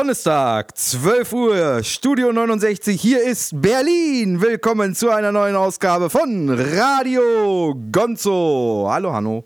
Donnerstag, 12 Uhr, Studio 69, hier ist Berlin. Willkommen zu einer neuen Ausgabe von Radio Gonzo. Hallo Hanno.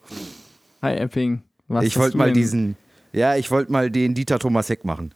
Hi Epping. Was ich wollte mal denn? diesen, ja, ich wollte mal den Dieter Thomas Heck machen.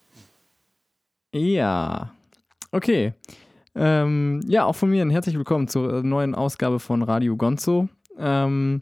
Ja, okay. Ähm, ja, auch von mir ein herzlich willkommen zur neuen Ausgabe von Radio Gonzo. Ähm,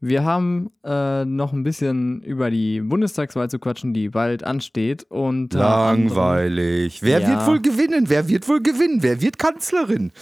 wir haben äh, noch ein bisschen über die Bundestagswahl zu quatschen, die bald ansteht. Und, äh, Langweilig. Wer ja. wird wohl gewinnen? Wer wird wohl gewinnen? Wer wird Kanzlerin?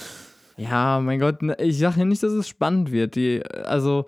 Ja, mein Gott, ich sage ja nicht, dass es spannend wird. Die, also.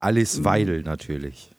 Alice Weidel natürlich.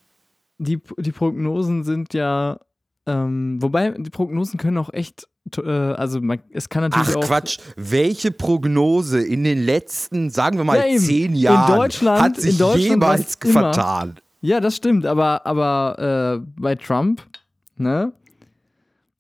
Die, die Prognosen sind ja. Ähm, wobei, die Prognosen können auch echt also man, es kann natürlich Ach, auch. Quatsch, welche Prognose in den letzten, sagen wir mal, ja, zehn Jahren in Deutschland, hat sich in Deutschland jemals vertan? Ja, das stimmt, aber, aber äh, bei Trump, ne?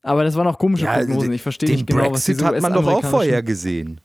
Aber das waren auch komische ja, Prognosen. Ich verstehe nicht genau, Brexit was hat man doch auch vorher gesehen.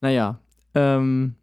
Naja, ähm,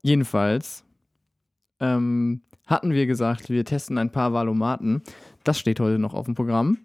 jedenfalls ähm, hatten wir gesagt, wir testen ein paar Valomaten. Das steht heute noch auf dem Programm.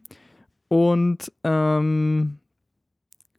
Und ähm,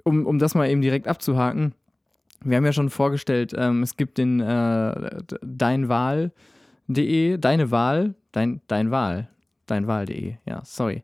um, um das mal eben direkt abzuhaken, wir haben ja schon vorgestellt, ähm, es gibt den äh, deinwahl.de, deine Wahl, dein, dein Wahl, deinwahl.de, ja, sorry.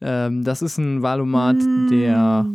Ähm, das ist ein Wahlomat, der,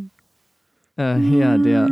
äh, ja, der,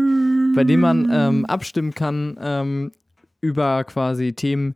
bei dem man ähm, abstimmen kann ähm, über quasi Themen,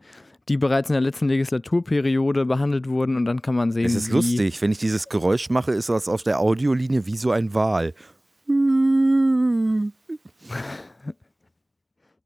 die bereits in der letzten Legislaturperiode behandelt wurden und dann kann man sehen. Es ist lustig, wenn ich dieses Geräusch mache, ist das auf der Audiolinie wie so ein Wal.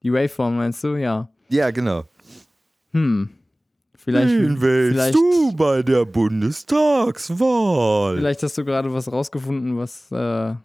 Die Waveform meinst du? Ja. Ja, genau. Hm. Vielleicht, Wen wählst vielleicht, du bei der Bundestagswahl? Vielleicht hast du gerade was rausgefunden, was äh,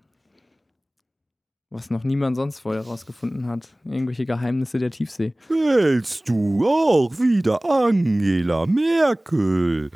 was noch niemand sonst vorher herausgefunden hat. Irgendwelche Geheimnisse der Tiefsee. Wählst du auch wieder Angela Merkel?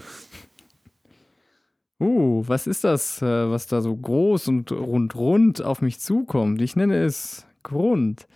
Uh, was ist das, äh, was da so groß und rund rund auf mich zukommt? Ich nenne es Grund.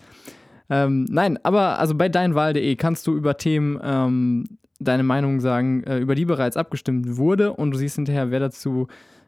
Ähm, nein, aber also bei deinwahl.de kannst du über Themen ähm, deine Meinung sagen, äh, über die bereits abgestimmt wurde und du siehst hinterher, wer dazu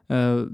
äh,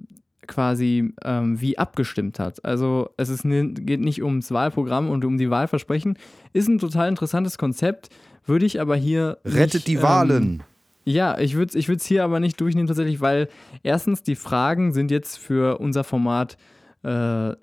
quasi ähm, wie abgestimmt hat. Also es ist, geht nicht ums Wahlprogramm und um die Wahlversprechen. Ist ein total interessantes Konzept, würde ich aber hier. Rettet nicht, die Wahlen! Ähm, ja, ich würde es hier aber nicht durchnehmen tatsächlich, weil erstens die Fragen sind jetzt für unser Format äh,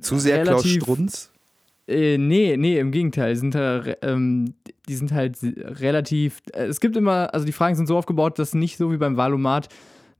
zu sehr relativ, Klaus Strunz. Äh, nee, nee, im Gegenteil. Die sind, äh, ähm, die sind halt relativ. Äh, es gibt immer, also die Fragen sind so aufgebaut, dass nicht so wie beim Wahlomat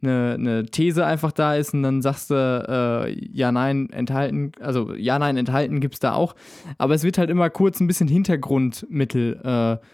eine, eine These einfach da ist und dann sagst du, äh, ja, nein, enthalten, also ja, nein, enthalten gibt es da auch. Aber es wird halt immer kurz ein bisschen Hintergrundmittel äh,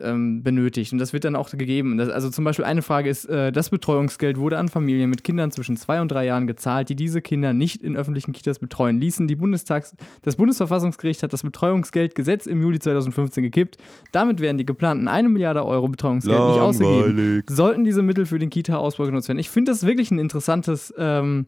ähm, benötigt. Und das wird dann auch gegeben. Das, also zum Beispiel eine Frage ist, äh, das Betreuungsgeld wurde an Familien mit Kindern zwischen zwei und drei Jahren gezahlt, die diese Kinder nicht in öffentlichen Kitas betreuen ließen. Die Bundestags das Bundesverfassungsgericht hat das Betreuungsgeldgesetz im Juli 2015 gekippt. Damit werden die geplanten 1 Milliarde Euro Betreuungsgeld Langweilig. nicht ausgegeben. Sollten diese Mittel für den Kita-Ausbau genutzt werden? Ich finde das wirklich ein interessantes ähm,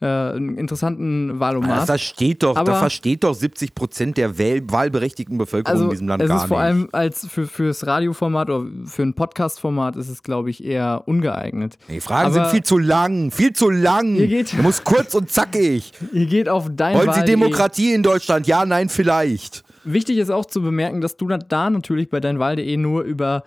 äh, einen interessanten Wahlomat. Das versteht doch, aber, da versteht doch 70 Prozent der Wähl wahlberechtigten Bevölkerung also in diesem Land gar nicht. Es ist vor allem als für, fürs Radioformat oder für ein Podcast-Format ist es, glaube ich, eher ungeeignet. Die Fragen aber sind viel zu lang, viel zu lang. Ihr geht, du musst kurz und zackig. Ihr geht auf dein Wollen Sie Demokratie in Deutschland? Ja, nein, vielleicht. Wichtig ist auch zu bemerken, dass du da natürlich bei deinwahl.de nur über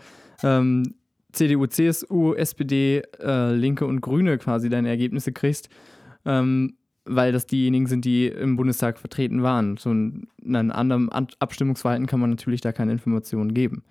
ähm, CDU, CSU, SPD, äh, Linke und Grüne quasi deine Ergebnisse kriegst ähm, weil das diejenigen sind, die im Bundestag vertreten waren. Zu einem anderen Abstimmungsverhalten kann man natürlich da keine Informationen geben.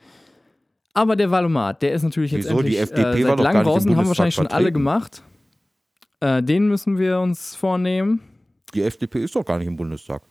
Aber der Valomat, der ist natürlich jetzt Wieso? endlich die FDP äh, seit langem draußen, haben wahrscheinlich vertreten. schon alle gemacht. Äh, den müssen wir uns vornehmen. Die FDP ist doch gar nicht im Bundestag.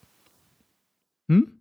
Hm?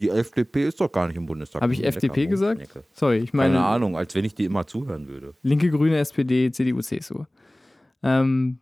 Die FDP ist doch gar nicht im Bundestag. Habe ich FDP gesagt? Necke. Sorry, ich meine. Keine Ahnung, als wenn ich die immer zuhören würde. Linke, Grüne, SPD, CDU, CSU. Ähm,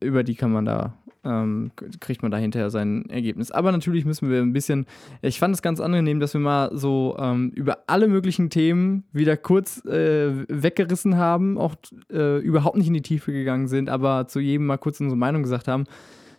über die kann man da, ähm, kriegt man da hinterher sein Ergebnis. Aber natürlich müssen wir ein bisschen, ich fand es ganz angenehm, dass wir mal so ähm, über alle möglichen Themen wieder kurz äh, weggerissen haben, auch äh, überhaupt nicht in die Tiefe gegangen sind, aber zu jedem mal kurz unsere Meinung gesagt haben.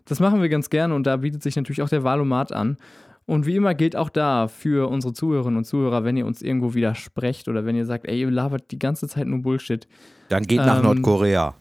Das machen wir ganz gerne und da bietet sich natürlich auch der Valomat an. Und wie immer gilt auch da für unsere Zuhörerinnen und Zuhörer, wenn ihr uns irgendwo widersprecht oder wenn ihr sagt, ey, ihr labert die ganze Zeit nur Bullshit. Dann geht nach ähm, Nordkorea.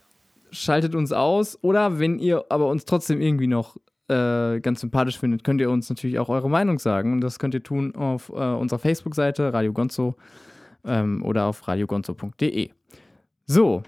Schaltet uns aus. Oder wenn ihr aber uns trotzdem irgendwie noch äh, ganz sympathisch findet, könnt ihr uns natürlich auch eure Meinung sagen. Und das könnt ihr tun auf äh, unserer Facebook-Seite Radio Gonzo ähm, oder auf radiogonzo.de. So,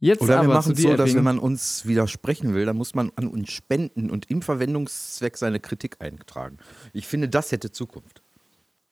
jetzt Oder wir machen es so, dass wenn man uns widersprechen will, dann muss man an uns spenden und im Verwendungszweck seine Kritik eintragen. Ich finde, das hätte Zukunft.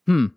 Hm.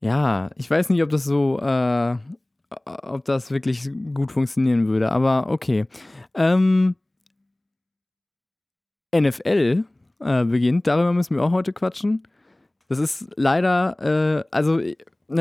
Ja, ich weiß nicht, ob das so, äh, ob das wirklich gut funktionieren würde, aber okay. Ähm, NFL äh, beginnt, darüber müssen wir auch heute quatschen. Das ist leider, äh, also,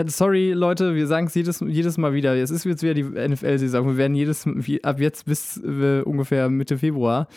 sorry Leute, wir sagen es jedes, jedes Mal wieder. Es ist jetzt wieder die NFL-Saison. Wir werden jedes, ab jetzt bis äh, ungefähr Mitte Februar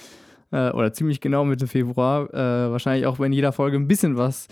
äh, oder ziemlich genau Mitte Februar, äh, wahrscheinlich auch in jeder Folge ein bisschen was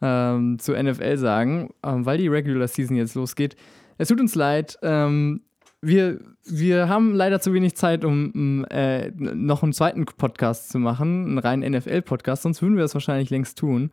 ähm, zu NFL sagen, ähm, weil die Regular Season jetzt losgeht. Es tut uns leid. Ähm, wir, wir haben leider zu wenig Zeit, um um, äh, noch einen zweiten Podcast zu machen, einen reinen NFL-Podcast, sonst würden wir das wahrscheinlich längst tun.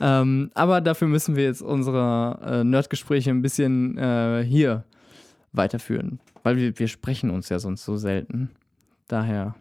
Ähm, aber dafür müssen wir jetzt unsere äh, Nerdgespräche ein bisschen äh, hier weiterführen, weil wir, wir sprechen uns ja sonst so selten. Daher,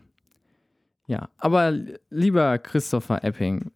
ja. Aber lieber Christopher Epping,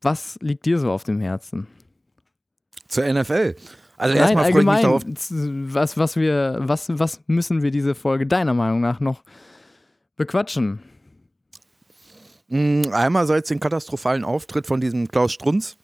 was liegt dir so auf dem Herzen? Zur NFL. Also Nein, erstmal freue ich mich allgemein, darauf. was, was, wir, was, was müssen wir diese Folge deiner Meinung nach noch bequatschen? Soll es den katastrophalen Auftritt von diesem Klaus Strunz,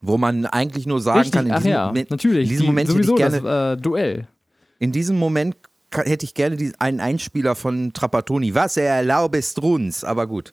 wo man eigentlich nur sagen kann, in ach diesem, ja, Moment, natürlich. in diesem die, Moment hätte ich sowieso gerne, das äh, Duell. in diesem Moment hätte ich gerne einen Einspieler von Trapattoni. Was er erlaube Strunz, aber gut.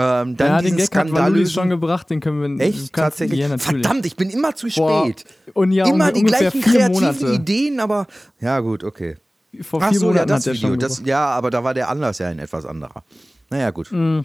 Ähm, dann ja, den diesen Gag hat Valulis schon gebracht, den können wir Echt? Tatsächlich? Ja. Verdammt, ich bin immer zu spät. Und ja, immer die gleichen kreativen Monate. Ideen, aber ja gut, okay. Vor Ach vier so, ja, Monaten das hat er Video. Das, ja, aber da war der Anlass ja ein etwas anderer. Naja, gut. Mm,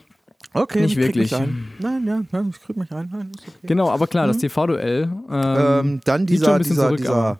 Okay, Nicht wirklich. Nein, ja, nein, ich krieg mich ein. Nein, okay. Genau, aber klar, das TV-Duell. Ähm, Ähm, dann dieser, dieser, zurück, dieser,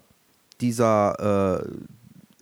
dieser äh,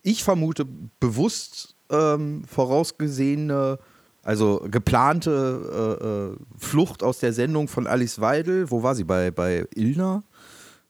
ich vermute, bewusst ähm, vorausgesehene, also geplante äh, äh, Flucht aus der Sendung von Alice Weidel. Wo war sie? Bei, bei Ilna?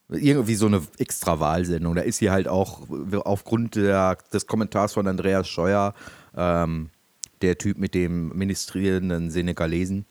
Irgendwie so eine Extra-Wahlsendung. Da ist sie halt auch aufgrund der, des Kommentars von Andreas Scheuer, ähm, der Typ mit dem ministrierenden Senegalesen,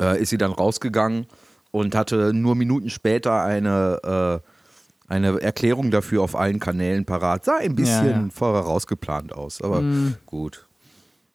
äh, ist sie dann rausgegangen und hatte nur Minuten später eine, äh, eine Erklärung dafür auf allen Kanälen parat. Sah ein bisschen Ja, ja. vorher rausgeplant aus, aber Mm. gut.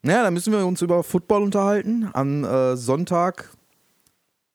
Naja, dann müssen wir uns über Football unterhalten. Am äh, Sonntag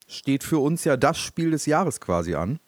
steht für uns ja das Spiel des Jahres quasi an.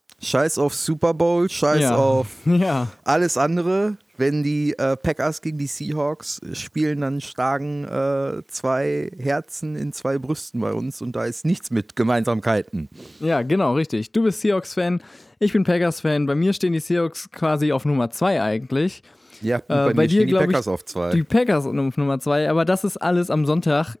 Scheiß auf Super Bowl, scheiß ja. auf ja. alles andere. Wenn die äh, Packers gegen die Seahawks spielen, dann schlagen äh, zwei Herzen in zwei Brüsten bei uns und da ist nichts mit Gemeinsamkeiten. Ja, genau, richtig. Du bist Seahawks-Fan, ich bin Packers-Fan. Bei mir stehen die Seahawks quasi auf Nummer zwei eigentlich. Ja, Äh, bei mir dir, stehen die glaub ich, Packers auf zwei. Die Packers auf Nummer zwei, aber das ist alles am Sonntag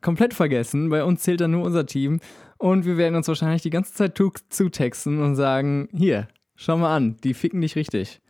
komplett vergessen. Bei uns zählt dann nur unser Team. Und wir werden uns wahrscheinlich die ganze Zeit zutexten und sagen: Hier, schau mal an, die ficken dich richtig.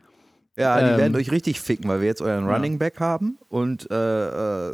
ja, die ähm, werden euch richtig ficken, weil wir jetzt euren ja. Running Back haben und äh, äh,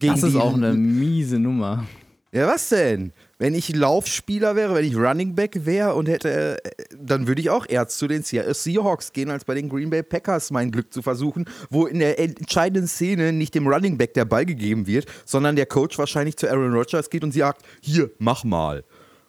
gegen Das ist auch eine miese Nummer. Ja, was denn? Wenn ich Laufspieler wäre, wenn ich Running Back wäre und hätte, äh, dann würde ich auch eher zu den Se- Seahawks gehen, als bei den Green Bay Packers mein Glück zu versuchen, wo in der entscheidenden Szene nicht dem Running Back der Ball gegeben wird, sondern der Coach wahrscheinlich zu Aaron Rodgers geht und sagt, hier, mach mal.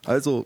Also,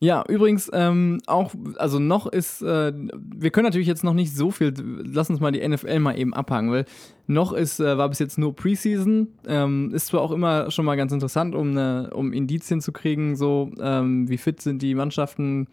Ja, übrigens, ähm, auch, also noch ist, äh, wir können natürlich jetzt noch nicht so viel, lass uns mal die NFL mal eben abhangen, weil noch ist, äh, war bis jetzt nur Preseason, ähm, ist zwar auch immer schon mal ganz interessant, um, ne, um Indizien zu kriegen, so, ähm, wie fit sind die Mannschaften,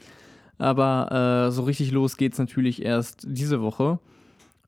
aber äh, so richtig los geht's natürlich erst diese Woche.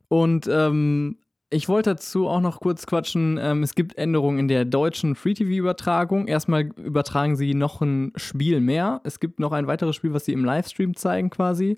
Und ähm, ich wollte dazu auch noch kurz quatschen. Ähm, es gibt Änderungen in der deutschen Free-TV-Übertragung. Erstmal übertragen sie noch ein Spiel mehr. Es gibt noch ein weiteres Spiel, was sie im Livestream zeigen, quasi,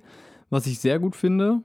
was ich sehr gut finde.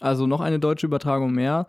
Also noch eine deutsche Übertragung mehr.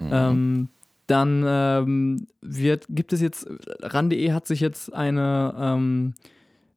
Ähm, dann ähm, wird, gibt es jetzt, RAN.de hat sich jetzt eine ähm,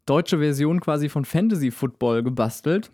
deutsche Version quasi von Fantasy Football gebastelt,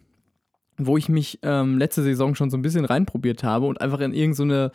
wo ich mich ähm, letzte Saison schon so ein bisschen reinprobiert habe und einfach in irgendeine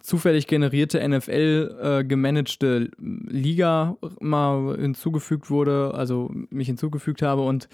zufällig generierte NFL äh, gemanagte Liga mal hinzugefügt wurde, also mich hinzugefügt habe und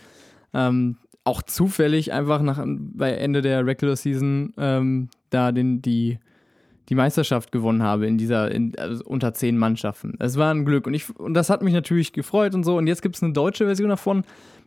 ähm, auch zufällig einfach nach bei Ende der Regular Season ähm, da den, die, die Meisterschaft gewonnen habe in dieser, in, also unter zehn Mannschaften. Es war ein Glück und, ich, und das hat mich natürlich gefreut und so. Und jetzt gibt es eine deutsche Version davon,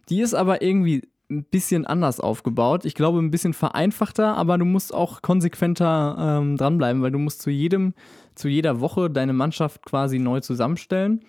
die ist aber irgendwie ein bisschen anders aufgebaut. Ich glaube, ein bisschen vereinfachter, aber du musst auch konsequenter ähm, dranbleiben, weil du musst zu jedem, zu jeder Woche deine Mannschaft quasi neu zusammenstellen.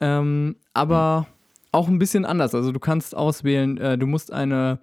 Ähm, aber auch ein bisschen anders. Also du kannst auswählen, äh, du musst eine,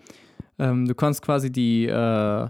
ähm, du kannst quasi die äh,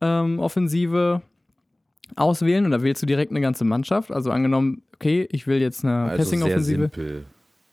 Passing-Offensive ähm, auswählen und da wählst du direkt eine ganze Mannschaft. Also angenommen, okay, ich will jetzt eine Also Passing-Offensive. sehr simpel.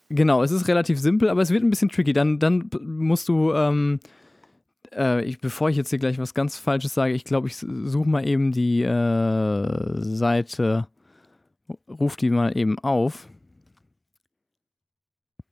Genau, es ist relativ simpel, aber es wird ein bisschen tricky. Dann, dann musst du, ähm, äh, ich, bevor ich jetzt hier gleich was ganz Falsches sage, ich glaube, ich suche mal eben die äh, Seite, ruf die mal eben auf.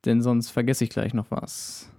Denn sonst vergesse ich gleich noch was.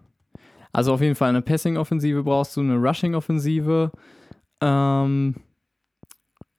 Also auf jeden Fall eine Passing-Offensive brauchst du, eine Rushing-Offensive ähm,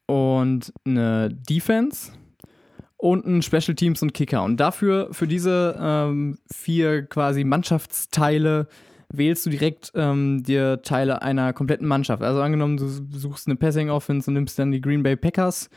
und eine Defense und ein Special Teams und Kicker. Und dafür, für diese ähm, vier quasi Mannschaftsteile, wählst du direkt ähm, dir Teile einer kompletten Mannschaft. Also angenommen, du suchst eine Passing Offense und nimmst dann die Green Bay Packers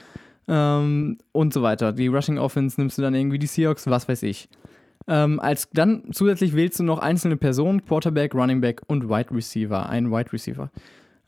ähm, und so weiter. Die Rushing Offense nimmst du dann irgendwie die Seahawks, was weiß ich. Ähm, als dann zusätzlich wählst du noch einzelne Personen, Quarterback, Running Back und Wide Receiver, einen Wide Receiver.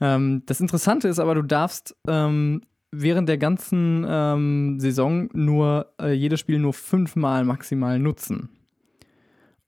Ähm, das Interessante ist aber, du darfst ähm, während der ganzen ähm, Saison nur äh, jedes Spiel nur fünfmal maximal nutzen.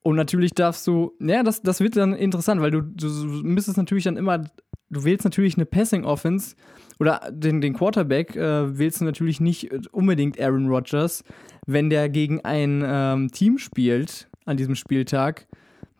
Und natürlich darfst du, ja, das, das wird dann interessant, weil du, du müsstest natürlich dann immer, du wählst natürlich eine Passing Offense oder den, den Quarterback äh, wählst du natürlich nicht unbedingt Aaron Rodgers, wenn der gegen ein ähm, Team spielt an diesem Spieltag,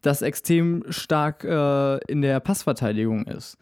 das extrem stark äh, in der Passverteidigung ist.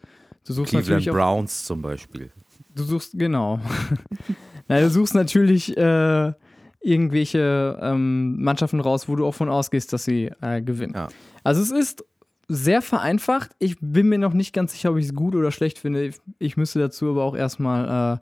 Du suchst Cleveland Browns zum Beispiel. Du suchst, genau. Na, du suchst natürlich äh, irgendwelche ähm, Mannschaften raus, wo du auch von ausgehst, dass sie äh, gewinnen. Ja. Also es ist sehr vereinfacht. Ich bin mir noch nicht ganz sicher, ob ich es gut oder schlecht finde. Ich, ich müsste dazu aber auch erstmal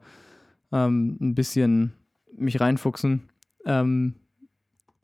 äh, ähm, ein bisschen mich reinfuchsen. Ähm,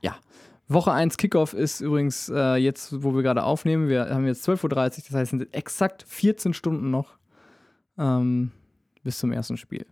ja. Woche 1 Kickoff ist übrigens äh, jetzt, wo wir gerade aufnehmen. Wir haben jetzt 12.30 Uhr, das heißt, es sind exakt 14 Stunden noch ähm, bis zum ersten Spiel.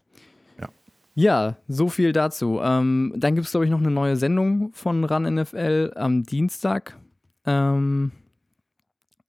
Ja. Ja, so viel dazu. Ähm, dann gibt es, glaube ich, noch eine neue Sendung von RAN NFL am Dienstag. Ähm,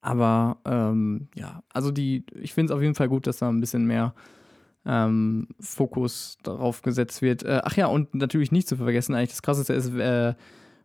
aber ähm, ja, also die, ich finde es auf jeden Fall gut, dass da ein bisschen mehr ähm, Fokus darauf gesetzt wird. Äh, ach ja, und natürlich nicht zu vergessen, eigentlich das krasseste ist, äh,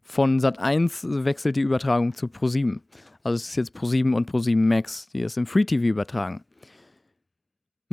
von Sat 1 wechselt die Übertragung zu Pro7. Also es ist jetzt Pro7 und Pro7 Max, die es im Free TV übertragen.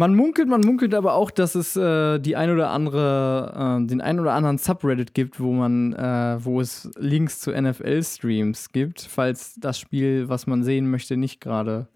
Man munkelt, man munkelt aber auch, dass es äh, die ein oder andere, äh, den ein oder anderen Subreddit gibt, wo man, äh, wo es Links zu NFL-Streams gibt, falls das Spiel, was man sehen möchte, nicht gerade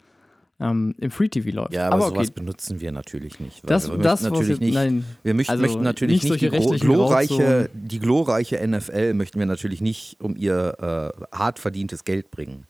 ähm, im Free TV läuft. Ja, aber, sowas benutzen wir natürlich nicht. weil Das, wir das natürlich jetzt- nicht. nein, Wir möchten, Also möchten natürlich nicht nicht, die glorreiche, die glorreiche NFL möchten wir natürlich nicht um ihr äh, hart verdientes Geld bringen.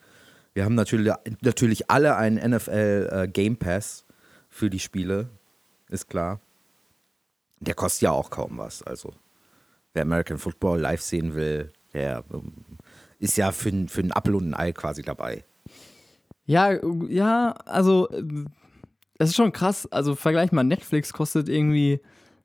Wir haben natürlich, natürlich alle einen NFL äh, Game Pass für die Spiele, ist klar. Der kostet ja auch kaum was. Also wer American Football live sehen will, der ähm, ist ja für, für einen Apfel und ein Ei quasi dabei. Ja, ja, also äh, das ist schon krass. Also vergleich mal, Netflix kostet irgendwie,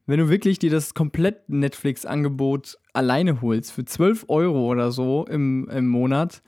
wenn du wirklich dir das komplett Netflix-Angebot alleine holst, für 12 Euro oder so im, im Monat,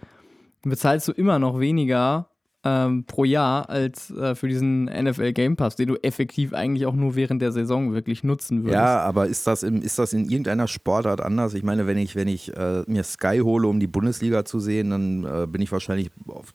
bezahlst du immer noch weniger ähm, pro Jahr als äh, für diesen NFL Game Pass, den du effektiv eigentlich auch nur während der Saison wirklich nutzen würdest. Ja, aber ist das, im, ist das in irgendeiner Sportart anders? Ich meine, wenn ich, wenn ich äh, mir Sky hole, um die Bundesliga zu sehen, dann äh, bin ich wahrscheinlich auf,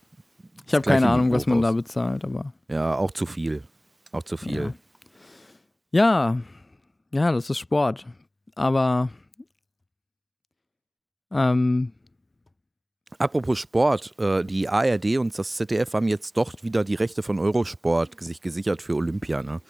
ich habe keine Ahnung, was man da bezahlt, aber. ja auch zu viel. Auch zu viel. Ja, ja, das ist Sport. Aber ähm, Apropos Sport, äh, die ARD und das ZDF haben jetzt doch wieder die Rechte von Eurosport sich gesichert für Olympia. Ne?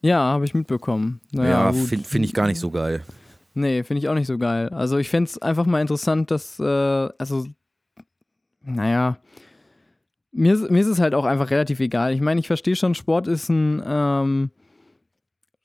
ja, habe ich mitbekommen. Naja, ja, finde find ich gar nicht so geil. Nee, finde ich auch nicht so geil. Also ich fände es einfach mal interessant, dass, äh, also, naja, mir, ist- mir ist es halt auch einfach relativ egal. Ich meine, ich verstehe schon, Sport ist ein, ähm,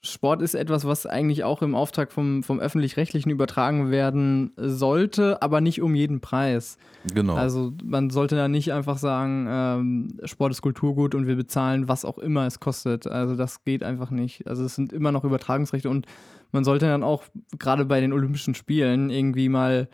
Sport ist etwas, was eigentlich auch im Auftrag vom, vom Öffentlich-Rechtlichen übertragen werden sollte, aber nicht um jeden Preis. Genau. Also man sollte da nicht einfach sagen, ähm, Sport ist Kulturgut und wir bezahlen, was auch immer es kostet. Also das geht einfach nicht. Also es sind immer noch Übertragungsrechte und man sollte dann auch gerade bei den Olympischen Spielen irgendwie mal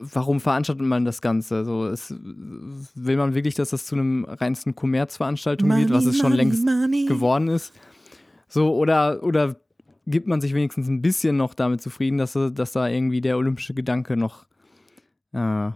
warum veranstaltet man das Ganze? So, es, will man wirklich, dass das zu einem reinsten Kommerzveranstaltung wird, was es schon längst money. geworden ist? So, oder, oder gibt man sich wenigstens ein bisschen noch damit zufrieden, dass, dass da irgendwie der olympische Gedanke noch äh,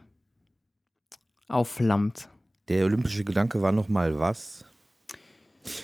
aufflammt? Der olympische Gedanke war nochmal was?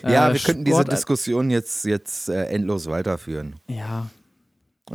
Ja, äh, wir könnten Sport, diese Diskussion jetzt, jetzt äh, endlos weiterführen. Ja.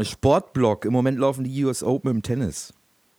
Sportblock. Im Moment laufen die US Open im Tennis.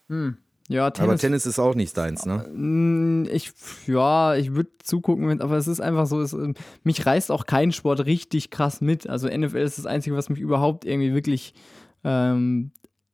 Hm. Ja, Tennis. Aber Tennis ist auch nicht deins, ne? Hm, ich, ja, ich würde zugucken, aber es ist einfach so, es, ähm, mich reißt auch kein Sport richtig krass mit. Also NFL ist das Einzige, was mich überhaupt irgendwie wirklich ähm,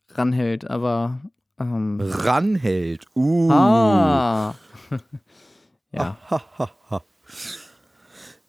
ranhält, aber. Ähm, ranhält? Uh. Ah. ja.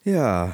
ja.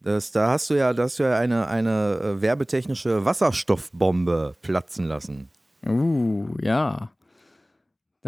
Das, da hast du ja, da hast du ja eine, eine äh, werbetechnische Wasserstoffbombe platzen lassen. Uh, ja.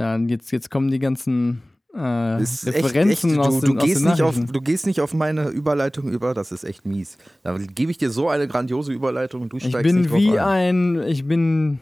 Dann jetzt, jetzt kommen die ganzen äh, Referenzen echt, echt. Du, aus den, du, gehst nicht auf, du gehst nicht auf meine Überleitung über, das ist echt mies. Da gebe ich dir so eine grandiose Überleitung und du steigst ich bin nicht wie ein. ein. Ich bin,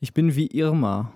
ich bin wie Irma.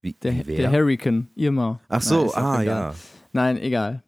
Wie, der, wie der Hurricane, Irma. Ach so, Nein, ah ja. Nein, egal.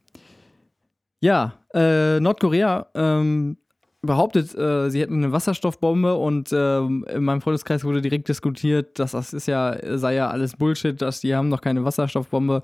Ja, äh, Nordkorea ähm, behauptet, äh, sie hätten eine Wasserstoffbombe und äh, in meinem Freundeskreis wurde direkt diskutiert, dass das ist ja, sei ja alles Bullshit, dass die haben noch keine Wasserstoffbombe.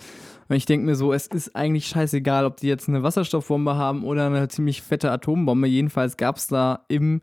Und ich denke mir so, es ist eigentlich scheißegal, ob die jetzt eine Wasserstoffbombe haben oder eine ziemlich fette Atombombe. Jedenfalls gab es da im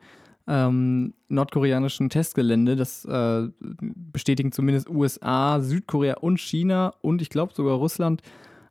ähm, nordkoreanischen Testgelände, das äh, bestätigen zumindest USA, Südkorea und China und ich glaube sogar Russland,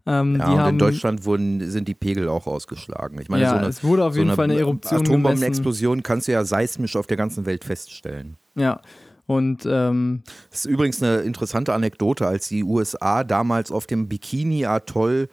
ähm, ja, und haben, in Deutschland wurden, sind die Pegel auch ausgeschlagen. Ich meine, ja, so eine, es wurde auf jeden so Fall eine Eruption. Atombombenexplosion kannst du ja seismisch auf der ganzen Welt feststellen. Ja. Und ähm, das ist übrigens eine interessante Anekdote, als die USA damals auf dem Bikini-Atoll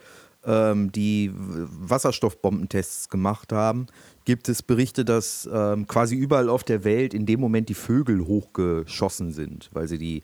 ähm, die Wasserstoffbombentests gemacht haben, gibt es Berichte, dass ähm, quasi überall auf der Welt in dem Moment die Vögel hochgeschossen sind, weil sie die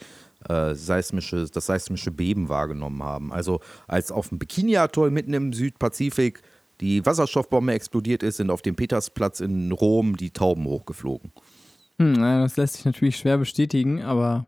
äh, seismische, das seismische Beben wahrgenommen haben. Also als auf dem Bikini-Atoll mitten im Südpazifik die Wasserstoffbombe explodiert ist, sind auf dem Petersplatz in Rom die Tauben hochgeflogen. Hm, das lässt sich natürlich schwer bestätigen, aber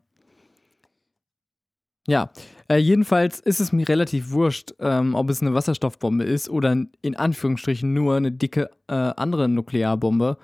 ja, äh, jedenfalls ist es mir relativ wurscht, ähm, ob es eine Wasserstoffbombe ist oder in Anführungsstrichen nur eine dicke äh, andere Nuklearbombe.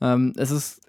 Ähm, es ist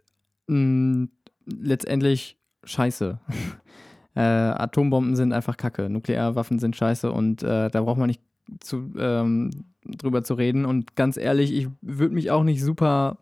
mh, letztendlich scheiße. äh, Atombomben sind einfach Kacke, Nuklearwaffen sind scheiße und äh, da braucht man nicht zu, ähm, drüber zu reden. Und ganz ehrlich, ich würde mich auch nicht super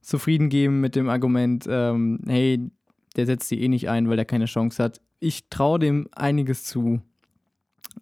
zufrieden geben mit dem Argument, ähm, hey, der setzt sie eh nicht ein, weil er keine Chance hat. Ich traue dem einiges zu.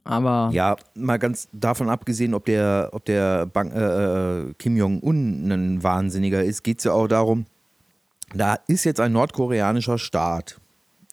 Aber. Ja, mal ganz davon abgesehen, ob der, ob der Bank, äh, äh Kim Jong-un ein Wahnsinniger ist, geht es ja auch darum, da ist jetzt ein nordkoreanischer Staat,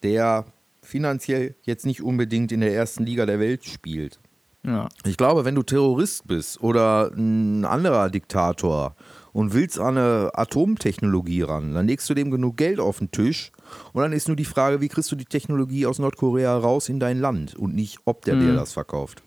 der finanziell jetzt nicht unbedingt in der ersten Liga der Welt spielt. Ja. Ich glaube, wenn du Terrorist bist oder ein anderer Diktator und willst an eine Atomtechnologie ran, dann legst du dem genug Geld auf den Tisch und dann ist nur die Frage, wie kriegst du die Technologie aus Nordkorea raus in dein Land und nicht, ob der mhm. dir das verkauft.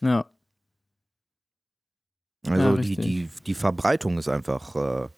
Ja. Also ja, die, die, die Verbreitung ist einfach äh,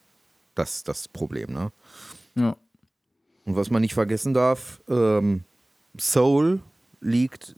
das, das Problem, ne? Ja. Und was man nicht vergessen darf, ähm, Seoul liegt,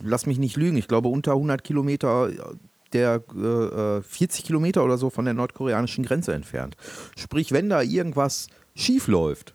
lass mich nicht lügen, ich glaube unter 100 Kilometer der äh, 40 Kilometer oder so von der nordkoreanischen Grenze entfernt. Sprich, wenn da irgendwas schief läuft,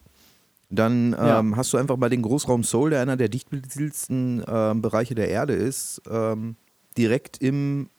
dann ähm, ja. hast du einfach mal den Großraum Seoul, der einer der dicht besiedelsten äh, Bereiche der Erde ist, ähm, direkt im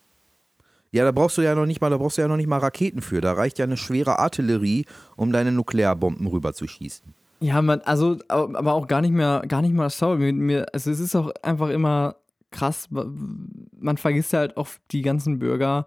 ja, da brauchst du ja noch nicht mal, da brauchst du ja noch nicht mal Raketen für. Da reicht ja eine schwere Artillerie, um deine Nuklearbomben rüberzuschießen. Ja, man, also, aber auch gar nicht mehr, gar nicht mal Seoul. Mir, mir, also es ist auch einfach immer krass. Man vergisst halt auch die ganzen Bürger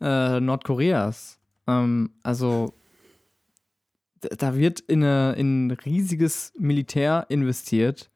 äh, Nordkoreas. Ähm, also da wird in, eine, in ein riesiges Militär investiert,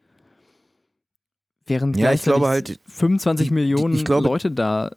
während ja, ich glaube halt 25 die, Millionen ich glaube, Leute da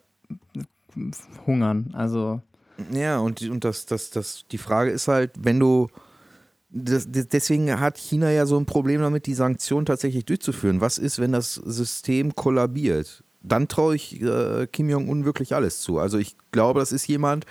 hungern. Also Ja, und, und das, das, das, die Frage ist halt, wenn du. Das, deswegen hat China ja so ein Problem damit, die Sanktionen tatsächlich durchzuführen. Was ist, wenn das System kollabiert? Dann traue ich äh, Kim Jong-un wirklich alles zu. Also ich glaube, das ist jemand,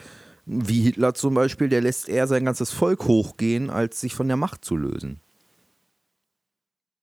wie Hitler zum Beispiel, der lässt eher sein ganzes Volk hochgehen, als sich von der Macht zu lösen.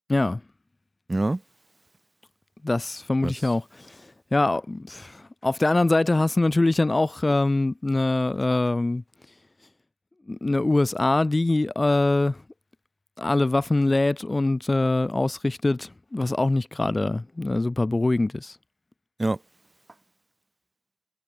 Ja. Ja. Das vermute Was? ich auch. Ja, auf der anderen Seite hast du natürlich dann auch ähm, eine, ähm, eine USA, die äh, alle Waffen lädt und äh, ausrichtet, was auch nicht gerade äh, super beruhigend ist. Ja.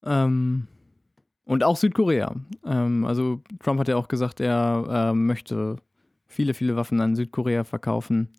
Ähm, und auch Südkorea. Ähm, also Trump hat ja auch gesagt, er äh, möchte viele, viele Waffen an Südkorea verkaufen.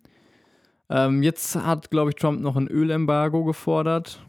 Ähm, jetzt hat, glaube ich, Trump noch ein Ölembargo gefordert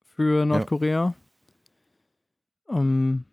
für Nordkorea. Ja. Ähm,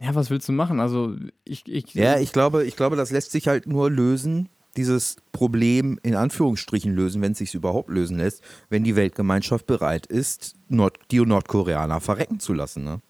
ja, was willst du machen? Also ich, ich Ja, ich glaube, ich glaube, das lässt sich halt nur lösen, dieses Problem in Anführungsstrichen lösen, wenn es sich überhaupt lösen lässt, wenn die Weltgemeinschaft bereit ist, Nord die Nordkoreaner verrecken zu lassen. Ne?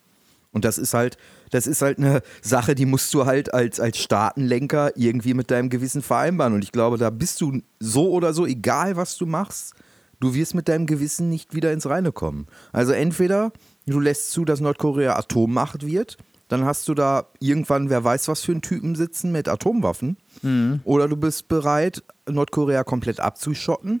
Und das ist halt, das ist halt eine Sache, die musst du halt als, als Staatenlenker irgendwie mit deinem Gewissen vereinbaren. Und ich glaube, da bist du so oder so, egal was du machst, du wirst mit deinem Gewissen nicht wieder ins Reine kommen. Also entweder du lässt zu, dass Nordkorea Atommacht wird, dann hast du da irgendwann, wer weiß was für einen Typen sitzen mit Atomwaffen. Mhm. Oder du bist bereit, Nordkorea komplett abzuschotten,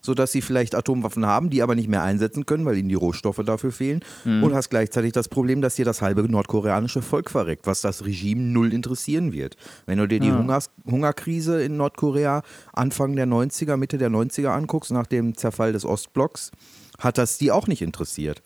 sodass sie vielleicht Atomwaffen haben, die aber nicht mehr einsetzen können, weil ihnen die Rohstoffe dafür fehlen. Mhm. Und hast gleichzeitig das Problem, dass dir das halbe nordkoreanische Volk verreckt, was das Regime null interessieren wird. Wenn du dir die ja. Hungers Hungerkrise in Nordkorea Anfang der 90er, Mitte der 90er anguckst, nach dem Zerfall des Ostblocks, hat das die auch nicht interessiert.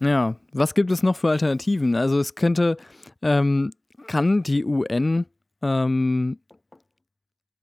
Ja, was gibt es noch für Alternativen? Also es könnte, ähm, kann die UN ähm,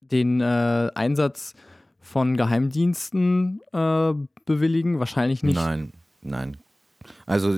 den äh, Einsatz von Geheimdiensten äh, bewilligen? Wahrscheinlich nicht. Nein, nein. Also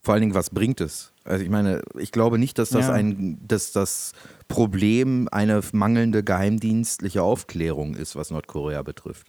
vor allen Dingen, was bringt es? Also ich meine, ich glaube nicht, dass das ja. ein, dass das Problem eine mangelnde geheimdienstliche Aufklärung ist, was Nordkorea betrifft.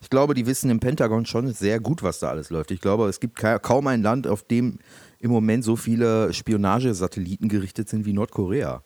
Ich glaube, die wissen im Pentagon schon sehr gut, was da alles läuft. Ich glaube, es gibt kaum ein Land, auf dem im Moment so viele Spionagesatelliten gerichtet sind wie Nordkorea.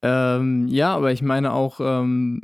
Ähm, ja, aber ich meine auch ähm,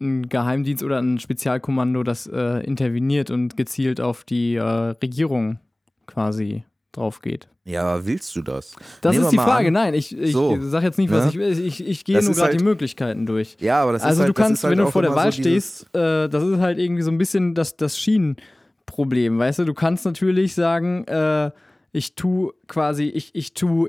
ein Geheimdienst oder ein Spezialkommando, das äh, interveniert und gezielt auf die äh, Regierung quasi drauf geht. Ja, willst du das? Das Nehmen ist die Frage. An. Nein, ich, ich so. sage jetzt nicht, was ja? ich will. Ich, ich gehe nur gerade halt die Möglichkeiten durch. Ja, aber das also ist halt, du kannst, halt wenn du vor der Wahl so stehst, äh, das ist halt irgendwie so ein bisschen das, das Schienenproblem, weißt du? Du kannst natürlich sagen, äh, ich tue quasi, ich, ich tue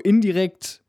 indirekt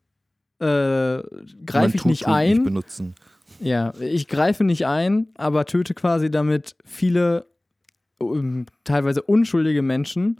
äh, greife ich nicht ein. Nicht benutzen. Ja, ich greife nicht ein, aber töte quasi damit viele um, teilweise unschuldige Menschen,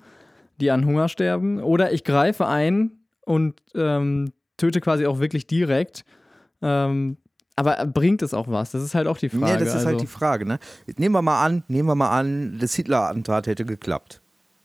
die an Hunger sterben. Oder ich greife ein und ähm, töte quasi auch wirklich direkt. Ähm, aber bringt es auch was? Das ist halt auch die Frage. Ja, das ist halt also. halt die Frage. Ne? Nehmen wir mal an, nehmen wir mal an, das Hitler-Attentat hätte geklappt.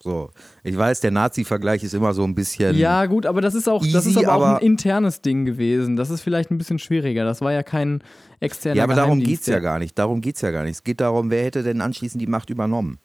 So, ich weiß, der Nazi-Vergleich ist immer so ein bisschen. Ja, gut, aber das ist auch, easy, das ist aber, aber, auch ein internes Ding gewesen. Das ist vielleicht ein bisschen schwieriger. Das war ja kein externer Ja, aber darum geht es ja gar nicht. Darum geht es ja gar nicht. Es geht darum, wer hätte denn anschließend die Macht übernommen.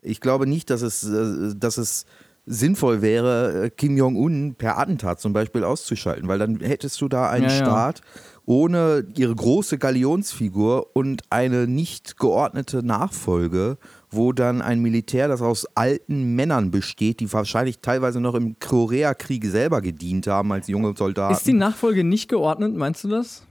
Ich glaube nicht, dass es, äh, dass es sinnvoll wäre, äh, Kim Jong-un per Attentat zum Beispiel auszuschalten, weil dann hättest du da einen ja, Staat ja. ohne ihre große Galionsfigur und eine nicht geordnete Nachfolge wo dann ein Militär, das aus alten Männern besteht, die wahrscheinlich teilweise noch im Koreakrieg selber gedient haben als junge Soldaten. Ist die Nachfolge nicht geordnet, meinst du das?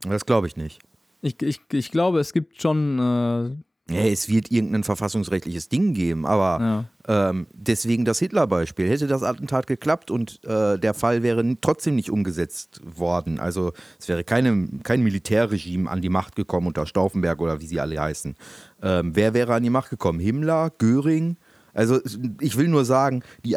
Das glaube ich nicht. Ich, ich, ich glaube, es gibt schon äh, ja, es wird irgendein verfassungsrechtliches Ding geben, aber ja. ähm, deswegen das Hitler-Beispiel. Hätte das Attentat geklappt und äh, der Fall wäre trotzdem nicht umgesetzt worden, also es wäre keine, kein Militärregime an die Macht gekommen unter Stauffenberg oder wie sie alle heißen. Ähm, wer wäre an die Macht gekommen? Himmler, Göring? Also ich will nur sagen, die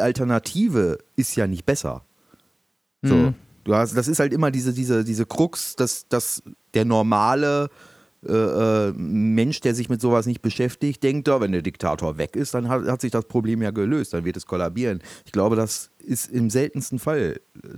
Alternative ist ja nicht besser. So. Mhm. Du hast, das ist halt immer diese, diese, diese Krux, dass, dass der normale äh, äh, Mensch, der sich mit sowas nicht beschäftigt, denkt, da, wenn der Diktator weg ist, dann hat, hat, sich das Problem ja gelöst, dann wird es kollabieren. Ich glaube, das ist im seltensten Fall äh,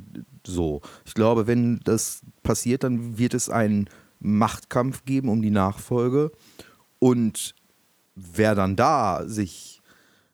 so. Ich glaube, wenn das passiert, dann wird es einen Machtkampf geben um die Nachfolge und wer dann da sich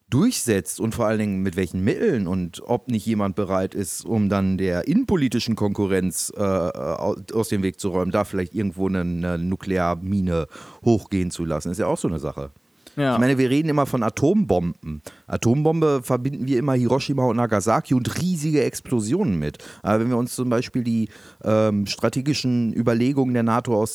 durchsetzt und vor allen Dingen mit welchen Mitteln und ob nicht jemand bereit ist, um dann der innenpolitischen Konkurrenz äh, aus dem Weg zu räumen, da vielleicht irgendwo eine, eine Nuklearmine hochgehen zu lassen, ist ja auch so eine Sache. Ja. Ich meine, wir reden immer von Atombomben. Atombombe verbinden wir immer Hiroshima und Nagasaki und riesige Explosionen mit. Aber wenn wir uns zum Beispiel die ähm, strategischen Überlegungen der NATO aus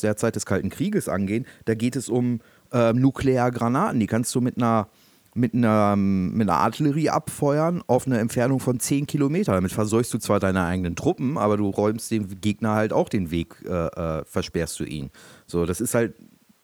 der Zeit des Kalten Krieges angehen, da geht es um ähm, Nukleargranaten. Die kannst du mit einer mit einer, mit einer Artillerie abfeuern auf eine Entfernung von 10 Kilometer. Damit verseuchst du zwar deine eigenen Truppen, aber du räumst dem Gegner halt auch den Weg, äh, äh, versperrst du ihn. So, das ist halt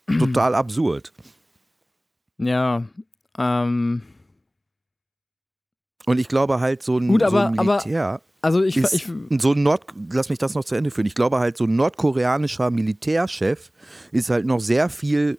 total absurd. Ja, ähm. Und ich glaube halt so ein, Gut, aber, so ein Militär. Aber, also ich, ich so ein Nord, lass mich das noch zu Ende führen. Ich glaube halt so ein nordkoreanischer Militärchef ist halt noch sehr viel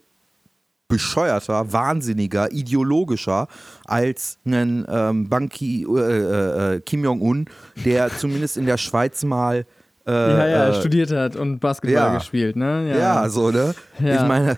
bescheuerter, wahnsinniger, ideologischer als ein ähm, Banki, äh, äh, Kim Jong-un, der zumindest in der Schweiz mal äh, ja, ja, äh, studiert hat und Basketball ja. gespielt, ne? Ja, ja so, ne? Ja. Ich meine,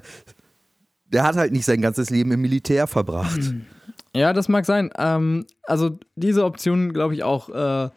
der hat halt nicht sein ganzes Leben im Militär verbracht. Ja, das mag sein. Ähm, also diese Option, glaube ich, auch äh,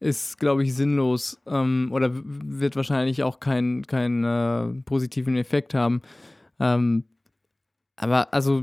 ist, glaube ich, sinnlos ähm, oder wird wahrscheinlich auch keinen kein, äh, positiven Effekt haben. Ähm, aber also,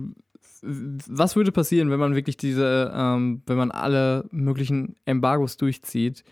was würde passieren, wenn man wirklich diese, ähm, wenn man alle möglichen Embargos durchzieht,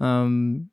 ähm,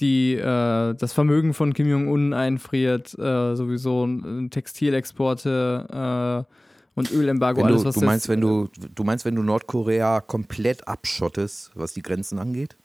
die äh, das Vermögen von Kim Jong-un einfriert, äh, sowieso Textilexporte äh, und Ölembargo, du, alles was du meinst, wenn du du meinst, wenn du Nordkorea komplett abschottest, was die Grenzen angeht?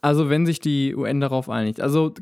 Also wenn sich die UN darauf einigt. Also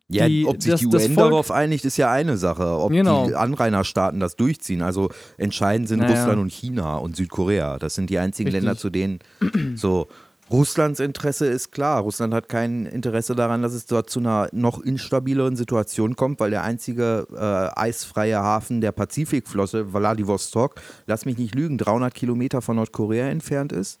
ja, die, ob sich das, die UN darauf einigt, ist ja eine Sache. Ob genau. die Anrainerstaaten das durchziehen. Also entscheidend sind naja. Russland und China und Südkorea. Das sind die einzigen Richtig. Länder, zu denen so. Russlands Interesse ist klar. Russland hat kein Interesse daran, dass es dort zu einer noch instabileren Situation kommt, weil der einzige äh, eisfreie Hafen der Pazifikflotte, Vladivostok, lass mich nicht lügen, 300 Kilometer von Nordkorea entfernt ist.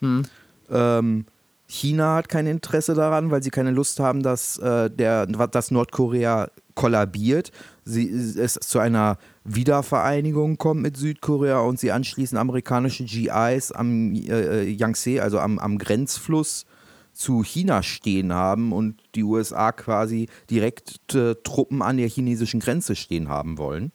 Hm. Ähm, China hat kein Interesse daran, weil sie keine Lust haben, dass, äh, der, dass Nordkorea kollabiert, sie, es zu einer Wiedervereinigung kommt mit Südkorea und sie anschließend amerikanische GIs am äh, äh, Yangtze, also am, am Grenzfluss zu China stehen haben und die USA quasi direkt äh, Truppen an der chinesischen Grenze stehen haben wollen.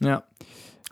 Ja.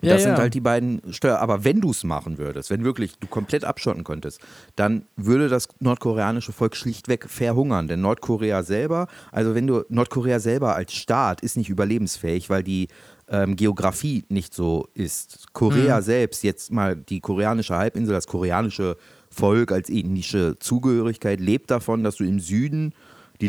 Ja, das ja. sind halt die beiden Steuer. Aber wenn du es machen würdest, wenn wirklich du komplett abschotten könntest, dann würde das nordkoreanische Volk schlichtweg verhungern. Denn Nordkorea selber, also wenn du Nordkorea selber als Staat ist nicht überlebensfähig, weil die ähm, Geografie nicht so ist. Korea mhm. selbst, jetzt mal die koreanische Halbinsel, das koreanische Volk als ethnische Zugehörigkeit lebt davon, dass du im Süden die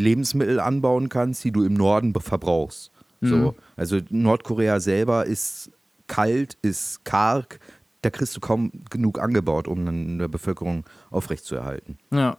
Lebensmittel anbauen kannst, die du im Norden verbrauchst. Mhm. So, also Nordkorea selber ist kalt, ist karg, da kriegst du kaum genug angebaut, um eine Bevölkerung aufrechtzuerhalten. Ja.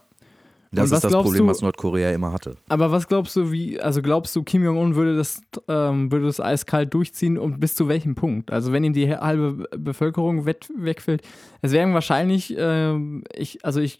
Das ist das Problem, du, was Nordkorea immer hatte. Aber was glaubst du, wie, also glaubst du, Kim Jong-un würde das, ähm, würde das eiskalt durchziehen und bis zu welchem Punkt? Also wenn ihm die halbe Bevölkerung wegfällt, es wären wahrscheinlich, äh, ich, also ich,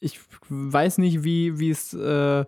ich weiß nicht, wie, wie es, äh,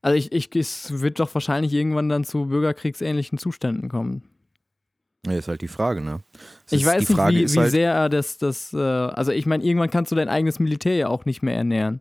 also ich, ich, es wird doch wahrscheinlich irgendwann dann zu bürgerkriegsähnlichen Zuständen kommen. Ja, ist halt die Frage, ne? Das ich weiß nicht, wie, wie halt sehr er das, das, äh, also ich meine, irgendwann kannst du dein eigenes Militär ja auch nicht mehr ernähren.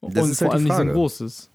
Und das vor halt allem nicht so ein großes.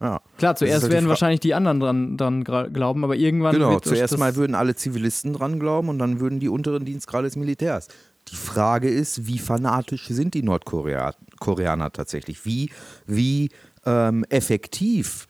Ja. Klar, zuerst halt werden wahrscheinlich die anderen dran, dran glauben, aber irgendwann. Genau, zuerst mal würden alle Zivilisten dran glauben und dann würden die unteren Dienstgrade des Militärs. Die Frage ist, wie fanatisch sind die Nordkoreaner tatsächlich? Wie, wie ähm, effektiv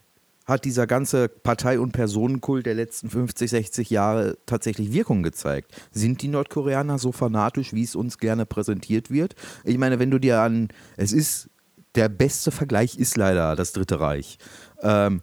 hat dieser ganze Partei- und Personenkult der letzten 50, 60 Jahre tatsächlich Wirkung gezeigt. Sind die Nordkoreaner so fanatisch, wie es uns gerne präsentiert wird? Ich meine, wenn du dir an, es ist, der beste Vergleich ist leider das Dritte Reich. Ähm,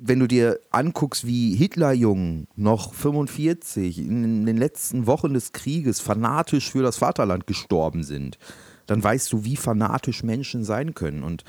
wenn du dir anguckst, wie Hitlerjungen noch 45 in den letzten Wochen des Krieges fanatisch für das Vaterland gestorben sind, dann weißt du, wie fanatisch Menschen sein können. Und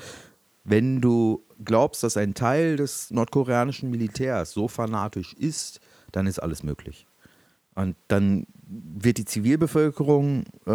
wenn du glaubst, dass ein Teil des nordkoreanischen Militärs so fanatisch ist, dann ist alles möglich. Und dann wird die Zivilbevölkerung äh,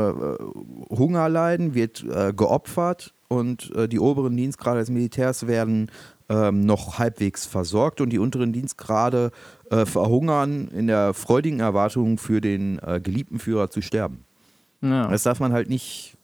Hunger leiden, wird äh, geopfert und äh, die oberen Dienstgrade des Militärs werden ähm, noch halbwegs versorgt und die unteren Dienstgrade äh, verhungern in der freudigen Erwartung für den äh, geliebten Führer zu sterben. Ja. Das darf man halt nicht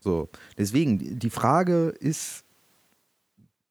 So. Deswegen, die Frage ist,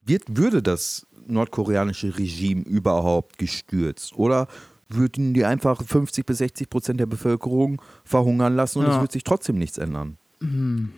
wird, würde das nordkoreanische Regime überhaupt gestürzt? Oder würden die einfach 50 bis 60 Prozent der Bevölkerung verhungern lassen und Ja. es wird sich trotzdem nichts ändern? Hm.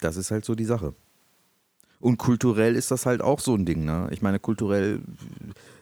Das ist halt so die Sache. Und kulturell ist das halt auch so ein Ding, ne? Ich meine, kulturell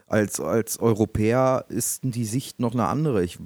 als, als Europäer ist die Sicht noch eine andere. Ich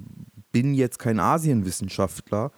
bin jetzt kein Asienwissenschaftler,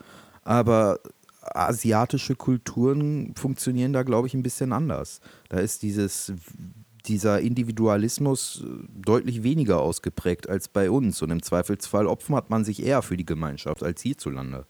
aber asiatische Kulturen funktionieren da, glaube ich, ein bisschen anders. Da ist dieses, dieser Individualismus äh, deutlich weniger ausgeprägt als bei uns. Und im Zweifelsfall opfert man sich eher für die Gemeinschaft als hierzulande.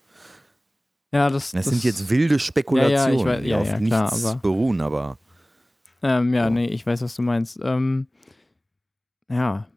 Ja, das, Das, das sind jetzt wilde Spekulationen, ich weiß- die ja, auf ja, nichts klar, aber- beruhen, aber Ähm, ja, Ja. nee, ich weiß, was du meinst. Ähm, ja.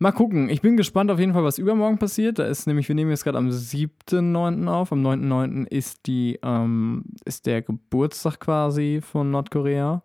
Mal gucken. Ich bin gespannt auf jeden Fall, was übermorgen passiert. Da ist nämlich, wir nehmen jetzt gerade am 7.9. auf. Am 9.9. ist die, ähm, ist der Geburtstag quasi von Nordkorea.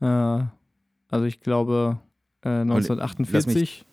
Äh, also ich glaube äh, 1948.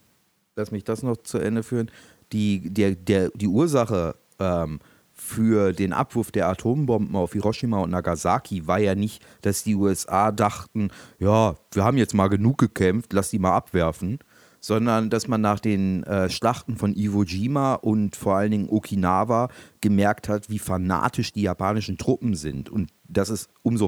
lass mich das noch zu Ende führen. Die, der, der, die Ursache ähm, für den Abwurf der Atombomben auf Hiroshima und Nagasaki war ja nicht, dass die USA dachten, ja, wir haben jetzt mal genug gekämpft, lass die mal abwerfen, sondern dass man nach den äh, Schlachten von Iwo Jima und vor allen Dingen Okinawa gemerkt hat, wie fanatisch die japanischen Truppen sind und dass es umso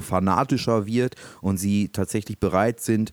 fanatischer wird und sie tatsächlich bereit sind,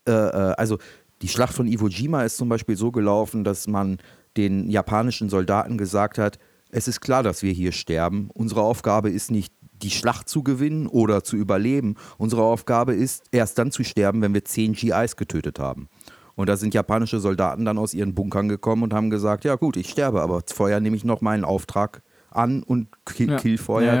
äh, äh, also die Schlacht von Iwo Jima ist zum Beispiel so gelaufen, dass man den japanischen Soldaten gesagt hat, es ist klar, dass wir hier sterben. Unsere Aufgabe ist nicht, die Schlacht zu gewinnen oder zu überleben. Unsere Aufgabe ist, erst dann zu sterben, wenn wir zehn GIs getötet haben. Und da sind japanische Soldaten dann aus ihren Bunkern gekommen und haben gesagt, ja gut, ich sterbe, aber vorher nehme ich noch meinen Auftrag an und kill, Ja. kill vorher Ja,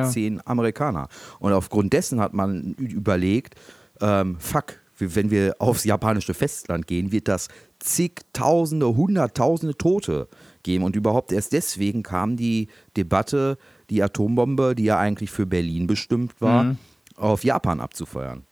ja. zehn Amerikaner. Und aufgrund dessen hat man überlegt, ähm, fuck, wenn wir aufs japanische Festland gehen, wird das zigtausende, hunderttausende Tote geben. Und überhaupt erst deswegen kam die Debatte, die Atombombe, die ja eigentlich für Berlin bestimmt war, Mhm. auf Japan abzufeuern.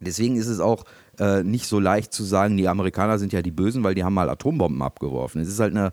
Deswegen ist es auch äh, nicht so leicht zu sagen, die Amerikaner sind ja die Bösen, weil die haben mal Atombomben abgeworfen. Es ist halt eine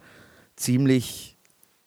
ziemlich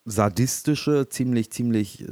sadistische, ziemlich, ziemlich äh,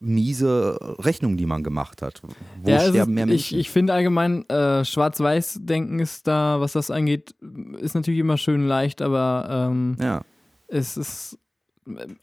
miese Rechnung, die man gemacht hat. Wo Ja, es sterben ist, mehr ich, Menschen? ich finde allgemein, äh, Schwarz-Weiß-Denken ist da, was das angeht, ist natürlich immer schön leicht, aber ähm, ja. es ist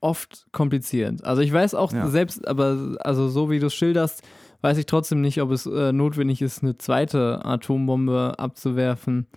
oft kompliziert. Also ich weiß auch Ja. selbst, aber also so wie du es schilderst, weiß ich trotzdem nicht, ob es äh, notwendig ist, eine zweite Atombombe abzuwerfen.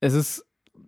Es ist,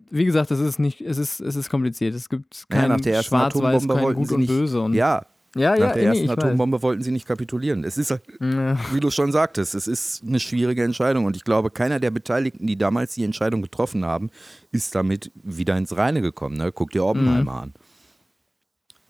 wie gesagt, es ist nicht, es ist, es ist kompliziert. Es gibt Ja, kein nach der ersten Schwarz-Weiß, Atombombe kein Gut und nicht- Böse. Und ja, ja, nach ja, der nee, ersten ich weiß. Atombombe wollten sie nicht kapitulieren. Es ist halt, Ja. wie du schon sagtest, es ist eine schwierige Entscheidung und ich glaube, keiner der Beteiligten, die damals die Entscheidung getroffen haben, ist damit wieder ins Reine gekommen. Ne? Guck dir Oppenheimer an.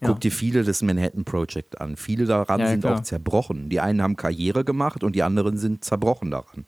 Ja. Guck dir viele des Manhattan Project an. Viele daran Ja, ja, sind klar. auch zerbrochen. Die einen haben Karriere gemacht und die anderen sind zerbrochen daran,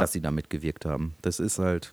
dass sie da mitgewirkt haben. Das ist halt.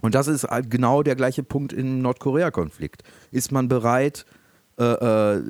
Und das ist halt genau der gleiche Punkt im Nordkorea-Konflikt. Ist man bereit, äh, äh,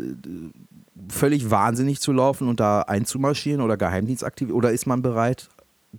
völlig wahnsinnig zu laufen und da einzumarschieren oder Geheimdienstaktiv oder ist man bereit,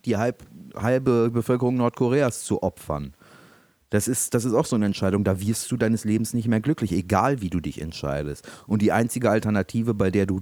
die halb, halbe Bevölkerung Nordkoreas zu opfern? Das ist, das ist auch so eine Entscheidung, da wirst du deines Lebens nicht mehr glücklich, egal wie du dich entscheidest. Und die einzige Alternative, bei der du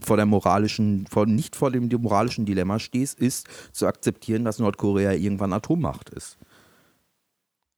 vor der moralischen, vor, nicht vor dem moralischen Dilemma stehst, ist zu akzeptieren, dass Nordkorea irgendwann Atommacht ist.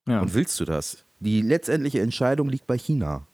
ja. Und willst du das? Die letztendliche Entscheidung liegt bei China.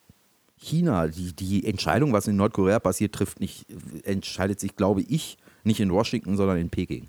China, die, die Entscheidung, was in Nordkorea passiert, trifft nicht, entscheidet sich, glaube ich, nicht in Washington, sondern in Peking.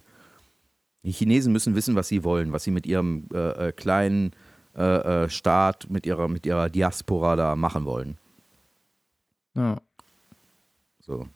Die Chinesen müssen wissen, was sie wollen, was sie mit ihrem äh, äh, kleinen äh, äh, Staat, mit ihrer, mit ihrer Diaspora da machen wollen. ja. So.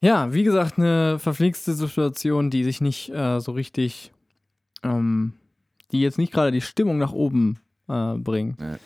Ja, wie gesagt, eine verflixte Situation, die sich nicht äh, so richtig, ähm, die jetzt nicht gerade die Stimmung nach oben äh, bringt. Ja.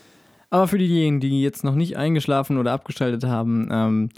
Aber für diejenigen, die jetzt noch nicht eingeschlafen oder abgeschaltet haben, ähm,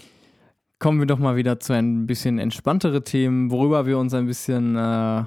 kommen wir doch mal wieder zu ein bisschen entspanntere Themen, worüber wir uns ein bisschen, äh,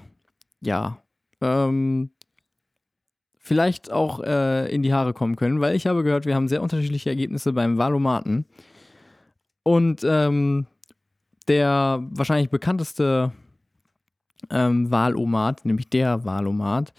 ja, ähm, vielleicht auch äh, in die Haare kommen können, weil ich habe gehört, wir haben sehr unterschiedliche Ergebnisse beim Valomaten. Und ähm, der wahrscheinlich bekannteste ähm, Wahlomat, nämlich der Wahlomat,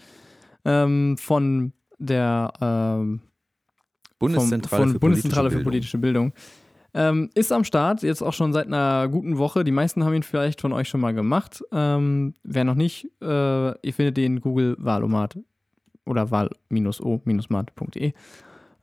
ähm, von der ähm, Bundeszentrale, vom, für, von Bundeszentrale politische für politische Bildung, Ähm, ist am Start, jetzt auch schon seit einer guten Woche. Die meisten haben ihn vielleicht von euch schon mal gemacht. Ähm, wer noch nicht, äh, ihr findet den Google Wahlomat oder wahl-o-mat.de.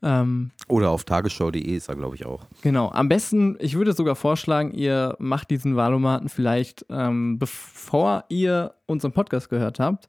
Ähm, Oder auf tagesschau.de ist er, glaube ich, auch. Genau. Am besten, ich würde sogar vorschlagen, ihr macht diesen Wahlomaten vielleicht, ähm, bevor ihr unseren Podcast gehört habt.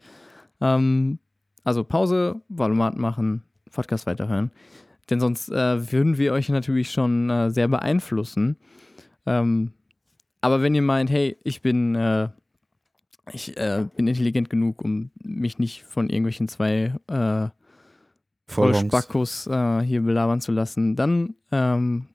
Ähm, also Pause, Wahlomat machen, Podcast weiterhören. Denn sonst äh, würden wir euch natürlich schon äh, sehr beeinflussen. Ähm, aber wenn ihr meint, hey, ich bin, äh, ich äh, bin intelligent genug, um mich nicht von irgendwelchen zwei äh, Vollspackos äh, hier belabern zu lassen, dann ähm,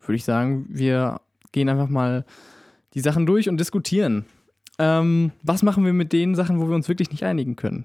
würde ich sagen, wir gehen einfach mal die Sachen durch und diskutieren. Ähm, was machen wir mit den Sachen, wo wir uns wirklich nicht einigen können?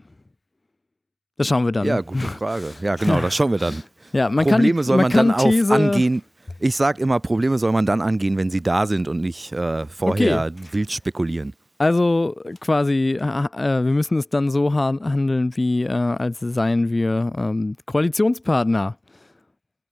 Das schauen wir dann. Ja, gute Frage. Ja, genau, das schauen wir dann. Ja, man Probleme kann, soll man, kann dann auch angehen. Ich sag immer, Probleme soll man dann angehen, wenn sie da sind und nicht äh, vorher wild spekulieren. Also quasi, äh, wir müssen es dann so ha- handeln, wie äh, als seien wir ähm, Koalitionspartner.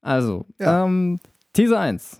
Also, Ja. ähm, These 1.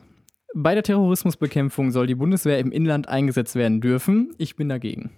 Bei der Terrorismusbekämpfung soll die Bundeswehr im Inland eingesetzt werden dürfen. Ich bin dagegen.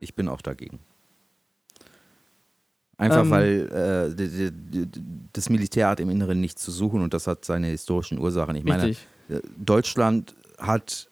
Ich bin auch dagegen. Einfach Ähm. weil äh, das Militär hat im Inneren nichts zu suchen und das hat seine historischen Ursachen. Ich meine, Richtig. äh, Deutschland hat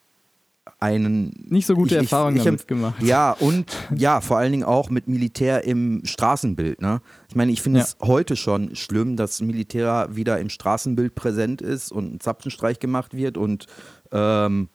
einen Nicht so gute ich- ich- Erfahrungen ich damit emp- gemacht. Ja, und ja, vor allen Dingen auch mit Militär im Straßenbild. Ne? Ich meine, ich finde Ja. es heute schon schlimm, dass Militär wieder im Straßenbild präsent ist und ein Zapfenstreich gemacht wird und ähm,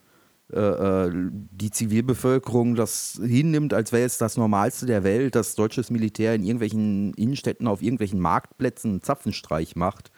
äh, äh, die Zivilbevölkerung das hinnimmt, als wäre es das Normalste der Welt, dass deutsches Militär in irgendwelchen Innenstädten auf irgendwelchen Marktplätzen einen Zapfenstreich macht.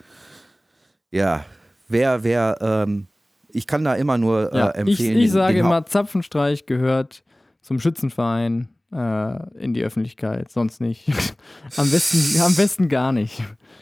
Ja, wer, wer, ähm, ich kann da immer nur äh, Ja, ich, empfehlen. ich den- sage immer, Zapfenstreich gehört zum Schützenverein äh, in die Öffentlichkeit, sonst nicht. am, besten, am besten gar nicht.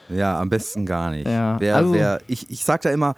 Ja, am besten gar nicht. Ja, wer, also- wer, ich, ich sag da immer,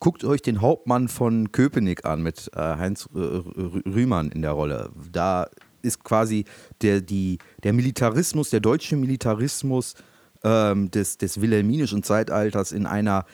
guckt euch den Hauptmann von Köpenick an mit äh, Heinz äh, Rü- Rühmann in der Rolle. Da ist quasi der, die, der Militarismus, der deutsche Militarismus ähm, des, des wilhelminischen Zeitalters in einer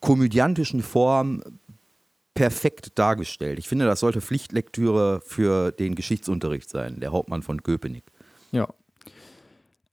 komödiantischen Form perfekt dargestellt. Ich finde, das sollte Pflichtlektüre für den Geschichtsunterricht sein, der Hauptmann von Köpenick. Ja.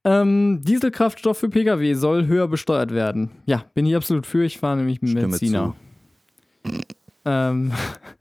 Ähm, Dieselkraftstoff für Pkw soll höher besteuert werden. Ja, bin ich absolut für. Ich fahre nämlich mit Benziner. Ähm,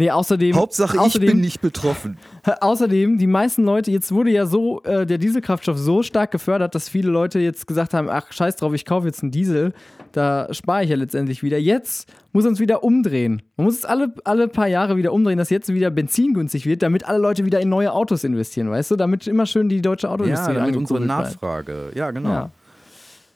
nee, außerdem. Hauptsache, ich außerdem, bin nicht betroffen. Außerdem, die meisten Leute, jetzt wurde ja so äh, der Dieselkraftstoff so stark gefördert, dass viele Leute jetzt gesagt haben: Ach, scheiß drauf, ich kaufe jetzt einen Diesel. Da spare ich ja letztendlich wieder. Jetzt muss man es wieder umdrehen. Man muss es alle, alle paar Jahre wieder umdrehen, dass jetzt wieder Benzin günstig wird, damit alle Leute wieder in neue Autos investieren, weißt du? Damit immer schön die deutsche Ja, Autoindustrie damit unsere angekurbelt bleibt. Nachfrage. Ja, genau. Ja.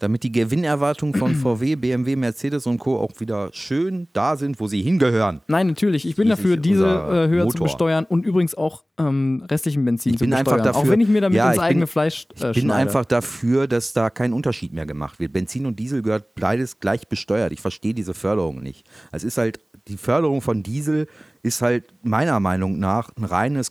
Damit die Gewinnerwartungen von VW, BMW, Mercedes und Co. auch wieder schön da sind, wo sie hingehören. Nein, natürlich. Ich bin Schließlich dafür, Diesel unser äh, höher zu Motor. besteuern und übrigens auch ähm, restlichen Benzin Ich zu bin einfach besteuern. auch dafür- wenn ich mir damit Ja, ins bin- eigene Fleisch äh, Ich bin schneide. einfach dafür, dass da kein Unterschied mehr gemacht wird. Benzin und Diesel gehört beides gleich besteuert. Ich verstehe diese Förderung nicht. Es ist halt, die Förderung von Diesel ist halt meiner Meinung nach ein reines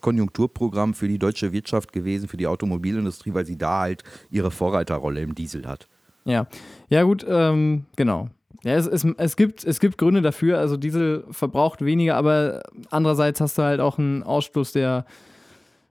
Konjunkturprogramm für die deutsche Wirtschaft gewesen, für die Automobilindustrie, weil sie da halt ihre Vorreiterrolle im Diesel hat. Ja, ja gut, ähm, genau. Ja, es, es, es, gibt, es gibt Gründe dafür. Also Diesel verbraucht weniger, aber andererseits hast du halt auch einen Ausstoß, der,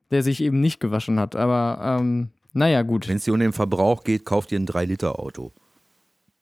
der sich eben nicht gewaschen hat. Aber ähm, naja, gut. Wenn es dir um den Verbrauch geht, kauft ihr ein 3-Liter-Auto.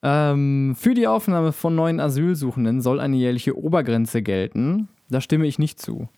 Ähm, für die Aufnahme von neuen Asylsuchenden soll eine jährliche Obergrenze gelten. Da stimme ich nicht zu.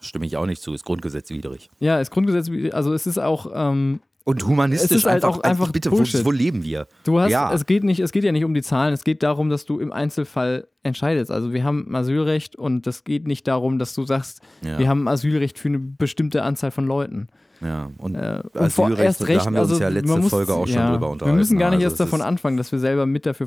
Stimme ich auch nicht zu, ist grundgesetzwidrig. Ja, ist Grundgesetz, also es ist auch, ähm, Und humanistisch Es ist halt einfach, auch einfach bitte, wo, wo leben wir? Du hast, Ja. es geht nicht, es geht ja nicht um die Zahlen, es geht darum, dass du im Einzelfall entscheidest. Also wir haben Asylrecht und es geht nicht darum, dass du sagst, Ja. wir haben Asylrecht für eine bestimmte Anzahl von Leuten. Ja, und Äh, und Asylrecht, da haben wir uns also ja letzte man muss- Folge auch schon ja, drüber unterhalten. Wir müssen gar nicht Also erst davon anfangen, dass wir selber mit dafür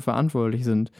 verantwortlich sind.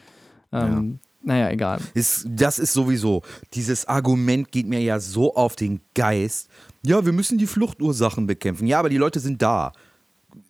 Ähm, Naja, egal. Ist, das ist sowieso, dieses Argument geht mir ja so auf den Geist. Ja, wir müssen die Fluchtursachen bekämpfen. Ja, aber die Leute sind da.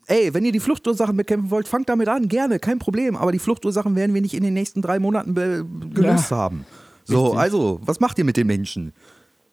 Ey, wenn ihr die Fluchtursachen bekämpfen wollt, fangt damit an, gerne, kein Problem. Aber die Fluchtursachen werden wir nicht in den nächsten drei Monaten gelöst Ja, haben. So, richtig. also, was macht ihr mit den Menschen?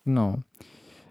Genau.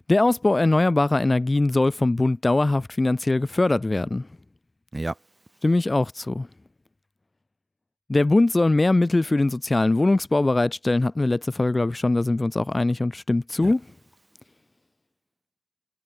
Der Ausbau erneuerbarer Energien soll vom Bund dauerhaft finanziell gefördert werden. Ja, Stimme ich auch zu. Der Bund soll mehr Mittel für den sozialen Wohnungsbau bereitstellen. Hatten wir letzte Folge, glaube ich, schon. Da sind wir uns auch einig und stimmt zu.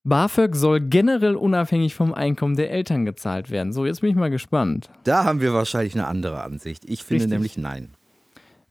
BAföG soll generell unabhängig vom Einkommen der Eltern gezahlt werden. So, jetzt bin ich mal gespannt. Da haben wir wahrscheinlich eine andere Ansicht. Ich finde Richtig. nämlich nein.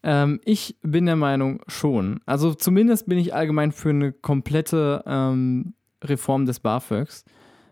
Ähm, ich bin der Meinung schon. Also zumindest bin ich allgemein für eine komplette ähm, Reform des BAföGs.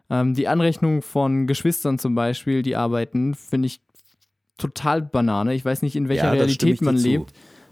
Ähm, die Anrechnung von Geschwistern zum Beispiel, die arbeiten, finde ich total Banane. Ich weiß nicht, in welcher Ja, Realität man dir zu.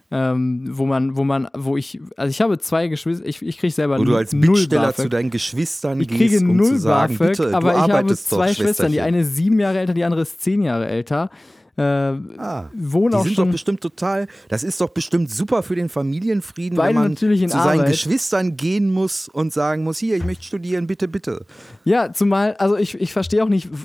Ähm, wo man, wo man, wo ich, also ich habe zwei Geschwister, ich, ich kriege selber Wo du als null Bittsteller BAföG. zu deinen Geschwistern Ich gehst, kriege um null zu sagen, BAföG, bitte, aber du ich habe zwei Schwestern. Die eine ist sieben Jahre älter, die andere ist zehn Jahre älter. Äh, Ah, wohnen die auch sind schon. doch bestimmt total, das ist doch bestimmt super für den Familienfrieden, Beide wenn man natürlich in zu seinen Arbeit. Geschwistern gehen muss und sagen muss, hier, ich möchte studieren, bitte, bitte. Ja, zumal, also ich, ich verstehe auch nicht,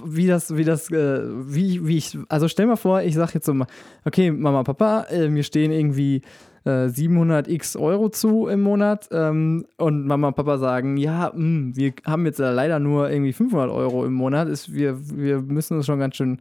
wie das, wie das, äh, wie, wie ich, also stell mal vor, ich sag jetzt so mal, okay, Mama, Papa, äh, mir stehen irgendwie äh, 700 x Euro zu im Monat ähm, und Mama und Papa sagen, ja, mh, wir haben jetzt äh, leider nur irgendwie 500 Euro im Monat, ist, wir, wir müssen uns schon ganz schön,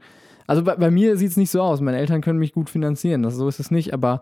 also bei, bei mir sieht es nicht so aus, meine Eltern können mich gut finanzieren, das, so ist es nicht, aber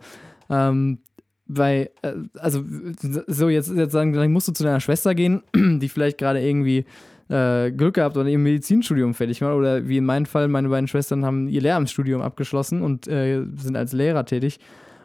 ähm, bei, äh, also so jetzt, jetzt sagen, dann musst du zu deiner Schwester gehen, die vielleicht gerade irgendwie äh, Glück gehabt oder ihr Medizinstudium fertig war. Oder wie in meinem Fall, meine beiden Schwestern haben ihr Lehramtsstudium abgeschlossen und äh, sind als Lehrer tätig.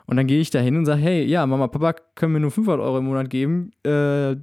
Und dann gehe ich da hin und sage, hey, ja, Mama, Papa können mir nur 500 Euro im Monat geben. Äh,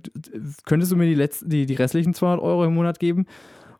könntest du mir die, letzten, die, die restlichen 200 Euro im Monat geben?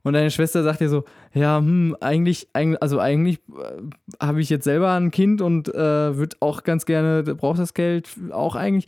Und deine Schwester sagt dir so, ja, hm, eigentlich, also eigentlich äh, habe ich jetzt selber ein Kind und äh, würde auch ganz gerne, braucht das Geld auch eigentlich.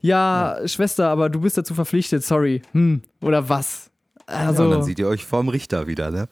Ja, Schwester, aber du bist dazu verpflichtet, sorry. Hm, oder was? Also, ja, dann seht ihr euch vorm Richter wieder, ne?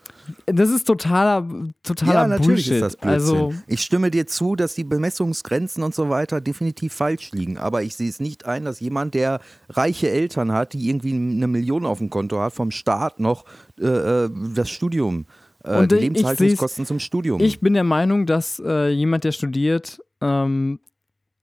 das ist totaler, totaler ja, natürlich Bullshit. ist das Blödsinn. also, ich stimme dir zu, dass die Bemessungsgrenzen und so weiter definitiv falsch liegen. Aber ich sehe es nicht ein, dass jemand, der reiche Eltern hat, die irgendwie eine Million auf dem Konto hat, vom Staat noch äh, äh, das Studium, äh, Und die Lebenshaltungskosten zum Studium. ich bin der Meinung, dass äh, jemand, der studiert, ähm,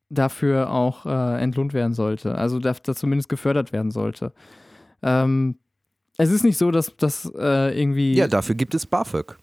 dafür auch äh, entlohnt werden sollte. Also dass das zumindest gefördert werden sollte. Ähm, es ist nicht so, dass das äh, irgendwie. ja, dafür gibt es BAföG.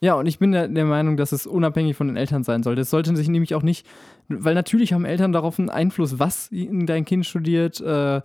Ja, und ich bin der, der Meinung, dass es unabhängig von den Eltern sein sollte. Es sollte sich nämlich auch nicht, weil natürlich haben Eltern darauf einen Einfluss, was dein Kind studiert, äh,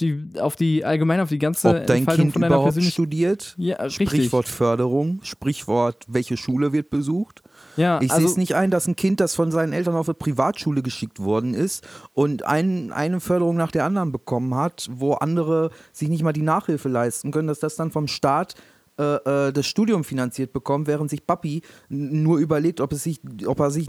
die, auf die, allgemein auf die ganze Ob dein Entfaltung Kind von deiner überhaupt studiert, Ja, richtig. Sprichwort Förderung, Sprichwort, welche Schule wird besucht. Ja, Ich also, sehe es nicht ein, dass ein Kind, das von seinen Eltern auf eine Privatschule geschickt worden ist und ein, eine Förderung nach der anderen bekommen hat, wo andere sich nicht mal die Nachhilfe leisten können, dass das dann vom Staat äh, äh, das Studium finanziert bekommt, während sich Papi nur überlegt, ob, es sich, ob er sich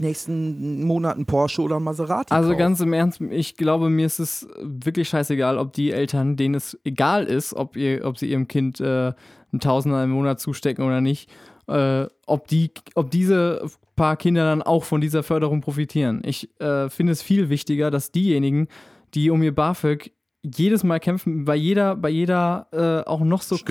nächsten Monat einen Porsche oder einen Maserati Also kauft. ganz im Ernst, ich glaube, mir ist es wirklich scheißegal, ob die Eltern, denen es egal ist, ob, ihr, ob sie ihrem Kind äh, einen Tausender im Monat zustecken oder nicht, äh, ob, die, ob diese paar Kinder dann auch von dieser Förderung profitieren. Ich äh, finde es viel wichtiger, dass diejenigen, die um ihr BAföG jedes Mal kämpfen, bei jeder, bei jeder äh, auch noch so Stimme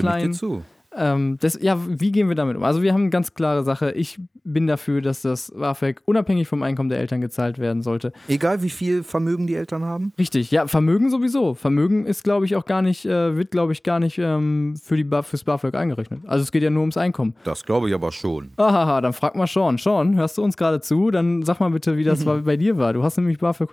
kleinen zu. Ähm, das, ja, wie gehen wir damit um? Also wir haben eine ganz klare Sache. Ich bin dafür, dass das BAföG unabhängig vom Einkommen der Eltern gezahlt werden sollte. Egal wie viel Vermögen die Eltern haben. Richtig, ja, Vermögen sowieso. Vermögen ist, glaube ich, auch gar nicht, äh, wird, glaube ich, gar nicht ähm, für die fürs BAföG eingerechnet. Also es geht ja nur ums Einkommen. Das glaube ich aber schon. Ahaha, dann frag mal Sean. Sean, hörst du uns gerade zu? Dann sag mal bitte, wie Mhm. das war, bei dir war. Du hast nämlich BAföG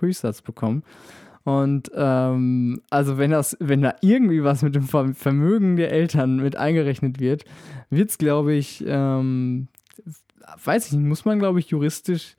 Höchstsatz bekommen. Und ähm, also wenn das, wenn da irgendwie was mit dem Ver- Vermögen der Eltern mit eingerechnet wird, wird es, glaube ich, ähm, weiß ich nicht, muss man, glaube ich, juristisch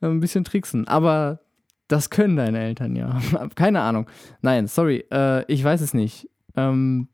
äh, ein bisschen tricksen. Aber das können deine Eltern ja. Keine Ahnung. Nein, sorry, äh, ich weiß es nicht. Ähm,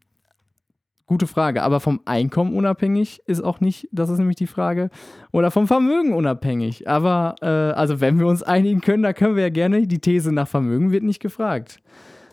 gute Frage. Aber vom Einkommen unabhängig ist auch nicht, das ist nämlich die Frage. Oder vom Vermögen unabhängig. Aber, äh, also wenn wir uns einigen können, da können wir ja gerne, die These nach Vermögen wird nicht gefragt.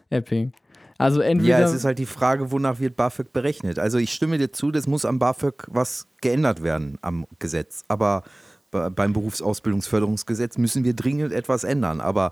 Epping. Also entweder. Ja, es ist halt die Frage, wonach wird BAföG berechnet. Also ich stimme dir zu, das muss am BAföG was geändert werden am Gesetz. Aber be- beim Berufsausbildungsförderungsgesetz müssen wir dringend etwas ändern. Aber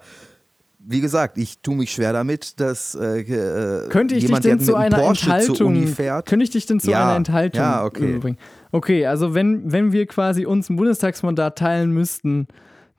wie gesagt, ich tue mich schwer damit, dass äh, äh, Könnte ich jemand, dich denn zu einer Porsche Enthaltung Könnte ich dich denn zu Ja, einer Enthaltung ja, okay. äh, bringen? Okay, also wenn, wenn wir quasi uns ein Bundestagsmandat teilen müssten,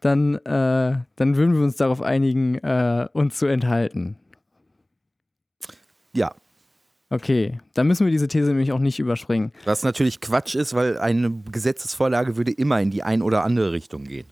dann, äh, dann würden wir uns darauf einigen, äh, uns zu enthalten. ja, Okay, dann müssen wir diese These nämlich auch nicht überspringen. was natürlich Quatsch ist, weil eine Gesetzesvorlage würde immer in die ein oder andere Richtung gehen.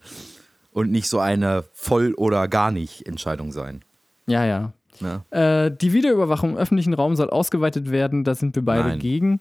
Und nicht so eine voll oder gar nicht Entscheidung sein. Ja, ja. Ne? Äh, die Videoüberwachung im öffentlichen Raum soll ausgeweitet werden, da sind wir beide Nein. gegen.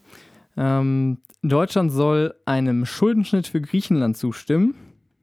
Ähm, Deutschland soll einem Schuldenschnitt für Griechenland zustimmen.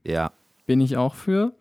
Ja. Bin ich auch für.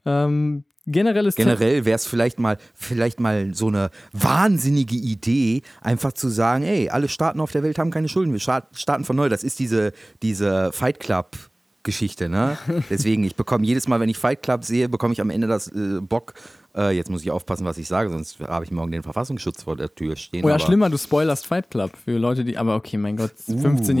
Ähm, generelles Te- Generell wäre es vielleicht mal, vielleicht mal so eine wahnsinnige Idee, einfach zu sagen, ey, alle Staaten auf der Welt haben keine Schulden, wir sta- starten von neu. Das ist diese, diese Fight Club. Geschichte, ne? Deswegen, ich bekomme jedes Mal, wenn ich Fight Club sehe, bekomme ich am Ende das äh, Bock. Äh, jetzt muss ich aufpassen, was ich sage, sonst habe ich morgen den Verfassungsschutz vor der Tür stehen. Oder schlimmer, du spoilerst Fight Club für Leute, die. Aber okay, mein Gott, 15 Uh,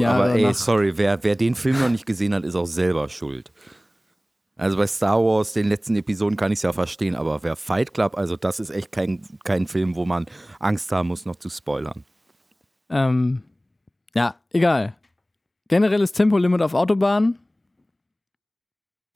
Jahre Aber ey, sorry, wer, wer den Film noch nicht gesehen hat, ist auch selber schuld. Also bei Star Wars, den letzten Episoden kann ich es ja verstehen, aber wer Fight Club, also das ist echt kein, kein Film, wo man Angst haben muss, noch zu spoilern. Ähm, ja, egal. Generelles Tempolimit auf Autobahnen.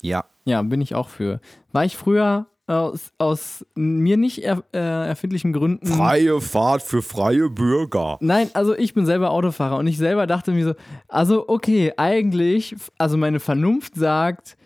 Ja, Ja, bin ich auch für. War ich früher aus, aus mir nicht er, äh, erfindlichen Gründen. freie Fahrt für freie Bürger. Nein, also ich bin selber Autofahrer und ich selber dachte mir so, also okay, eigentlich, also meine Vernunft sagt,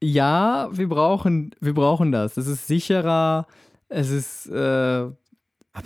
ja, wir brauchen, wir brauchen das. Es ist sicherer, es ist äh, Aber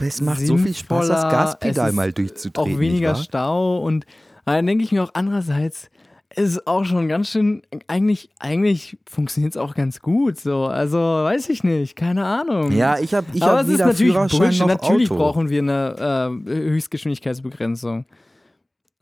es macht so viel Spaß, das Gaspedal mal durchzutreten. auch weniger? Stau und dann denke ich mir auch andererseits, ist auch schon ganz schön, eigentlich, eigentlich funktioniert es auch ganz gut so. Also weiß ich nicht, keine Ahnung. Ja, ich habe ich Aber hab es ist natürlich Führerschein Bullshit. Natürlich Auto. brauchen wir eine äh, Höchstgeschwindigkeitsbegrenzung.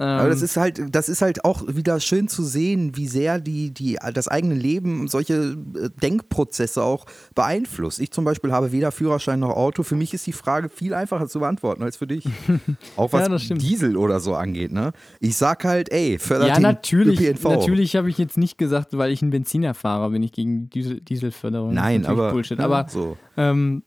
Ähm, Aber das ist halt, das ist halt auch wieder schön zu sehen, wie sehr die, die, das eigene Leben solche äh, Denkprozesse auch beeinflusst. Ich zum Beispiel habe weder Führerschein noch Auto. Für mich ist die Frage viel einfacher zu beantworten als für dich. Auch was Ja. Diesel oder so angeht, ne? Ich sag halt, ey, fördert ja, den natürlich. ÖPNV. Natürlich habe ich jetzt nicht gesagt, weil ich einen Benziner fahre, bin ich gegen Diesel Dieselförderung. Nein, aber, Bullshit. ne, Aber so. ähm,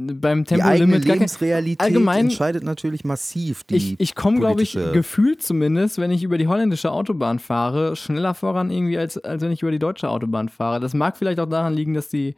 beim die Tempolimit kein, Lebensrealität allgemein- entscheidet natürlich massiv die Ich, ich komme, glaube ich, gefühlt zumindest, wenn ich über die holländische Autobahn fahre, schneller voran irgendwie, als, als wenn ich über die deutsche Autobahn fahre. Das mag vielleicht auch daran liegen, dass die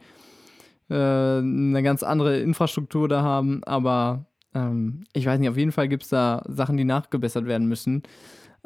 äh, eine ganz andere Infrastruktur da haben, aber ähm, ich weiß nicht, auf jeden Fall gibt es da Sachen, die nachgebessert werden müssen.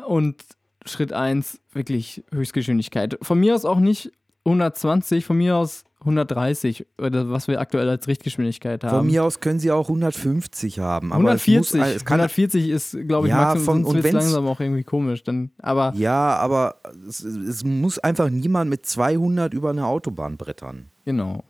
Und Schritt 1, wirklich Höchstgeschwindigkeit. Von mir aus auch nicht 120, von mir aus 130, oder was wir aktuell als Richtgeschwindigkeit haben. Von mir aus können sie auch 150 haben. Aber es 140, muss, es kann 140 ist, glaube ich, Ja, Maximum, von- und wenn's- langsam auch irgendwie komisch. Dann, aber Ja, aber es, es muss einfach niemand mit 200 über eine Autobahn brettern. genau.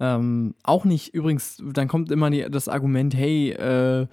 Ähm, auch nicht, übrigens, dann kommt immer die, das Argument, hey, äh,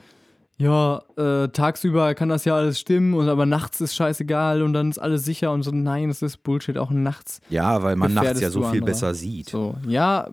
ja, äh, tagsüber kann das ja alles stimmen, und aber nachts ist scheißegal und dann ist alles sicher und so, nein, das ist Bullshit, auch nachts. Ja, weil man nachts ja so viel andere. besser sieht. So, ja,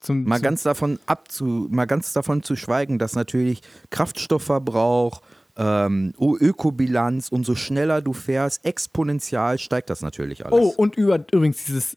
zum, Mal zum, ganz davon abzu, mal ganz davon zu schweigen, dass natürlich Kraftstoffverbrauch, ähm, Ökobilanz, umso schneller du fährst, exponentiell steigt das natürlich alles. Oh, und über, übrigens dieses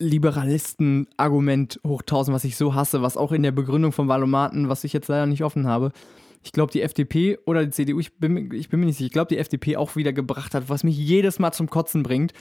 Liberalisten-Argument hoch 1000, was ich so hasse, was auch in der Begründung von Valomaten, was ich jetzt leider nicht offen habe, ich glaube, die FDP oder die CDU, ich bin, mir- ich bin mir nicht sicher, ich glaube, die FDP auch wieder gebracht hat, was mich jedes Mal zum Kotzen bringt.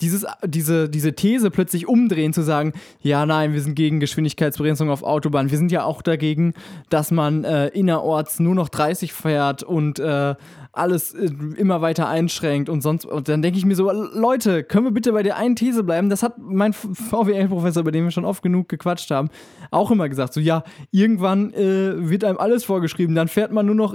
Dieses, diese, diese These plötzlich umdrehen, zu sagen, ja, nein, wir sind gegen Geschwindigkeitsbegrenzung auf Autobahn. Wir sind ja auch dagegen, dass man äh, innerorts nur noch 30 fährt und äh, alles äh, immer weiter einschränkt und sonst. Und dann denke ich mir so, Leute, können wir bitte bei der einen These bleiben? Das hat mein VWL-Professor, bei dem wir schon oft genug gequatscht haben, auch immer gesagt. So, ja, irgendwann äh, wird einem alles vorgeschrieben. Dann fährt man nur noch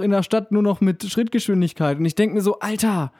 in der Stadt nur noch mit Schrittgeschwindigkeit. Und ich denke mir so, Alter.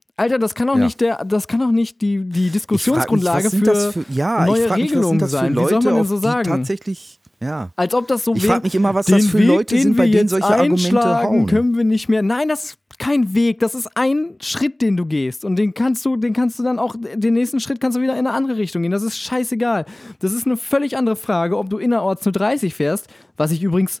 Alter, das kann auch Ja. nicht der, das kann auch nicht die, die mich, Diskussionsgrundlage sind für, für ja, neue mich, Regelungen sein. Wie Leute, soll man denn so sagen? tatsächlich, ja. Als ob das so Ich wäre. frag mich immer, was das für Weg, Leute den sind, bei denen jetzt solche Argumente einschlagen, hauen. können wir nicht mehr. Nein, das ist kein Weg. Das ist ein Schritt, den du gehst. Und den kannst du, den kannst du dann auch, den nächsten Schritt kannst du wieder in eine andere Richtung gehen. Das ist scheißegal. Das ist eine völlig andere Frage, ob du innerorts nur 30 fährst, was ich übrigens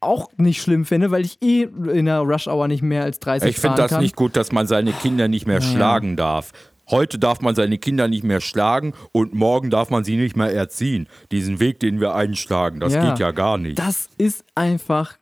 auch nicht schlimm finde, weil ich eh in der Rush Hour nicht mehr als 30 Ich finde fahren das kann. nicht gut, dass man seine Kinder nicht mehr schlagen darf. Heute darf man seine Kinder nicht mehr schlagen und morgen darf man sie nicht mehr erziehen. Diesen Weg, den wir einschlagen, das Ja. geht ja gar nicht. Das ist einfach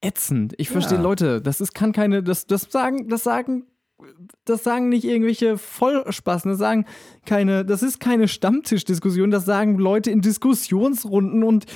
ätzend. Ich verstehe Ja. Leute, das ist kann keine, das, das sagen, das sagen, das sagen nicht irgendwelche Vollspassen, das sagen keine, das ist keine Stammtischdiskussion, das sagen Leute in Diskussionsrunden und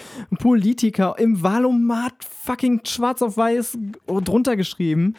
Politiker im Valomat fucking schwarz auf weiß drunter geschrieben.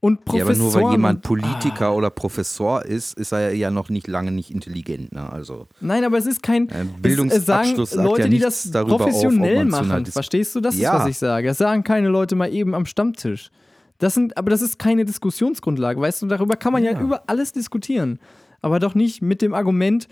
Und Ja, Professoren. aber nur weil jemand Politiker oder Professor ist, ist er ja noch nicht lange nicht intelligent. Ne? Also Nein, aber es ist kein. Ein es, Bildungsabschluss es sagen Leute, ja die das auf, professionell einer machen. Verstehst du? Das ist, Ja. was ich sage. Das sagen keine Leute mal eben am Stammtisch. Das sind, aber das ist keine Diskussionsgrundlage. Weißt du, darüber kann man ja, Ja. über alles diskutieren. Aber doch nicht mit dem Argument,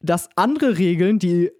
dass andere Regeln, die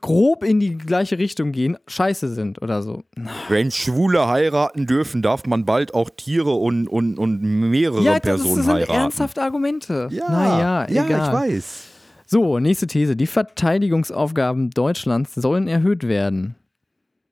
grob in die gleiche Richtung gehen, scheiße sind oder so. Wenn Schwule heiraten dürfen, darf man bald auch Tiere und, und, und mehrere ja, das Personen sind heiraten. ernsthafte Argumente. naja, ja, egal. ich weiß. So, nächste These. Die Verteidigungsaufgaben Deutschlands sollen erhöht werden.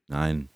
Nein.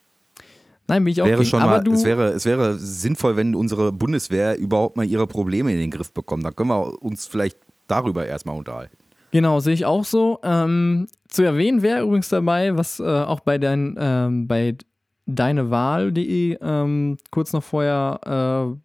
Nein, bin ich auch Wäre gegen. schon aber mal, du, es, wäre, es wäre sinnvoll, wenn unsere Bundeswehr überhaupt mal ihre Probleme in den Griff bekommt. Dann können wir uns vielleicht darüber erstmal unterhalten. Genau, sehe ich auch so. Ähm, zu erwähnen wäre übrigens dabei, was äh, auch bei, dein, ähm, bei deinewahl.de ähm, kurz noch vorher, äh,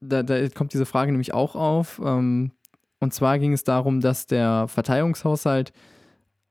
da, da kommt diese Frage nämlich auch auf. Ähm, und zwar ging es darum, dass der Verteidigungshaushalt,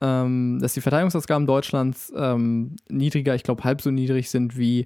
ähm, dass die Verteidigungsausgaben Deutschlands ähm, niedriger, ich glaube halb so niedrig sind wie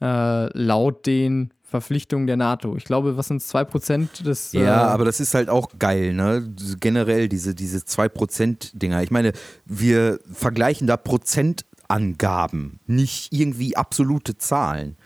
äh, laut den Verpflichtungen der NATO. Ich glaube, was sind 2% des. Ja, äh, aber das ist halt auch geil, ne? Generell diese, diese 2%-Dinger. Ich meine, wir vergleichen da Prozentangaben, nicht irgendwie absolute Zahlen.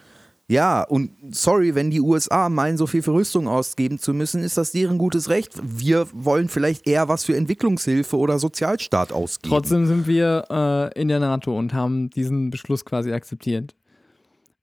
Ja, und sorry, wenn die USA meinen, so viel für Rüstung ausgeben zu müssen, ist das deren gutes Recht. Wir wollen vielleicht eher was für Entwicklungshilfe oder Sozialstaat ausgeben. Trotzdem sind wir äh, in der NATO und haben diesen Beschluss quasi akzeptiert.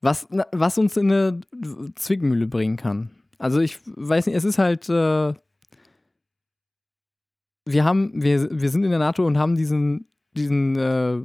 Was, was uns in eine Zwickmühle bringen kann. Also ich weiß nicht, es ist halt, äh, wir haben, wir, wir sind in der NATO und haben diesen, diesen, äh,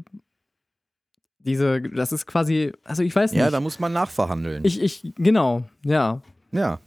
diese, das ist quasi, also ich weiß nicht. ja, da muss man nachverhandeln. ich, ich, genau, ja. ja.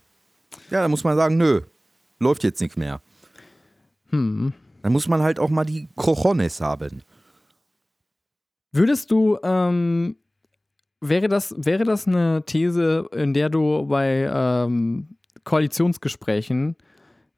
Ja, da muss man sagen, nö, läuft jetzt nicht mehr. Hm. Da muss man halt auch mal die Cojones haben. Würdest du, ähm, wäre das, wäre das eine These, in der du bei ähm, Koalitionsgesprächen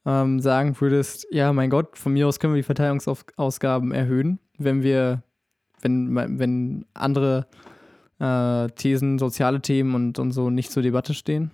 ähm, sagen würdest, ja, mein Gott, von mir aus können wir die Verteidigungsausgaben erhöhen, wenn wir, wenn, wenn andere äh, Thesen, soziale Themen und, und so nicht zur Debatte stehen?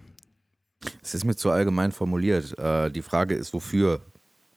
Es ist mir zu allgemein formuliert. Äh, die Frage ist, wofür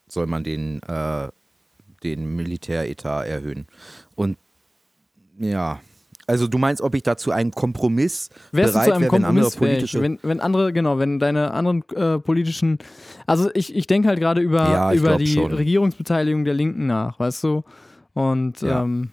soll man den, äh, den Militäretat erhöhen? Und ja, also du meinst, ob ich dazu einen Kompromiss Wärst du bereit zu einem wäre, wenn andere politische Wenn, wenn andere, genau, wenn deine anderen äh, politischen, also ich, ich denke halt gerade über, Ja, über die schon. Regierungsbeteiligung der Linken nach, weißt du? Und Ja. ähm,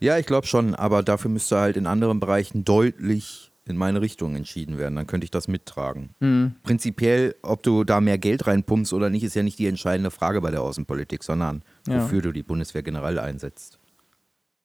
Ja, ich glaube schon, aber dafür müsste halt in anderen Bereichen deutlich in meine Richtung entschieden werden. Dann könnte ich das mittragen. mh, Prinzipiell, ob du da mehr Geld reinpumpst oder nicht, ist ja nicht die entscheidende Frage bei der Außenpolitik, sondern Ja. wofür du die Bundeswehr generell einsetzt.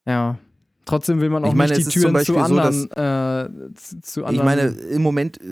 ja. Trotzdem will man auch Ich meine, nicht die Türen zu Beispiel so, anderen, äh, zu, zu anderen. Ich meine, im Moment, äh,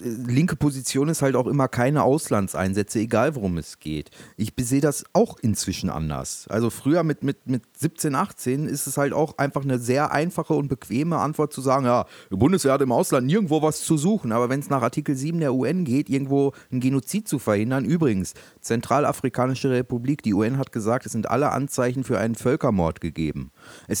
linke Position ist halt auch immer keine Auslandseinsätze, egal worum es geht. Ich sehe das auch inzwischen anders. Also früher mit, mit, mit 17, 18 ist es halt auch einfach eine sehr einfache und bequeme Antwort zu sagen, ja, die Bundeswehr hat im Ausland nirgendwo was zu suchen. Aber wenn es nach Artikel 7 der UN geht, irgendwo ein Genozid zu verhindern, übrigens, Zentralafrikanische Republik, die UN hat gesagt, es sind alle Anzeichen für einen Völkermord gegeben. Es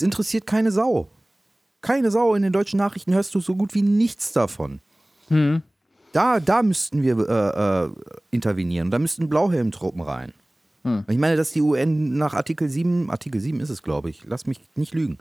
interessiert keine Sau. Keine Sau. In den deutschen Nachrichten hörst du so gut wie nichts davon. Hm. Da, da müssten wir äh, äh, intervenieren. Da müssten Blauhelmtruppen rein. Hm. Ich meine, dass die UN nach Artikel 7, Artikel 7 ist es, glaube ich, lass mich nicht lügen.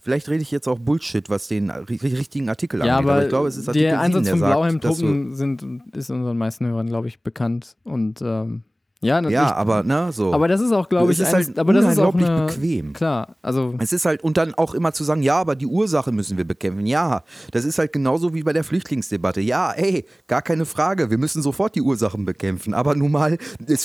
Vielleicht rede ich jetzt auch Bullshit, was den ri- richtigen Artikel ja, angeht. aber, ich glaube, es ist Artikel der 7, Einsatz von Blauhelmtruppen sind, ist unseren meisten Hörern, glaube ich, bekannt. Und ähm, ja, natürlich. ja, aber ne, so. aber das ist auch, glaube ich, ist eins, halt aber das ist auch eine, bequem. Klar, also Es ist halt, und dann auch immer zu sagen, ja, aber die Ursache müssen wir bekämpfen. Ja, das ist halt genauso wie bei der Flüchtlingsdebatte. Ja, ey, gar keine Frage, wir müssen sofort die Ursachen bekämpfen. Aber nun mal, es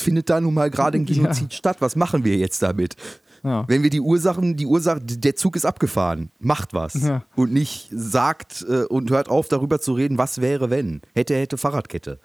findet da nun mal gerade ein Ja. Genozid statt. Was machen wir jetzt damit? ja. Wenn wir die Ursachen, die Ursache, der Zug ist abgefahren, macht was. Ja. Und nicht sagt äh, und hört auf, darüber zu reden, was wäre, wenn. Hätte, hätte Fahrradkette.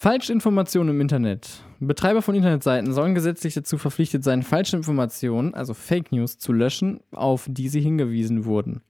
Falschinformationen im Internet. Betreiber von Internetseiten sollen gesetzlich dazu verpflichtet sein, falsche Informationen, also Fake News, zu löschen, auf die sie hingewiesen wurden.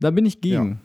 Da bin ich gegen.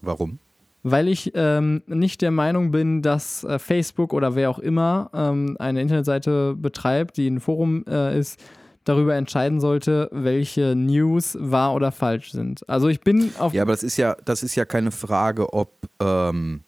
Warum? Weil ich ähm, nicht der Meinung bin, dass äh, Facebook oder wer auch immer ähm, eine Internetseite betreibt, die ein Forum äh, ist, darüber entscheiden sollte, welche News wahr oder falsch sind. Also ich bin auf. Ja, aber das ist ja, das ist ja keine Frage, ob ähm,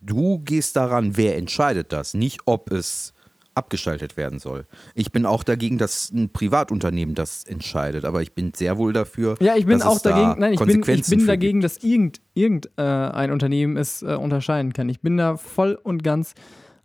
du gehst daran, wer entscheidet das, nicht ob es abgeschaltet werden soll. Ich bin auch dagegen, dass ein Privatunternehmen das entscheidet, aber ich bin sehr wohl dafür. Ja, ich bin dass auch es da dagegen. Nein, ich bin, ich bin dagegen, dass irgend, irgendein äh, ein Unternehmen es äh, unterscheiden kann. Ich bin da voll und ganz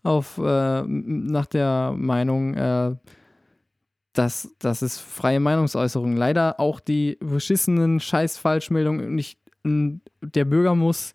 auf äh, nach der Meinung, äh, dass das ist freie Meinungsäußerung. Leider auch die beschissenen Scheiß-Falschmeldungen. Der Bürger muss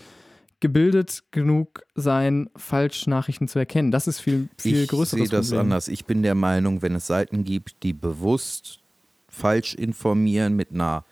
gebildet genug sein, Falschnachrichten zu erkennen. Das ist viel viel ich größeres sehe das anders. Ich bin der Meinung, wenn es Seiten gibt, die bewusst falsch informieren mit einer,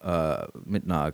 äh, mit einer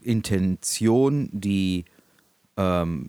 Intention, die ähm,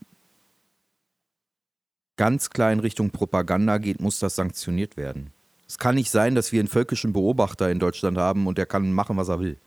ganz klar in Richtung Propaganda geht, muss das sanktioniert werden. Es kann nicht sein, dass wir einen völkischen Beobachter in Deutschland haben und der kann machen, was er will.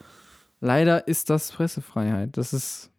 Leider ist das Pressefreiheit. Das ist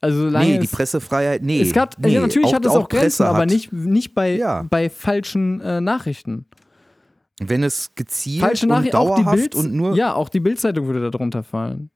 also nee, die es- Pressefreiheit, nee. Es gab, nee, ja, natürlich hat es auch Grenzen, Presse aber nicht, nicht bei, Ja. bei falschen äh, Nachrichten. Wenn es gezielt Falsche und Nachrichten, auch die dauerhaft Bild, und nur ja, auch die Bildzeitung würde darunter fallen.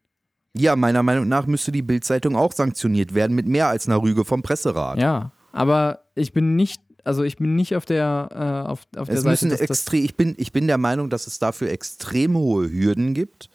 Ja, meiner Meinung nach müsste die Bildzeitung auch sanktioniert werden mit mehr als einer Rüge vom Presserat. Ja, aber ich bin nicht, also ich bin nicht auf der, äh, auf, auf der Es Seite, müssen dass das, extre ich, bin, ich bin der Meinung, dass es dafür extrem hohe Hürden gibt,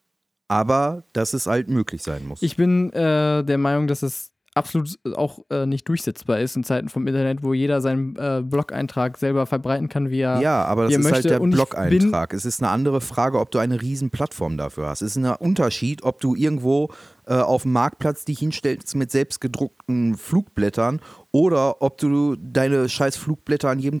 aber dass es halt möglich sein muss. ich bin äh, der Meinung, dass es absolut auch äh, nicht durchsetzbar ist in Zeiten vom Internet, wo jeder seinen äh, Blog-Eintrag selber verbreiten kann, wie er ja, aber das ist halt möchte. der Und ich Blog-Eintrag. Es ist eine andere Frage, ob du eine riesen Plattform dafür hast. Es ist ein Unterschied, ob du irgendwo äh, auf dem Marktplatz dich hinstellst mit selbstgedruckten Flugblättern oder ob du deine scheiß Flugblätter an jedem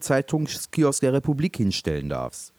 Zeitungskiosk der Republik hinstellen darfst.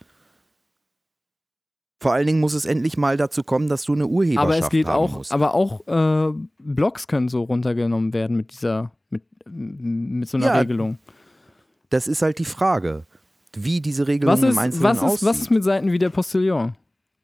Vor allen Dingen muss es endlich mal dazu kommen, dass du eine Urheberschaft Aber es geht haben auch, musst. aber auch äh, Blogs können so runtergenommen werden mit dieser, mit, mit so einer Ja, Regelung. Das ist halt die Frage, wie diese Regelung Was ist, im Einzelnen was, ist, aussieht. was ist mit Seiten wie der Postillon?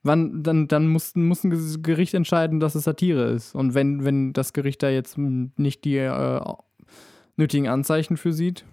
Wann, dann, dann muss, muss ein Gericht entscheiden, dass es Satire ist. Und wenn, wenn das Gericht da jetzt nicht die äh, nötigen Anzeichen für sieht,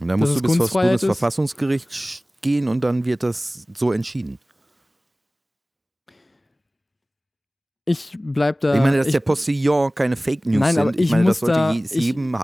Und dann musst du bis vor das ist? Bundesverfassungsgericht gehen und dann wird das so entschieden. Ich bleib da. ich meine, dass ich, der Postillon keine Fake News Nein, sind. aber ich meine, das muss sollte da- je- ich- jedem.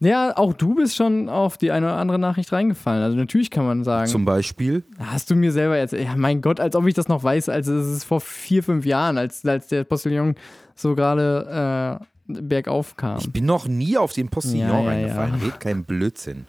ja, auch du bist schon auf die eine oder andere Nachricht reingefallen. Also natürlich kann man sagen. Zum Beispiel. Hast du mir selber jetzt, ja mein Gott, als ob ich das noch weiß, als es ist vor vier, fünf Jahren, als, als der Postillon so gerade äh, bergauf kam. Ich bin noch nie auf den Postillon Ja, ja, reingefallen. ja. Red kein Blödsinn.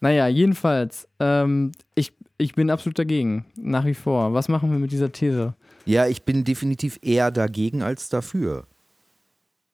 Naja, jedenfalls, ähm, ich, ich bin absolut dagegen, nach wie vor. Was machen wir mit dieser These? Ja, ich bin definitiv eher dagegen als dafür.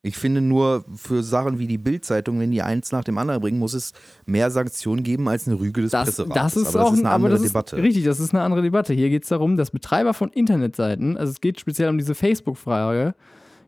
Ich finde nur für Sachen wie die Bildzeitung, wenn die eins nach dem anderen bringen, muss es mehr Sanktionen geben als eine Rüge des Das, Presserates. das ist aber auch das ist eine andere Debatte. Richtig, das ist eine andere Debatte. Hier geht es darum, dass Betreiber von Internetseiten, also es geht speziell um diese Facebook-Frage,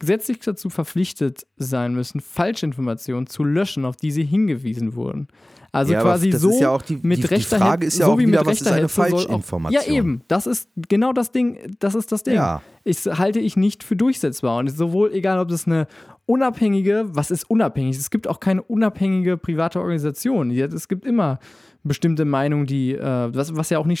gesetzlich dazu verpflichtet sein müssen, Falschinformationen zu löschen, auf die sie hingewiesen wurden. Also Ja, quasi das so ist ja auch die- mit die- die rechter Frage Hetze- ist ja so auch wie wieder, mit was ist rechter eine auch- Falschinformation? Ja, eben. Das ist genau das Ding. Das ist das Ding. Ja. Ich halte ich nicht für durchsetzbar. Und sowohl, egal ob das eine unabhängige, was ist unabhängig? Es gibt auch keine unabhängige private Organisation. Die- Es gibt immer bestimmte Meinungen, die, äh, was, was ja auch nicht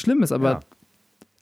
schlimm ist, aber Ja.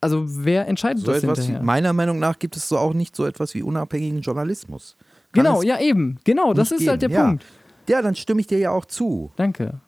also wer entscheidet So das etwas, wie- hinterher? meiner Meinung nach gibt es so auch nicht so etwas wie unabhängigen Journalismus. Kann Genau, ja eben. Genau, das ist halt der geben. Punkt. Ja, dann stimme ich dir ja auch zu. Danke.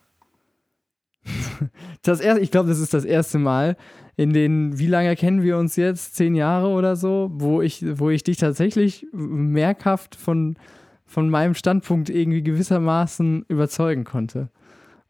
Das erste, ich glaube, das ist das erste Mal in den, wie lange kennen wir uns jetzt? Zehn Jahre oder so, wo ich, wo ich dich tatsächlich merkhaft von, von meinem Standpunkt irgendwie gewissermaßen überzeugen konnte.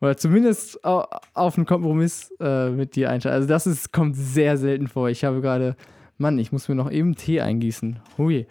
Oder zumindest au- auf einen Kompromiss äh, mit dir einsteigen. Also das ist, kommt sehr selten vor. Ich habe gerade, Mann, ich muss mir noch eben Tee eingießen. Hui.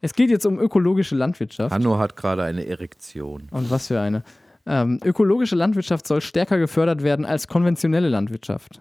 Es geht jetzt um ökologische Landwirtschaft. Hanno hat gerade eine Erektion. Und was für eine. Ähm, ökologische Landwirtschaft soll stärker gefördert werden als konventionelle Landwirtschaft.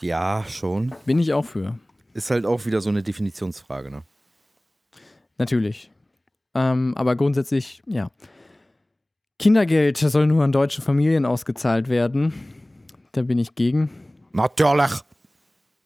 Ja, schon. Bin ich auch für. Ist halt auch wieder so eine Definitionsfrage, ne? Natürlich. Ähm, aber grundsätzlich, ja. Kindergeld soll nur an deutsche Familien ausgezahlt werden. Da bin ich gegen. Natürlich.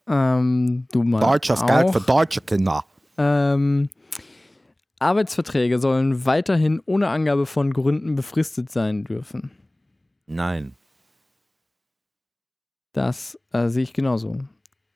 Ähm, du mal. Deutsches auch. Geld für deutsche Kinder. Ähm, Arbeitsverträge sollen weiterhin ohne Angabe von Gründen befristet sein dürfen. Nein. Das äh, sehe ich genauso.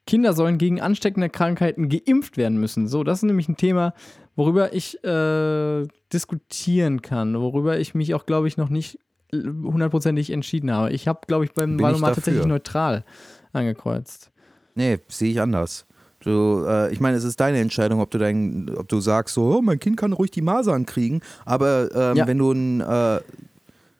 Kinder sollen gegen ansteckende Krankheiten geimpft werden müssen. So, das ist nämlich ein Thema, worüber ich äh, diskutieren kann, worüber ich mich auch, glaube ich, noch nicht hundertprozentig entschieden habe. Ich habe, glaube ich, beim Wahlomat tatsächlich neutral angekreuzt. Nee, sehe ich anders. Du, äh, ich meine, es ist deine Entscheidung, ob du dein, ob du sagst, so, oh, mein Kind kann ruhig die Masern kriegen, aber ähm, Ja. wenn du ein, äh,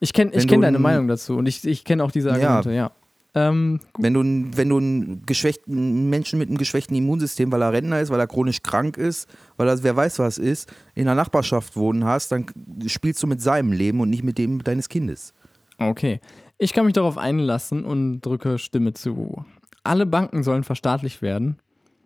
Ich kenne ich kenn deine ein- Meinung dazu und ich, ich kenne auch diese Ja. Argumente, ja. Ähm, wenn du, wenn du einen geschwächten Menschen mit einem geschwächten Immunsystem, weil er Rentner ist, weil er chronisch krank ist, weil er wer weiß was ist, in der Nachbarschaft wohnen hast, dann spielst du mit seinem Leben und nicht mit dem deines Kindes. okay. Ich kann mich darauf einlassen und drücke Stimme zu. Alle Banken sollen verstaatlicht werden.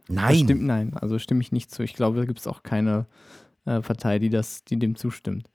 Nein. Stimmt, nein, also stimme ich nicht zu. Ich glaube, da gibt es auch keine äh, Partei, die, das, die dem zustimmt.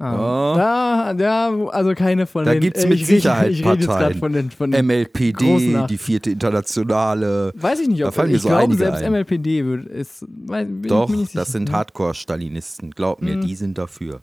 Ähm, Oh. da, da, also keine von Da den. gibt's äh, mit ich rede- Sicherheit Ich rede jetzt gerade Parteien. von den. Von den MLPD, die vierte internationale. weiß ich nicht, Da ob fallen mir ich so glaube, einige selbst ein. MLPD wird, ist. Weiß, ich Doch, das sicher. sind Hardcore-Stalinisten. Glaub mir, Hm. die sind dafür.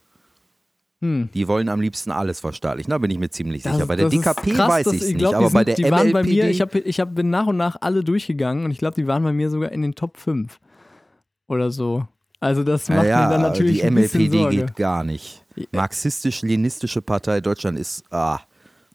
Hm. Die wollen am liebsten alles verstaatlichen. Da bin ich mir ziemlich Das- sicher. Bei der DKP krass, weiß ich es nicht, aber bei der die waren bei MLPD. mir, ich, hab, ich hab, bin nach und nach alle durchgegangen und ich glaube, die waren bei mir sogar in den Top 5 oder so. Also das macht ja, mir dann natürlich die MLPD Sorge. geht gar nicht. Marxistisch-Leninistische Partei Deutschland ist, ah,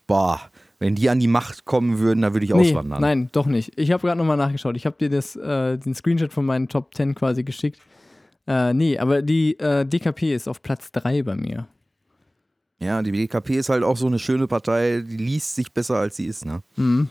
boah, wenn die an die Macht kommen würden, dann würde ich Nee, auswandern. nein, doch nicht. Ich habe gerade nochmal nachgeschaut. Ich habe dir das, äh, den Screenshot von meinen Top 10 quasi geschickt. Äh, nee, aber die äh, DKP ist auf Platz 3 bei mir. Ja, die DKP ist halt auch so eine schöne Partei, die liest sich besser, als sie ist, ne? Mhm.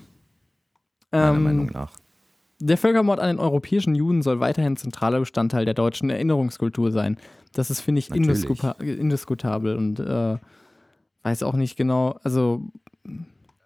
Meiner Ähm, Meinung nach. Der Völkermord an den europäischen Juden soll weiterhin zentraler Bestandteil der deutschen Erinnerungskultur sein. Das ist, finde ich, indiskutabel und äh, weiß auch nicht genau, also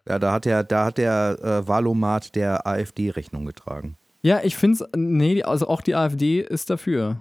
Ja, da hat der, da hat der äh, Wahlomat der AfD Rechnung getragen. ja, ich finde es, nee, also auch die AfD ist dafür.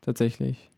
Tatsächlich.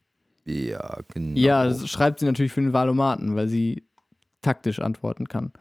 Ja, genau. Ja, das schreibt sie natürlich für den Wahlomaten, weil sie taktisch antworten kann.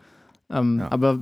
Ähm, Ja. Aber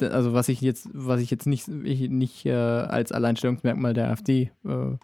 also was ich jetzt, was ich jetzt nicht, ich nicht äh, als Alleinstellungsmerkmal der AfD äh,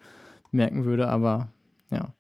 merken würde, aber ja.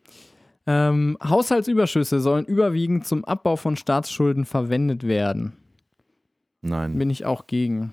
Ähm, Haushaltsüberschüsse sollen überwiegend zum Abbau von Staatsschulden verwendet werden. Nein. Bin ich auch gegen.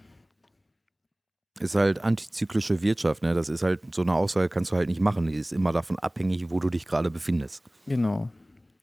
Ist halt antizyklische Wirtschaft, ne? Das ist halt so eine Aussage kannst du halt nicht machen. Die ist immer davon abhängig, wo du dich gerade befindest. Genau.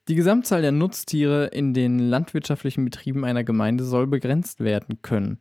Die Gesamtzahl der Nutztiere in den landwirtschaftlichen Betrieben einer Gemeinde soll begrenzt werden können.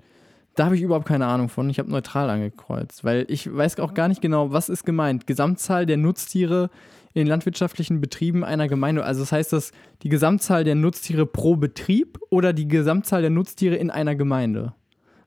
Da habe ich überhaupt keine Ahnung von. Ich habe neutral angekreuzt, weil ich weiß auch gar nicht genau, was ist gemeint. Gesamtzahl der Nutztiere in den landwirtschaftlichen Betrieben einer Gemeinde. Also das heißt das die Gesamtzahl der Nutztiere pro Betrieb oder die Gesamtzahl der Nutztiere in einer Gemeinde?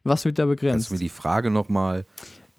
Was wird da Kannst begrenzt? du mir die Frage nochmal.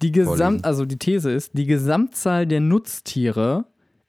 Die? Gesamt, also die These ist, die Gesamtzahl der Nutztiere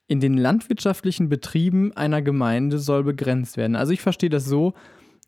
in den landwirtschaftlichen Betrieben einer Gemeinde soll begrenzt werden. Also ich verstehe das so,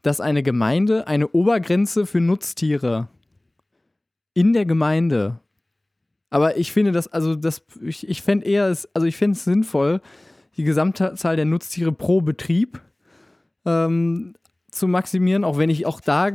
dass eine Gemeinde eine Obergrenze für Nutztiere in der Gemeinde. Aber ich finde das, also das, ich, ich fände eher, es- also ich finde es sinnvoll, die Gesamtzahl der Nutztiere pro Betrieb ähm, zu maximieren, auch wenn ich auch da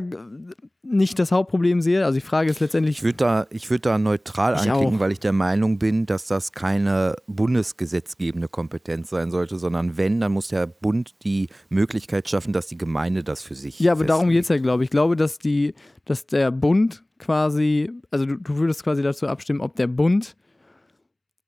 nicht das Hauptproblem sehe. Also die Frage ist letztendlich, Ich würde da, ich würd da neutral anklicken, auch. weil ich der Meinung bin, dass das keine bundesgesetzgebende Kompetenz sein sollte, sondern wenn, dann muss der Bund die Möglichkeit schaffen, dass die Gemeinde das für sich Ja, aber darum festlegt. geht es ja, glaube ich. Ich glaube, dass die, dass der Bund quasi, also du, du würdest quasi dazu abstimmen, ob der Bund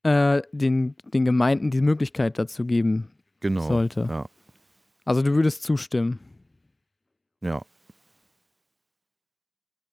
äh, den, den Gemeinden die Möglichkeit dazu geben genau. sollte. Ja. Also du würdest zustimmen. Ja.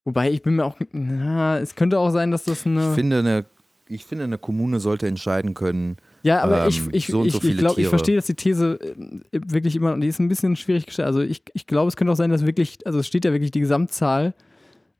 Wobei ich bin mir auch, na, es könnte auch sein, dass das Ich eine. finde, eine, ich finde, eine Kommune sollte entscheiden können, ja, aber ich, ähm, ich, so und ich, so ich glaube, ich verstehe, dass die These äh, wirklich immer, die ist ein bisschen schwierig gestellt. Also ich, ich glaube, es könnte auch sein, dass wirklich, also es steht ja wirklich, die Gesamtzahl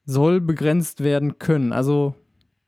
soll begrenzt werden können. Also,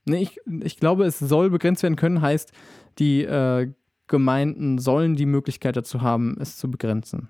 nee, ich, ich glaube, es soll begrenzt werden können, heißt, die äh, Gemeinden sollen die Möglichkeit dazu haben, es zu begrenzen.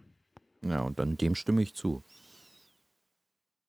ja, und dann dem stimme ich zu.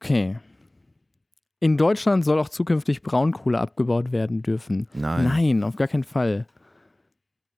Okay. In Deutschland soll auch zukünftig Braunkohle abgebaut werden dürfen. Nein. Nein, auf gar keinen Fall.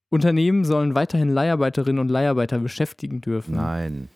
Unternehmen sollen weiterhin Leiharbeiterinnen und Leiharbeiter beschäftigen dürfen. Nein.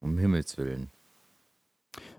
Um Himmels Willen.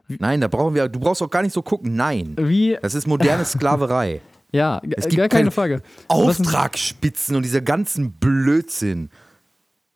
Wie- Nein, da brauchen wir, du brauchst auch gar nicht so gucken. Nein. Wie? Das ist moderne Sklaverei. Ja, Es gibt gar keine kein- Frage. Auftragsspitzen und dieser ganzen Blödsinn.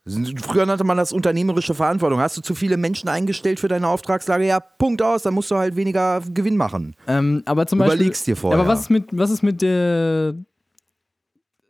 Früher nannte man das unternehmerische Verantwortung. Hast du zu viele Menschen eingestellt für deine Auftragslage? Ja, Punkt aus, dann musst du halt weniger Gewinn machen. Ähm, aber zum Überlegst Beispiel, dir vorher. Aber was ist mit, was ist mit der,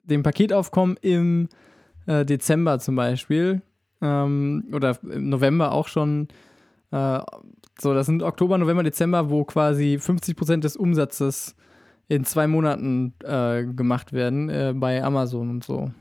dem Paketaufkommen im äh, Dezember zum Beispiel? Ähm, oder im November auch schon. Äh, so, das sind Oktober, November, Dezember, wo quasi 50% des Umsatzes in zwei Monaten äh, gemacht werden äh, bei Amazon und so.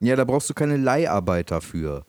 Ja, da brauchst du keine Leiharbeiter für.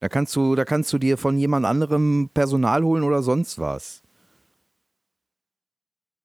Da kannst du, da kannst du dir von jemand anderem Personal holen oder sonst was.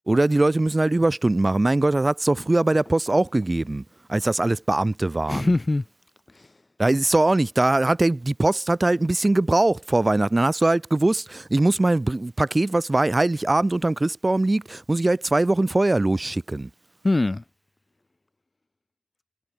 Oder die Leute müssen halt Überstunden machen. Mein Gott, das hat es doch früher bei der Post auch gegeben, als das alles Beamte waren. da ist es doch auch nicht. Da hat der, die Post hat halt ein bisschen gebraucht vor Weihnachten. Dann hast du halt gewusst, ich muss mein Paket, was Heiligabend unterm Christbaum liegt, muss ich halt zwei Wochen vorher losschicken. Hm.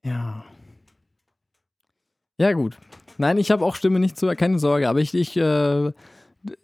Ja. Ja, gut. Nein, ich habe auch Stimme nicht zu, keine Sorge, aber ich, ich, äh,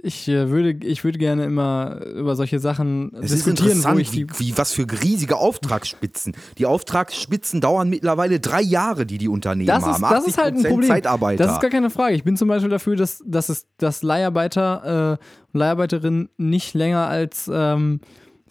ich, äh, würde, ich würde gerne immer über solche Sachen Es ist diskutieren, wo interessant, wie, wie, was für riesige Auftragsspitzen. Die Auftragsspitzen dauern mittlerweile drei Jahre, die die Unternehmen Das ist, haben. das ist halt ein 80% Problem. Zeitarbeiter. Das ist gar keine Frage. Ich bin zum Beispiel dafür, dass, dass, es, dass Leiharbeiter äh, und Leiharbeiterinnen nicht länger als ähm,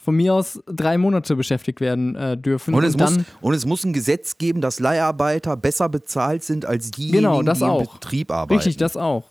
von mir aus drei Monate beschäftigt werden äh, dürfen. und, es muss, und es muss ein Gesetz geben, dass Leiharbeiter besser bezahlt sind als diejenigen, Genau, das die im auch. Betrieb arbeiten. richtig, das auch.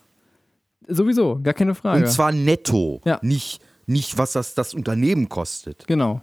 Sowieso, gar keine Frage. Und zwar netto, Ja. nicht, nicht was das, das Unternehmen kostet. Genau.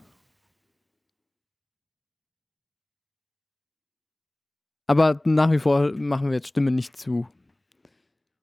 Aber nach wie vor machen wir jetzt Stimme nicht zu.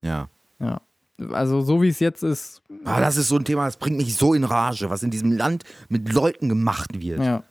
Ja. Ja. Also so wie es jetzt ist, Aber das ist so ein Thema, das bringt mich so in Rage, was in diesem Land mit Leuten gemacht wird. ja.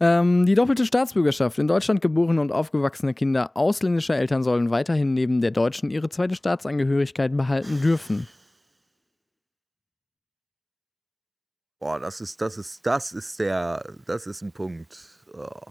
Ähm, die doppelte Staatsbürgerschaft. In Deutschland geborene und aufgewachsene Kinder ausländischer Eltern sollen weiterhin neben der deutschen ihre zweite Staatsangehörigkeit behalten dürfen. Boah, das ist, das ist, das ist der, das ist ein Punkt. Oh.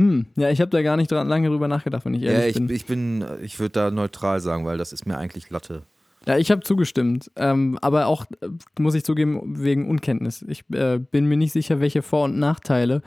Hm, ja, ich habe da gar nicht dran, lange drüber nachgedacht, wenn ich Ja, ehrlich ich, bin. ich bin, ich würde da neutral sagen, weil das ist mir eigentlich Latte. Ja, ich habe zugestimmt, ähm, aber auch, äh, muss ich zugeben, wegen Unkenntnis. Ich äh, bin mir nicht sicher, welche Vor- und Nachteile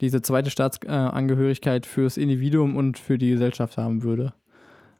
diese zweite Staatsangehörigkeit fürs Individuum und für die Gesellschaft haben würde.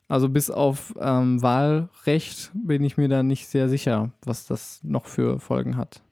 Also bis auf ähm, Wahlrecht bin ich mir da nicht sehr sicher, was das noch für Folgen hat.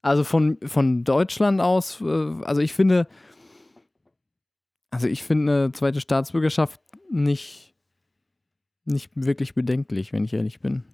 Also von, von Deutschland aus, äh, also ich finde, also ich finde eine zweite Staatsbürgerschaft nicht nicht wirklich bedenklich, wenn ich ehrlich bin.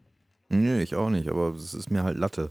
Nee, ich auch nicht, aber es ist mir halt Latte.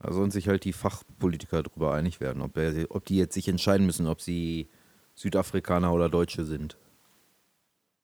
Da sollen sich halt die Fachpolitiker darüber einig werden, ob, der, ob die jetzt sich entscheiden müssen, ob sie Südafrikaner oder Deutsche sind.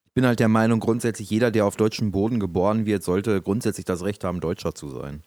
Ich bin halt der Meinung, grundsätzlich jeder, der auf deutschem Boden geboren wird, sollte grundsätzlich das Recht haben, Deutscher zu sein.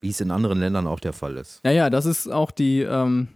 Wie es in anderen Ländern auch der Fall ist. Ja, ja, das ist auch die, ähm,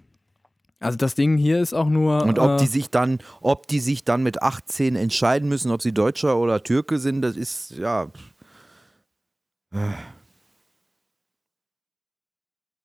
also das Ding hier ist auch nur. Und ob äh, die sich dann, ob die sich dann mit 18 entscheiden müssen, ob sie Deutscher oder Türke sind, das ist, ja.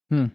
hm.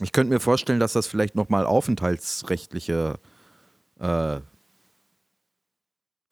Ich könnte mir vorstellen, dass das vielleicht nochmal aufenthaltsrechtliche äh,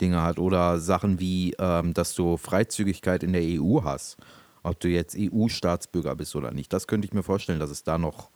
Dinge hat oder Sachen wie, ähm, dass du Freizügigkeit in der EU hast. Ob du jetzt EU-Staatsbürger bist oder nicht. Das könnte ich mir vorstellen, dass es da noch.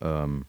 Ähm,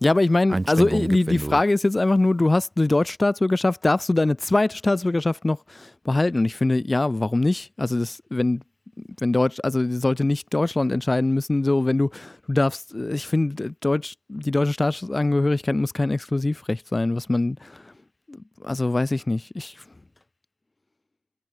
Ja, aber ich meine, also die, gibt, die Frage ist jetzt einfach nur, du hast die deutsche Staatsbürgerschaft, darfst du deine zweite Staatsbürgerschaft noch behalten? Und ich finde, ja, warum nicht? Also das, wenn, wenn Deutsch, also sollte nicht Deutschland entscheiden müssen, so wenn du, du darfst, ich finde, Deutsch, die deutsche Staatsangehörigkeit muss kein Exklusivrecht sein, was man, also weiß ich nicht. Ich,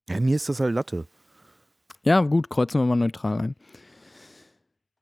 ja, mir ist das halt Latte. Ja, gut, kreuzen wir mal neutral ein.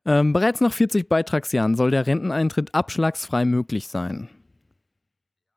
Ähm, bereits nach 40 Beitragsjahren soll der Renteneintritt abschlagsfrei möglich sein.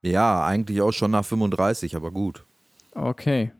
Ja, eigentlich auch schon nach 35, aber gut. Okay.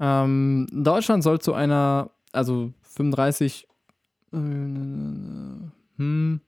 Ähm, Deutschland soll zu einer, also 35, äh, hm.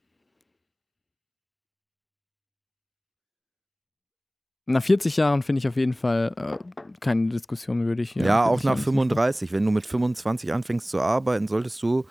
Nach 40 Jahren finde ich auf jeden Fall äh, keine Diskussion würdig. hier. Ja, auch nach 35. Wenn du mit 25 anfängst zu arbeiten, solltest du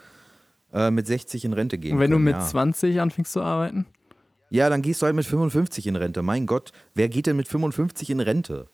äh, mit 60 in Rente gehen. Und wenn du können, mit ja. 20 anfängst zu arbeiten? Ja, dann gehst du halt mit 55 in Rente. Mein Gott, wer geht denn mit 55 in Rente?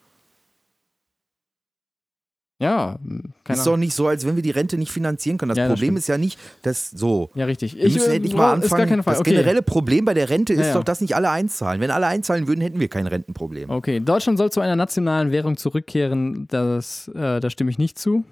Ja, keine ist doch nicht so, als wenn wir die Rente nicht finanzieren können. Das Ja, das Problem stimmt. ist ja nicht, dass so. Ja, richtig. Wir müssen äh, endlich mal anfangen. Das Okay. generelle Problem bei der Rente ist Ja, ja. doch, dass nicht alle einzahlen. Wenn alle einzahlen würden, hätten wir kein Rentenproblem. Okay, Deutschland soll zu einer nationalen Währung zurückkehren. Das, äh, da stimme ich nicht zu.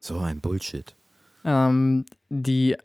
So ein Bullshit. Ähm, die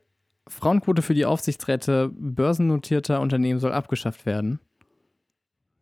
Frauenquote für die Aufsichtsräte börsennotierter Unternehmen soll abgeschafft werden.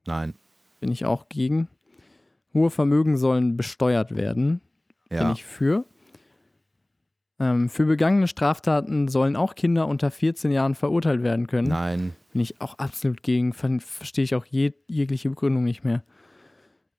Nein. Bin ich auch gegen. Hohe Vermögen sollen besteuert werden. Bin Ja. ich für. Ähm, für begangene Straftaten sollen auch Kinder unter 14 Jahren verurteilt werden können. Nein. Bin ich auch absolut gegen. Ver verstehe ich auch je jegliche Begründung nicht mehr.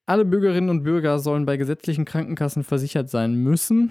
Alle Bürgerinnen und Bürger sollen bei gesetzlichen Krankenkassen versichert sein müssen.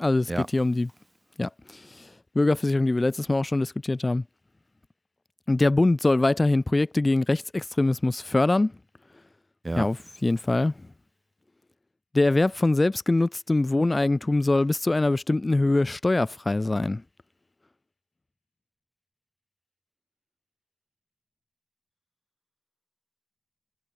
Also es Ja. geht hier um die ja, Bürgerversicherung, die wir letztes Mal auch schon diskutiert haben. Der Bund soll weiterhin Projekte gegen Rechtsextremismus fördern. Ja. Ja, auf jeden Fall. Der Erwerb von selbstgenutztem Wohneigentum soll bis zu einer bestimmten Höhe steuerfrei sein.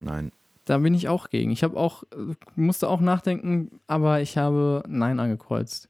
Nein. Da bin ich auch gegen. Ich habe auch, äh, musste auch nachdenken, aber ich habe Nein angekreuzt.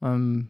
Ähm,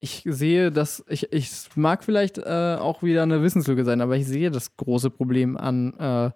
ich sehe, dass ich, ich es mag vielleicht äh, auch wieder eine Wissenslücke sein, aber ich sehe das große Problem an, äh,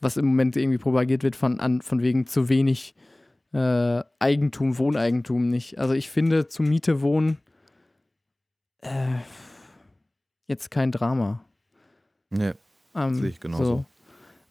was im Moment irgendwie propagiert wird, von, an, von wegen zu wenig äh, Eigentum, Wohneigentum nicht. Also ich finde, zu Miete wohnen äh, jetzt kein Drama. Nee. Ähm, Sehe ich genauso.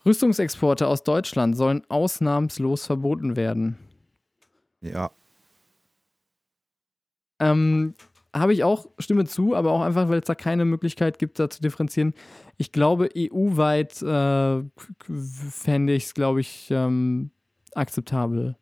Rüstungsexporte aus Deutschland sollen ausnahmslos verboten werden. Ja. Ähm, Habe ich auch Stimme zu, aber auch einfach, weil es da keine Möglichkeit gibt, da zu differenzieren. Ich glaube, EU-weit äh, fände ich es, glaube ich, ähm, akzeptabel.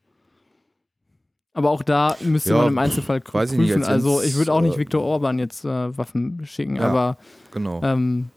Aber auch da müsste Ja, man im Einzelfall prüfen. ich nicht, als also ich würde auch nicht äh, Viktor Orban jetzt äh, Waffen schicken, Ja. aber Genau. ähm,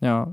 ja,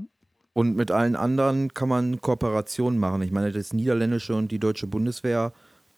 Und mit allen anderen kann man Kooperationen machen. Ich meine, das niederländische und die deutsche Bundeswehr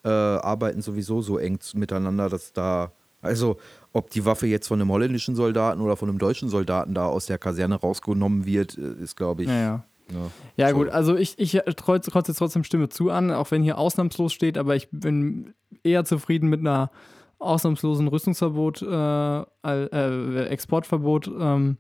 äh, arbeiten sowieso so eng miteinander, dass da, also ob die Waffe jetzt von einem holländischen Soldaten oder von einem deutschen Soldaten da aus der Kaserne rausgenommen wird, äh, ist, glaube ich. ja, ja. Ja. Gut, also ich, ich kreuze kreuze jetzt trotzdem Stimme zu an, auch wenn hier ausnahmslos steht, aber ich bin eher zufrieden mit einer ausnahmslosen Rüstungsverbot, äh, äh, Exportverbot, ähm,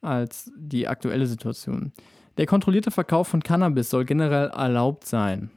als die aktuelle Situation. Der kontrollierte Verkauf von Cannabis soll generell erlaubt sein.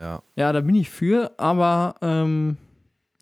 Ja. Ja, da bin ich für, aber ähm,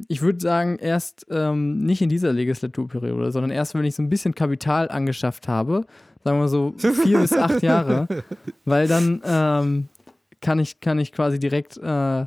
ich würde sagen, erst ähm, nicht in dieser Legislaturperiode, sondern erst, wenn ich so ein bisschen Kapital angeschafft habe, sagen wir so vier bis acht Jahre, weil dann ähm, kann, ich, kann ich quasi direkt, äh,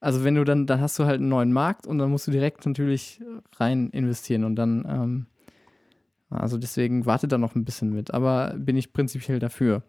also wenn du dann, dann hast du halt einen neuen Markt und dann musst du direkt natürlich rein investieren und dann, ähm, also deswegen warte da noch ein bisschen mit, aber bin ich prinzipiell dafür.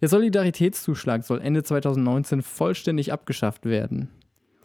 Der Solidaritätszuschlag soll Ende 2019 vollständig abgeschafft werden.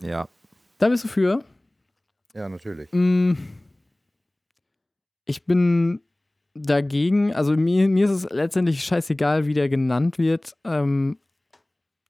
Ja. Da bist du für? Ja, natürlich. Mm, Ich bin dagegen. Also mir, mir ist es letztendlich scheißegal, wie der genannt wird. Ähm,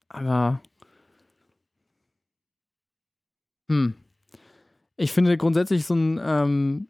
aber. Hm. Ich finde grundsätzlich so ein. Ähm,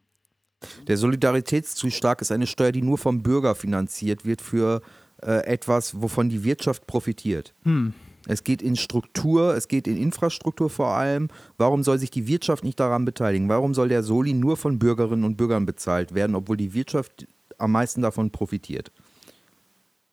Der Solidaritätszuschlag ist eine Steuer, die nur vom Bürger finanziert wird für äh, etwas, wovon die Wirtschaft profitiert. hm. Es geht in Struktur, es geht in Infrastruktur vor allem. Warum soll sich die Wirtschaft nicht daran beteiligen? Warum soll der Soli nur von Bürgerinnen und Bürgern bezahlt werden, obwohl die Wirtschaft am meisten davon profitiert?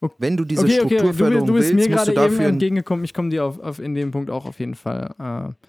Okay. Wenn du diese okay, okay, du, bist- Strukturförderung du bist mir willst, musst gerade du eben dafür... entgegengekommen. Ich komme dir auf, auf in dem Punkt auch auf jeden Fall. Äh,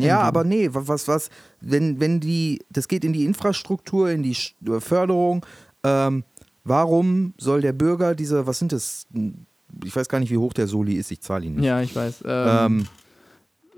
ja, aber nee, wa- was, was, wenn, wenn die, das geht in die Infrastruktur, in die Sch- Förderung, ähm, warum soll der Bürger diese, was sind das, ich weiß gar nicht, wie hoch der Soli ist, ich zahle ihn nicht. ja, ich weiß. Ähm, Ähm,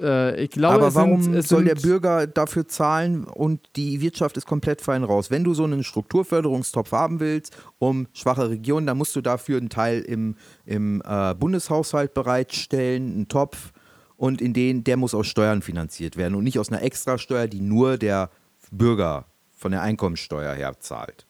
äh, ich glaube, aber warum sind, soll der Bürger dafür zahlen und die Wirtschaft ist komplett fein raus? Wenn du so einen Strukturförderungstopf haben willst, um schwache Regionen, dann musst du dafür einen Teil im, im äh, Bundeshaushalt bereitstellen, einen Topf, und in den, der muss aus Steuern finanziert werden und nicht aus einer Extrasteuer, die nur der Bürger von der Einkommensteuer her zahlt.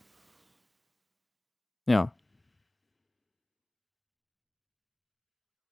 Ja.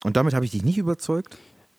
Und damit habe ich dich nicht überzeugt?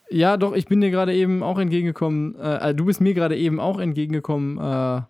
Ja, doch, ich bin dir gerade eben auch entgegengekommen. Äh, also du bist mir gerade eben auch entgegengekommen. Äh,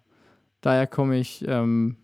daher komme ich ähm,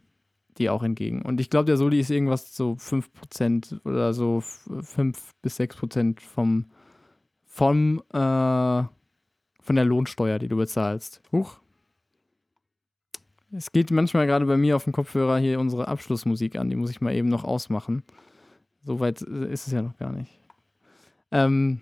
dir auch entgegen. Und ich glaube, der Soli ist irgendwas so 5% oder so f- 5 bis 6% vom, vom, äh, von der Lohnsteuer, die du bezahlst. Huch. Es geht manchmal gerade bei mir auf dem Kopfhörer hier unsere Abschlussmusik an. Die muss ich mal eben noch ausmachen. Soweit äh, ist es ja noch gar nicht. Ähm,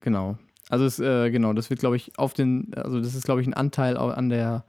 genau. Also es, äh, genau, das wird, glaube ich, auf den, also das ist, glaube ich, ein Anteil an der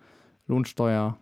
Lohnsteuer.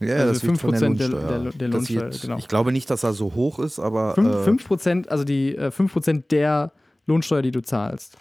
Ja, Also das wird von der 5% der- Lohnsteuer. der- der Lohnsteuer, wird- genau. Ich glaube nicht, dass er so hoch ist, aber Fünf- äh, 5%, also die äh, 5% der Lohnsteuer, die du zahlst.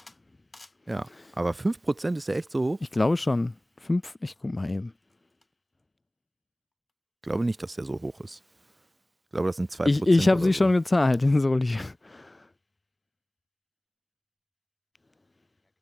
ja. Aber 5% ist ja echt so hoch? Ich glaube schon. Fünf, ich guck mal eben. Ich glaube nicht, dass der so hoch ist. Ich glaube, das sind 2%. Ich, ich habe sie so. schon gezahlt, den Soli.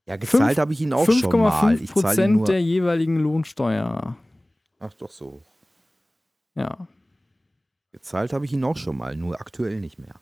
Ja, gezahlt habe ich ihn auch schon mal. Ich zahle ihn 5,5% nur. der jeweiligen Lohnsteuer. Ach doch so. Ja. Gezahlt habe ich ihn auch schon mal, nur aktuell nicht mehr.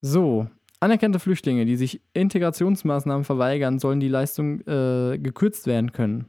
So. Anerkannte Flüchtlinge, die sich Integrationsmaßnahmen verweigern, sollen die Leistung äh, gekürzt werden können.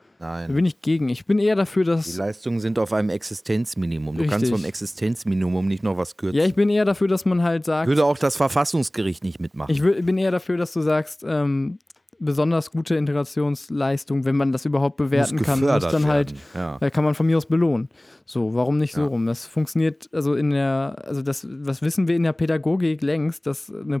Da Nein. bin ich gegen. Ich bin eher dafür, Die dass. Leistungen sind auf einem Existenzminimum. Du kannst Richtig. vom Existenzminimum nicht noch was kürzen. Ja, ich bin eher dafür, dass man halt sagt. Würde auch das Verfassungsgericht nicht mitmachen. Ich bin eher dafür, dass du sagst, ähm, besonders gute Integrationsleistung, wenn man das überhaupt bewerten kann, muss dann halt. Ja. äh, kann man von mir aus belohnen. So, warum nicht so Ja. rum? Das funktioniert, also in der, also das, was wissen wir in der Pädagogik längst, dass eine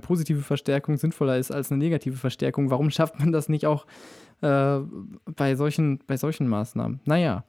positive Verstärkung sinnvoller ist als eine negative Verstärkung. Warum schafft man das nicht auch äh, bei, solchen, bei solchen Maßnahmen? Naja.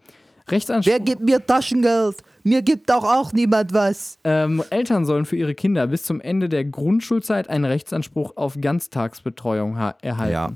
Rechtsanspruch. Wer gibt mir Taschengeld? Mir gibt doch auch niemand was. Ähm, Eltern sollen für ihre Kinder bis zum Ende der Grundschulzeit einen Rechtsanspruch auf Ganztagsbetreuung ha- erhalten. Ja.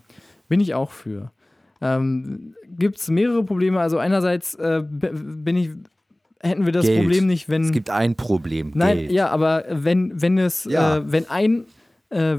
Bin ich auch für. Ähm, Gibt es mehrere Probleme? Also einerseits äh, bin ich, hätten wir das Geld. Problem nicht, wenn Es gibt ein Problem. Nein, Geld. ja, aber wenn, wenn es, Ja. äh, wenn ein, äh,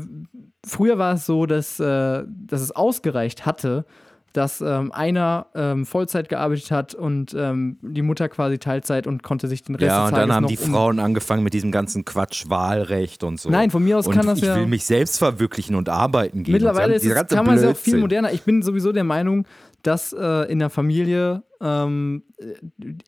früher war es so, dass, äh, dass es ausgereicht hatte, dass ähm, einer ähm, Vollzeit gearbeitet hat und ähm, die Mutter quasi Teilzeit und konnte sich den Rest Ja, des und Tages dann haben die Frauen angefangen mit diesem ganzen Quatsch, Wahlrecht und so. Nein, von mir aus und kann das ich ja- will mich selbst verwirklichen und arbeiten gehen. Mittlerweile ist kann man es ja auch viel moderner. Ich bin sowieso der Meinung, dass äh, in der Familie ähm,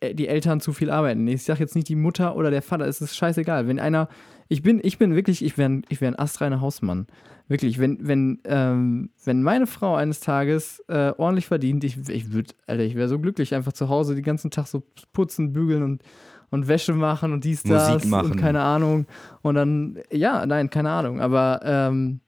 äh, die Eltern zu viel arbeiten. Ich sage jetzt nicht die Mutter oder der Vater, es ist scheißegal. Wenn einer, ich bin, ich bin wirklich, ich wäre ich wär ein astreiner Hausmann. Wirklich, wenn, wenn, ähm, wenn meine Frau eines Tages äh, ordentlich verdient, ich, ich würde, Alter, ich wäre so glücklich, einfach zu Hause den ganzen Tag so putzen, bügeln und, und Wäsche machen und dies, Musik das machen. und keine Ahnung. Und dann, ja, nein, keine Ahnung. Aber ähm,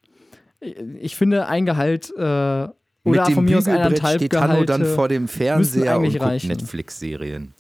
ich finde, ein Gehalt äh, oder Mit dem von mir aus Bügelbrett eineinhalb steht Hanno dann vor dem Fernseher und guckt. Netflix-Serien.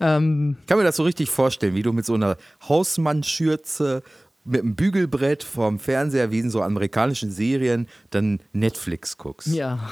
ähm, Ich kann mir das so richtig vorstellen, wie du mit so einer Hausmannschürze mit einem Bügelbrett vorm Fernseher, wie in so amerikanischen Serien, dann Netflix guckst. ja.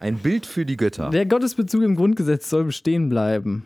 Ein Bild für die Götter. Der Gottesbezug im Grundgesetz soll bestehen bleiben.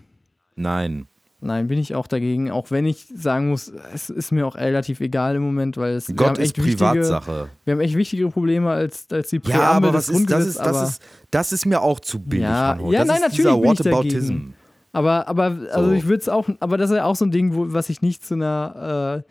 Nein. Nein, bin ich auch dagegen, auch wenn ich sagen muss, es ist mir auch relativ egal im Moment, weil es wir Gott ist echt wichtige, Privatsache. wir haben echt wichtige Probleme als, als die Präambel Ja, aber was ist, das, ist, das, ist, das ist mir auch zu billig. Ja, ja, das nein, ist natürlich bin ich dagegen. aber, aber also So. ich würde es auch, aber das ist ja auch so ein Ding, wo, was ich nicht zu einer, äh,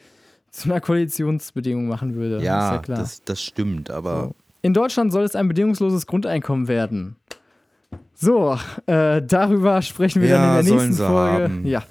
zu einer Koalitionsbedingung machen würde. Ja, ja klar. Das, das stimmt, aber So. In Deutschland soll es ein bedingungsloses Grundeinkommen werden. So, äh, darüber sprechen wir Ja, dann in der nächsten Folge. haben. Ja,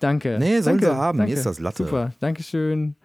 danke. Nee, sollen danke, sie haben. Mir Danke. ist das Latte. Super, Dankeschön.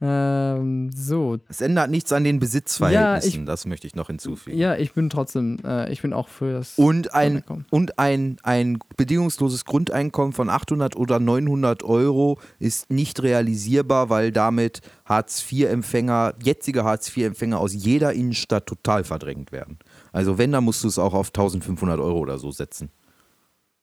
Ähm, so, es ändert nichts an den Besitzverhältnissen, das möchte ich noch hinzufügen. ja, ich bin trotzdem, äh, ich bin auch für das Und ein, und ein, ein bedingungsloses Grundeinkommen von 800 oder 900 Euro ist nicht realisierbar, weil damit Hartz-IV-Empfänger, jetzige Hartz-IV-Empfänger aus jeder Innenstadt total verdrängt werden. Also wenn, dann musst du es auch auf 1500 Euro oder so setzen.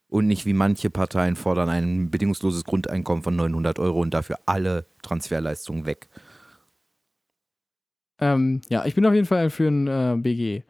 Und nicht wie manche Parteien fordern ein bedingungsloses Grundeinkommen von 900 Euro und dafür alle Transferleistungen weg. Ähm, ja, ich bin auf jeden Fall für ein äh, BG.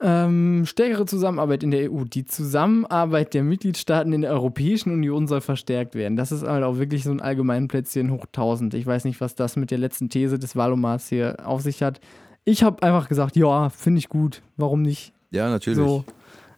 Ähm, stärkere Zusammenarbeit in der EU. Die Zusammenarbeit der Mitgliedstaaten in der Europäischen Union soll verstärkt werden. Das ist halt auch wirklich so ein Allgemeinplätzchen hoch 1000. Ich weiß nicht, was das mit der letzten These des Wahlomats hier auf sich hat. Ich habe einfach gesagt, ja, finde ich gut. Warum nicht? Ja, natürlich. So.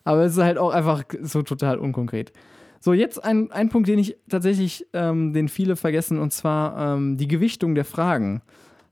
Aber es ist halt auch einfach so total unkonkret. So, jetzt ein, ein Punkt, den ich tatsächlich, ähm, den viele vergessen, und zwar ähm, die Gewichtung der Fragen.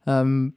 Ähm,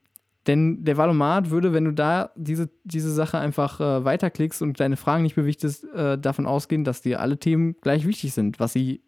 denn der Valomat würde, wenn du da diese, diese Sache einfach äh, weiterklickst und deine Fragen nicht bewichtest, äh, davon ausgehen, dass dir alle Themen gleich wichtig sind, was sie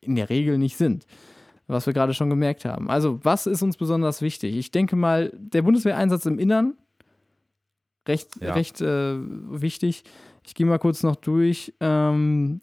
in der Regel nicht sind. Was wir gerade schon gemerkt haben. Also, was ist uns besonders wichtig? Ich denke mal, der Bundeswehreinsatz im Innern, recht, Ja. recht äh, wichtig. Ich gehe mal kurz noch durch, ähm,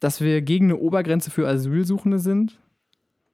dass wir gegen eine Obergrenze für Asylsuchende sind.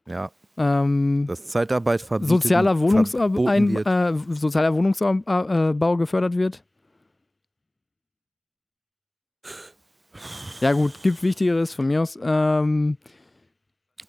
Ja, Ähm, dass Zeitarbeit verbietet, sozialer, Wohnungsab ein, wird. äh, sozialer Wohnungsbau gefördert wird. Ja, gut, gibt Wichtigeres von mir aus. Ähm,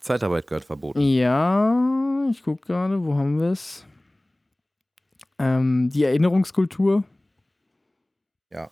Zeitarbeit gehört verboten. ja, ich gucke gerade, wo haben wir es? Ähm, die Erinnerungskultur. Ja.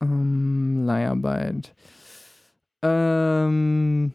Ähm, Leiharbeit. Ähm,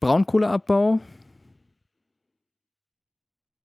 Braunkohleabbau.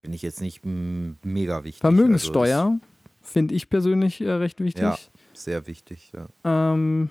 Finde ich jetzt nicht mega wichtig. Vermögenssteuer. Finde ich persönlich äh, recht wichtig. Ja. Also sehr wichtig, ja. Ähm,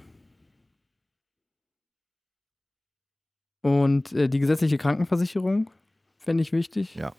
und äh, die gesetzliche Krankenversicherung fände ich wichtig. Ja.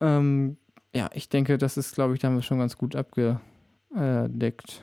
Ähm, ja, ich denke, das ist, glaube ich, da haben wir schon ganz gut abgedeckt.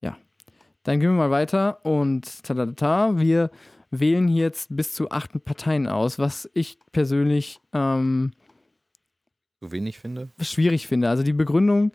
Ja. Dann gehen wir mal weiter und tada, wir wählen hier jetzt bis zu acht Parteien aus, was ich persönlich ähm, So wenig finde. schwierig finde. Also die Begründung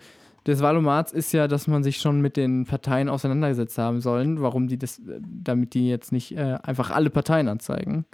des Wahlomats ist ja, dass man sich schon mit den Parteien auseinandergesetzt haben sollen, warum die das, damit die jetzt nicht äh, einfach alle Parteien anzeigen.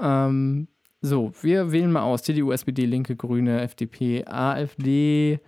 Ähm, so, wir wählen mal aus. CDU, SPD, Linke, Grüne, FDP, AfD,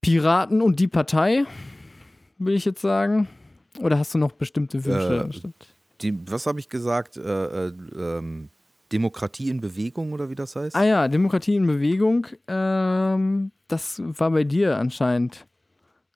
Piraten und die Partei, will ich jetzt sagen. Oder hast du noch bestimmte Wünsche? Äh, Die, was habe ich gesagt? Äh, äh, ähm, Demokratie in Bewegung oder wie das heißt? Ah ja, Demokratie in Bewegung. Ähm, das war bei dir anscheinend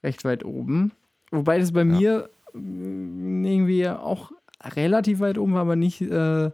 recht weit oben. Wobei das bei mir mm, irgendwie auch relativ weit oben war, aber nicht. Äh,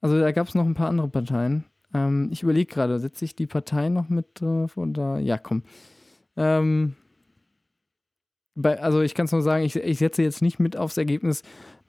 also da gab es noch ein paar andere Parteien. Ähm, ich überlege gerade, setze ich die Partei noch mit drauf oder. Ja, komm. Ähm, bei, also ich kann es nur sagen, ich, ich setze jetzt nicht mit aufs Ergebnis.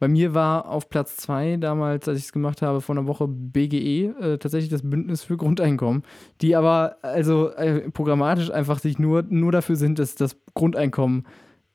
Bei mir war auf Platz 2 damals, als ich es gemacht habe, vor einer Woche BGE, äh, tatsächlich das Bündnis für Grundeinkommen, die aber also äh, programmatisch einfach sich nur, nur dafür sind, dass das Grundeinkommen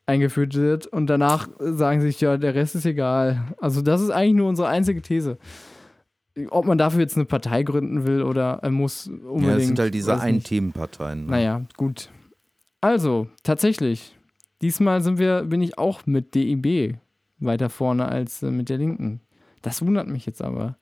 eingeführt wird und danach sagen sich, ja, der Rest ist egal. Also das ist eigentlich nur unsere einzige These. Ob man dafür jetzt eine Partei gründen will oder äh, muss unbedingt. ja, das sind halt diese. Ein-Themen-Parteien. Ne? Naja, gut. Also, tatsächlich. Diesmal sind wir, bin ich auch mit DIB weiter vorne als äh, mit der Linken. Das wundert mich jetzt aber.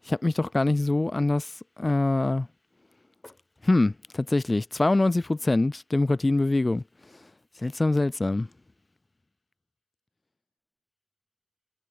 Ich habe mich doch gar nicht so anders. Äh, hm, tatsächlich. 92% Demokratie in Bewegung. Seltsam, seltsam.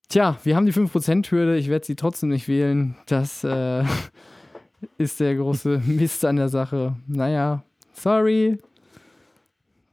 Tja, wir haben die 5%-Hürde. Ich werde sie trotzdem nicht wählen. Das äh, ist der große Mist an der Sache. Naja, sorry.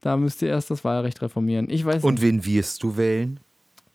Da müsst ihr erst das Wahlrecht reformieren. Ich weiß Und wen wirst du wählen?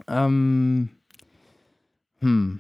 Ähm, hm.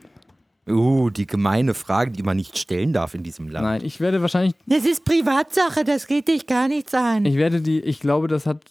Uh, die gemeine Frage, die man nicht stellen darf in diesem Land. Nein, ich werde wahrscheinlich, Das ist Privatsache, das geht dich gar nichts an. ich werde die, ich glaube, das hat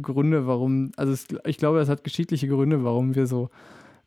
Gründe, warum, also es, ich glaube, das hat geschichtliche Gründe, warum wir so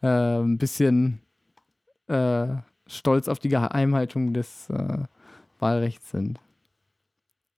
äh, ein bisschen äh, stolz auf die Geheimhaltung des äh, Wahlrechts sind.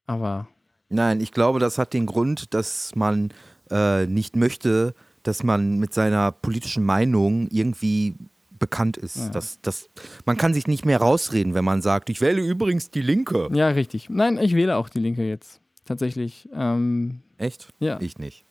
Aber Nein, ich glaube, das hat den Grund, dass man äh, nicht möchte, dass man mit seiner politischen Meinung irgendwie bekannt ist. Ja. Das, das, man kann sich nicht mehr rausreden, wenn man sagt, ich wähle übrigens die Linke. ja, richtig. Nein, ich wähle auch die Linke jetzt. Tatsächlich. Ähm, Echt? ja. Ich nicht.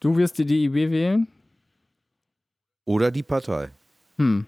Du wirst die DIB wählen? Oder die Partei. Hm.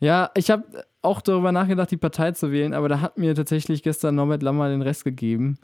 Ja, ich habe auch darüber nachgedacht, die Partei zu wählen, aber da hat mir tatsächlich gestern Norbert Lammer den Rest gegeben.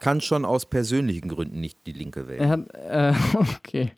Kann schon aus persönlichen Gründen nicht die Linke wählen. Er hat, äh, okay.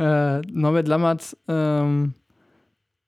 Äh, Norbert Lammert, ähm,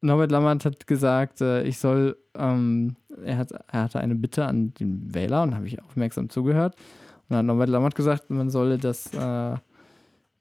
Norbert Lammert hat gesagt, äh, ich soll, ähm, er, hat, er hatte eine Bitte an den Wähler und habe ich aufmerksam zugehört. Und dann hat Norbert Lammert gesagt, man solle das, äh, äh,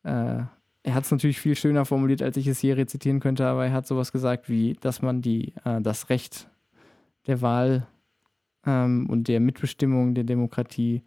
er hat es natürlich viel schöner formuliert, als ich es hier rezitieren könnte, aber er hat sowas gesagt wie, dass man die, äh, das Recht der Wahl ähm, und der Mitbestimmung der Demokratie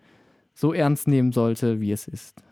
so ernst nehmen sollte, wie es ist.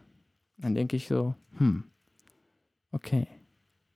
Dann denke ich so, hm, okay.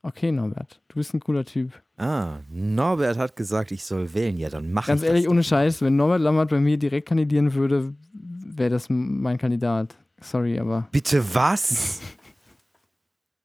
Okay, Norbert, du bist ein cooler Typ. Ah, Norbert hat gesagt, ich soll wählen. Ja, dann mach Ganz ich ehrlich, das. ohne Scheiß, wenn Norbert Lammert bei mir direkt kandidieren würde, wäre das mein Kandidat. Sorry, aber Bitte was?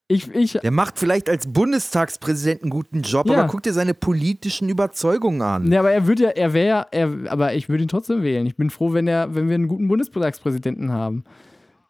Ich, ich, Der macht vielleicht als Bundestagspräsident einen guten Job, Ja. aber guck dir seine politischen Überzeugungen an. Ja, aber er würde ja, er wäre, er, aber ich würde ihn trotzdem wählen. Ich bin froh, wenn er, wenn wir einen guten Bundestagspräsidenten haben.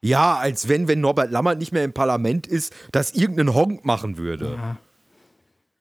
Ja, als wenn, wenn Norbert Lammert nicht mehr im Parlament ist, das irgendeinen Honk machen würde. Ja.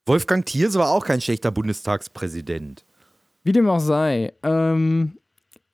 Wolfgang Thierse war auch kein schlechter Bundestagspräsident. Wie dem auch sei, ähm,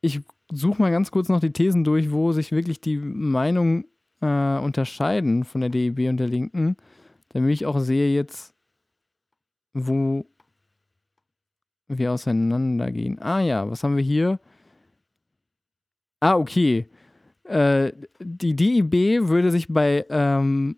ich suche mal ganz kurz noch die Thesen durch, wo sich wirklich die Meinungen äh, unterscheiden von der DEB und der Linken, damit ich auch sehe jetzt, wo wir auseinandergehen. Ah ja, was haben wir hier? Ah, okay. Äh, die DIB würde sich bei ähm,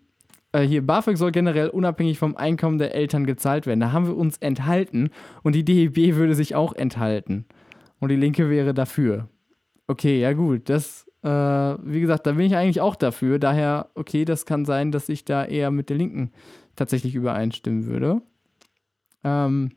äh, hier, BAföG soll generell unabhängig vom Einkommen der Eltern gezahlt werden. Da haben wir uns enthalten und die DIB würde sich auch enthalten. Und die Linke wäre dafür. Okay, ja gut, das, äh, wie gesagt, da bin ich eigentlich auch dafür. Daher, okay, das kann sein, dass ich da eher mit der Linken tatsächlich übereinstimmen würde. Ähm,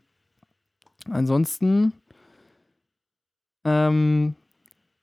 ansonsten, ähm,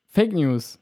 Fake News.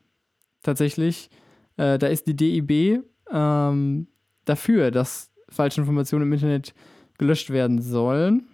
Tatsächlich, äh, da ist die DIB ähm, dafür, dass falsche Informationen im Internet gelöscht werden sollen.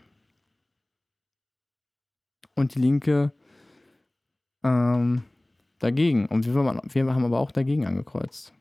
Und die Linke ähm, dagegen. Und wir, haben aber auch dagegen angekreuzt.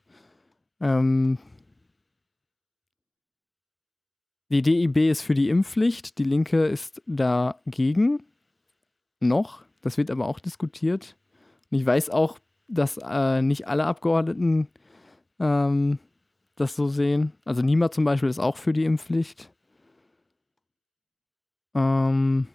Ähm, die DIB ist für die Impfpflicht, die Linke ist dagegen. Noch. Das wird aber auch diskutiert. Und ich weiß auch, dass äh, nicht alle Abgeordneten ähm, das so sehen. Also niemand zum Beispiel ist auch für die Impfpflicht. Ähm,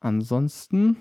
ansonsten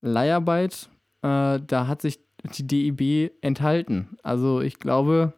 Leiharbeit, äh, da hat sich die DIB enthalten. Also ich glaube,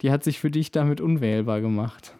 die hat sich für dich damit unwählbar gemacht.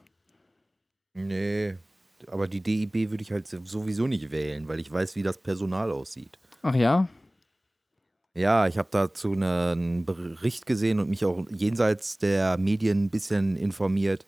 Nee, aber die DIB würde ich halt sowieso nicht wählen, weil ich weiß, wie das Personal aussieht. Ach ja? Ja, ich habe dazu ne- einen Bericht gesehen und mich auch jenseits der Medien ein bisschen informiert.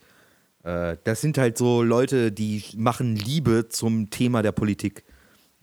Äh, Das sind halt so Leute, die machen Liebe zum Thema der Politik.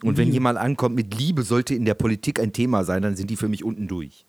Und wenn jemand ankommt mit Liebe sollte in der Politik ein Thema sein, dann sind die für mich unten durch.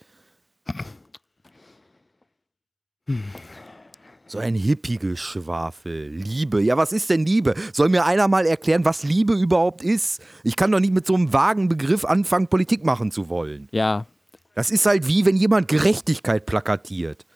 So ein Hippie-Geschwafel. Liebe. Ja, was ist denn Liebe? Soll mir einer mal erklären, was Liebe überhaupt ist? Ich kann doch nicht mit so einem vagen Begriff anfangen, Politik machen zu wollen. Ja. Das ist halt wie, wenn jemand Gerechtigkeit plakatiert.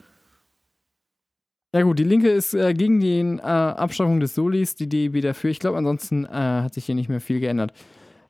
Ja gut, die Linke ist äh, gegen die äh, Abschaffung des Solis, die DEB dafür. Ich glaube, ansonsten äh, hat sich hier nicht mehr viel geändert.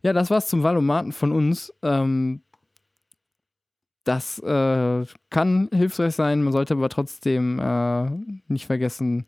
Ja, das war's zum Valomaten von uns. Ähm, das äh, kann hilfreich sein, man sollte aber trotzdem äh, nicht vergessen,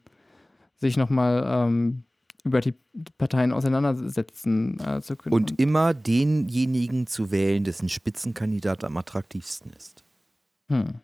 sich nochmal ähm, über die Parteien auseinandersetzen äh, zu können. Und immer denjenigen zu wählen, dessen Spitzenkandidat am attraktivsten ist. hm.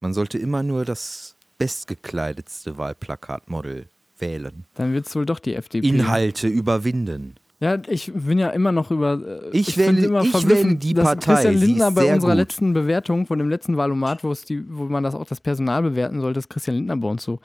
Man sollte immer nur das bestgekleidetste Wahlplakatmodel wählen. Dann wird es wohl doch die FDP. Inhalte überwinden. Ja, ich bin ja immer noch über. äh, Ich find's wähle- ich verblüffend, wähle die dass Partei, Christian Lindner bei unserer gut. letzten Bewertung von dem letzten Valomat, wo es die, wo man das auch das Personal bewerten sollte, dass Christian Lindner bei uns so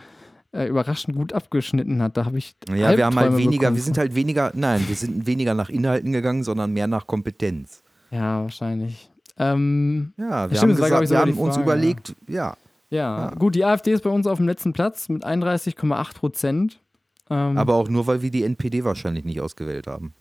äh, überraschend gut abgeschnitten hat. Da habe ich. Ja, wir haben halt weniger, bekommen. wir sind halt weniger, nein, wir sind weniger nach Inhalten gegangen, sondern mehr nach Kompetenz. Ja, wahrscheinlich. Ähm, Ja, wir stimmt, haben, gesagt, ich, wir haben uns Frage, überlegt, ja. ja. Ja. gut, die AfD ist bei uns auf dem letzten Platz mit 31,8 Prozent. Ähm, aber auch nur, weil wir die NPD wahrscheinlich nicht ausgewählt haben.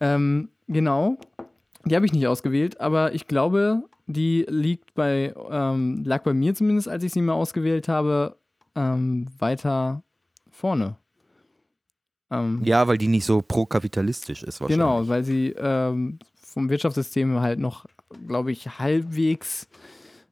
Ähm, genau. Die habe ich nicht ausgewählt, aber ich glaube, die liegt bei, ähm, lag bei mir zumindest, als ich sie mal ausgewählt habe, ähm, weiter vorne. Ähm, Ja, weil die nicht so prokapitalistisch ist wahrscheinlich. genau, weil sie ähm, vom Wirtschaftssystem halt noch, glaube ich, halbwegs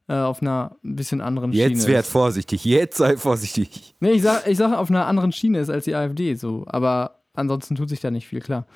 äh, auf einer ein bisschen anderen Schiene Jetzt werd ist. vorsichtig, jetzt sei vorsichtig. Nee, ich sag, ich sag auf einer anderen Schiene ist als die AfD so, aber ansonsten tut sich da nicht viel klar.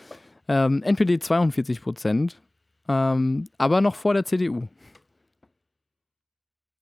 Ähm, NPD 42 Prozent, ähm, aber noch vor der CDU.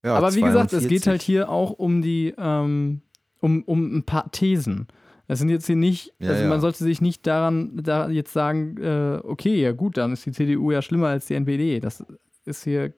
Ja, aber wie gesagt, es 42. geht halt hier auch um die, ähm, um, um ein paar Thesen. Das sind jetzt hier nicht, Ja, also ja. man sollte sich nicht daran da jetzt sagen, äh, okay, ja gut, dann ist die CDU ja schlimmer als die NPD. Das ist hier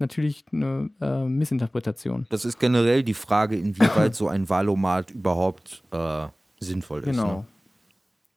natürlich eine äh, Missinterpretation. Das ist generell die Frage, inwieweit so ein Wahlomat überhaupt äh, sinnvoll ist. Genau. Ne?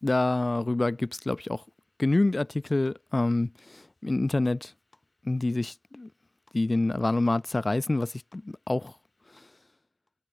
Darüber gibt es, glaube ich, auch genügend Artikel ähm, im Internet, die sich, die den Wahlomat zerreißen, was ich auch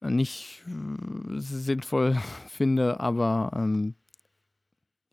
nicht äh, sinnvoll finde, aber ähm,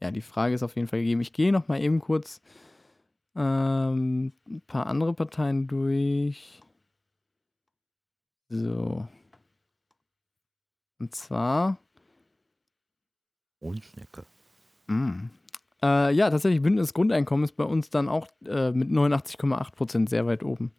ja, die Frage ist auf jeden Fall gegeben. Ich gehe noch mal eben kurz ähm, ein paar andere Parteien durch. So. Und zwar. Mondschnecke. Mm. Äh, ja, tatsächlich, Bündnisgrundeinkommen ist bei uns dann auch äh, mit 89,8 Prozent sehr weit oben.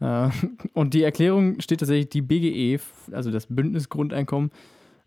Äh, und die Erklärung steht tatsächlich, die BGE, also das Bündnisgrundeinkommen,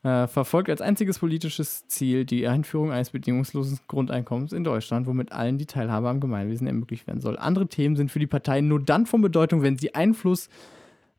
äh, verfolgt als einziges politisches Ziel die Einführung eines bedingungslosen Grundeinkommens in Deutschland, womit allen die Teilhabe am Gemeinwesen ermöglicht werden soll. Andere Themen sind für die Parteien nur dann von Bedeutung, wenn sie Einfluss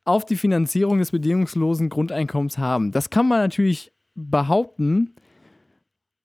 auf die Finanzierung des bedingungslosen Grundeinkommens haben. Das kann man natürlich behaupten,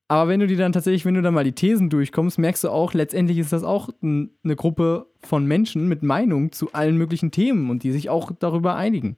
aber wenn du dir dann tatsächlich, wenn du dann mal die Thesen durchkommst, merkst du auch, letztendlich ist das auch eine Gruppe von Menschen mit Meinung zu allen möglichen Themen und die sich auch darüber einigen.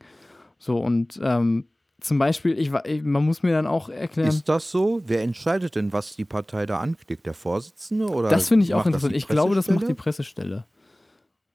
So, und ähm, zum Beispiel, ich, man muss mir dann auch erklären. Ist das so? Wer entscheidet denn, was die Partei da anklickt? Der Vorsitzende? Oder Das finde ich auch interessant. Ich glaube, das macht die Pressestelle?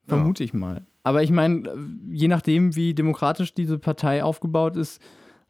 Vermute ich mal. Aber ich meine, je nachdem, wie demokratisch diese Partei aufgebaut ist,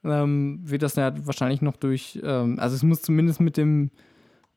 ähm, wird das ja wahrscheinlich noch durch, ähm, also es muss zumindest mit dem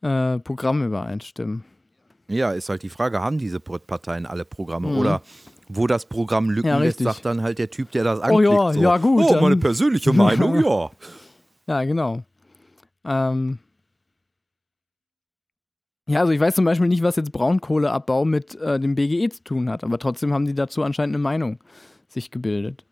äh, Programm übereinstimmen. Ja, ist halt die Frage, haben diese Parteien alle Programme? Mhm. Oder wo das Programm Lücken Ja, lässt, sagt dann halt der Typ, der das Oh anklickt. ja, so. ja gut. Oh, meine persönliche Meinung, ja. Ja, genau. Ähm ja, also ich weiß zum Beispiel nicht, was jetzt Braunkohleabbau mit äh, dem BGE zu tun hat, aber trotzdem haben die dazu anscheinend eine Meinung sich gebildet.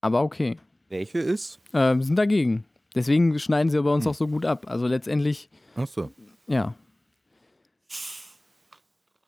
Aber okay. Welche ist? Äh, wir sind dagegen. Deswegen schneiden sie bei uns auch so gut ab. Also letztendlich, Achso. ja.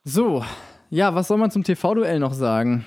So, ja, was soll man zum TV-Duell noch sagen?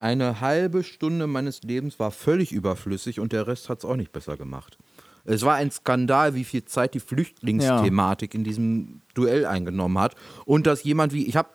Eine halbe Stunde meines Lebens war völlig überflüssig und der Rest hat es auch nicht besser gemacht. Es war ein Skandal, wie viel Zeit die Flüchtlingsthematik in diesem Duell eingenommen hat. Und dass jemand wie, ich habe,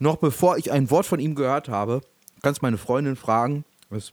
noch bevor ich ein Wort von ihm gehört habe, kannst meine Freundin fragen, das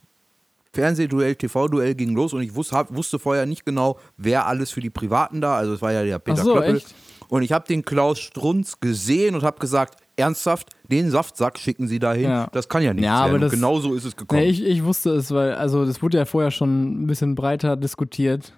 Fernsehduell, TV-Duell ging los und ich wus, hab, wusste vorher nicht genau, wer alles für die Privaten da, also es war ja der Peter Ach so, Klöppel. echt? Und ich habe den Klaus Strunz gesehen und habe gesagt, ernsthaft, den Saftsack schicken Sie dahin. Ja. Das kann ja nicht Ja, sein. das- genau so ist es gekommen. Nee, ich, ich wusste es, weil, also das wurde ja vorher schon ein bisschen breiter diskutiert.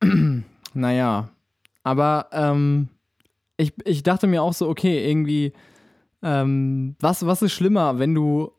naja. Aber ähm, ich, ich dachte mir auch so, okay, irgendwie, ähm, was, was ist schlimmer, wenn du,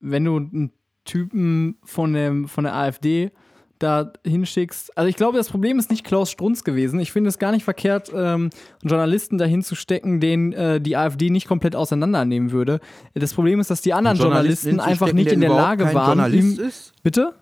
wenn du einen Typen von, dem, von der AfD da hinschickst. Also ich glaube, das Problem ist nicht Klaus Strunz gewesen. Ich finde es gar nicht verkehrt, ähm, einen Journalisten dahin zu stecken, den äh, die AfD nicht komplett auseinandernehmen würde. Das Problem ist, dass die anderen Einen Journalisten einfach nicht in der Lage waren. Ihm, ist? bitte?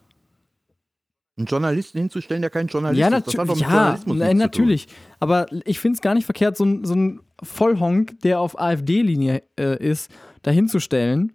Einen Journalisten hinzustellen, der kein Journalist Ja, ist. Das Ja, nein, natürlich. Aber ich finde es gar nicht verkehrt, so so ein Vollhonk, der auf AfD-Linie äh, ist, dahinzustellen.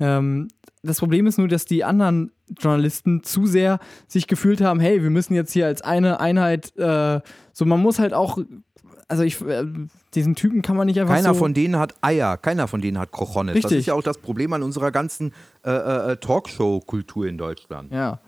Ähm, das Problem ist nur, dass die anderen Journalisten zu sehr sich gefühlt haben, hey, wir müssen jetzt hier als eine Einheit, äh, so man muss halt auch, also ich, äh, diesen Typen kann man nicht einfach Keiner so... von denen hat Eier, keiner von denen hat. Das Richtig. ist ja auch das Problem an unserer ganzen äh, äh, Talkshow-Kultur in Deutschland. Ja.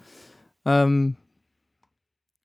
Ähm,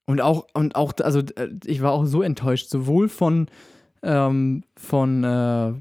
und auch, und auch, also äh, ich war auch so enttäuscht, sowohl von, ähm, von äh,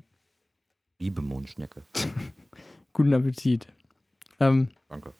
Liebe Mondschnecke. guten Appetit. Ähm, Danke.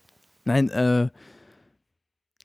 Nein, äh,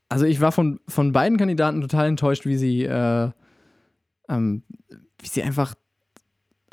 also ich war von, von beiden Kandidaten total enttäuscht, wie sie, äh, ähm, wie sie einfach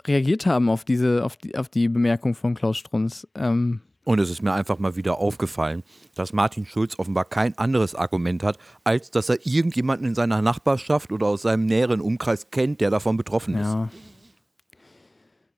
reagiert haben auf diese, auf die, auf die Bemerkung von Klaus Strunz. Ähm, Und es ist mir einfach mal wieder aufgefallen, dass Martin Schulz offenbar kein anderes Argument hat, als dass er irgendjemanden in seiner Nachbarschaft oder aus seinem näheren Umkreis kennt, der davon betroffen ist. ja.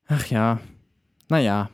Ach ja. Naja.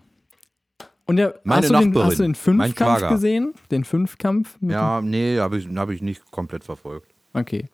Und der, Meine hast, du den, hast du den Fünfkampf gesehen? Den Fünfkampf? Ja, nee, habe ich, hab ich nicht komplett verfolgt. Okay.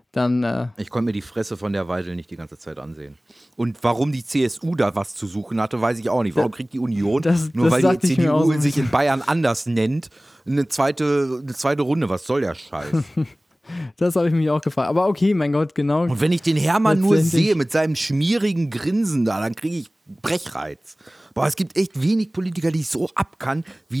Dann, äh, Ich konnte mir die Fresse von der Weidel nicht die ganze Zeit ansehen. Und warum die CSU da was zu suchen hatte, weiß ich auch nicht. Warum kriegt die Union, Das- nur das weil die CDU sich in Bayern anders nennt, eine zweite, eine zweite Runde? Was soll der Scheiß? das habe ich mich auch gefragt. Aber okay, mein Gott, genau. Und wenn ich den Hermann nur sehe mit seinem schmierigen Grinsen da, dann kriege ich Brechreiz. Boah, es gibt echt wenig Politiker, die ich so abkann wie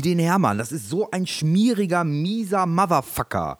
den Hermann. Das ist so ein schmieriger, mieser Motherfucker.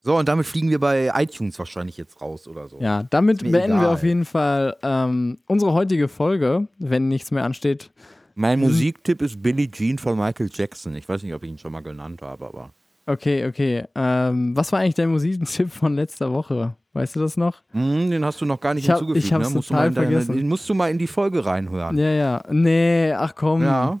So, und damit fliegen wir bei iTunes wahrscheinlich jetzt raus oder so. Ja, damit beenden wir egal. auf jeden Fall ähm, unsere heutige Folge, wenn nichts mehr ansteht. Mein Musiktipp ist Billie Jean von Michael Jackson. Ich weiß nicht, ob ich ihn schon mal genannt habe, aber. Okay, okay. Ähm, was war eigentlich dein Musiktipp von letzter Woche? Weißt du das noch? Hm, den hast du noch gar nicht Ich hab- hinzugefügt. ich hab's ne? musst, total mal in deine, vergessen. den musst du mal in die Folge reinhören. Ja, ja. Nee, ach komm. Ja.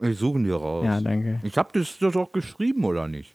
Ich suche ihn dir raus. Ja, danke. ich habe das doch geschrieben, oder nicht?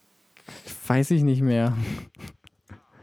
Weiß ich nicht mehr.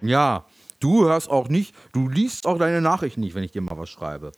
Ja. Du hörst auch nicht, du liest auch deine Nachrichten nicht, wenn ich dir mal was schreibe.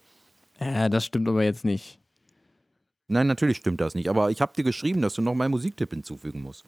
Äh, das stimmt aber jetzt nicht. Nein, natürlich stimmt das nicht. Aber ich habe dir geschrieben, dass du noch meinen Musiktipp hinzufügen musst.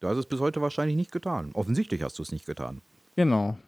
Du hast es bis heute wahrscheinlich nicht getan. Offensichtlich hast du es nicht getan. Genau.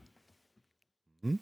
Hm?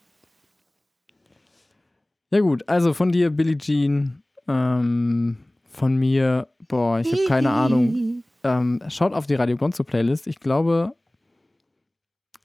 Ja gut, also von dir Billie Jean, ähm, von mir, boah, ich habe keine Ahnung. Ähm, schaut auf die Radio Gonzo Playlist. Ich glaube,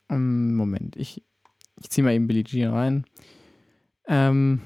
ähm, Moment, ich, ich ziehe mal eben Billie Jean rein. Ähm,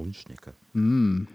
Rundschnecke. mh.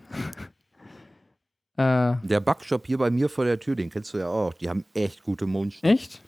äh, Der Backshop hier bei mir vor der Tür, den kennst du ja auch. Die haben echt gute Mondschnecken. echt?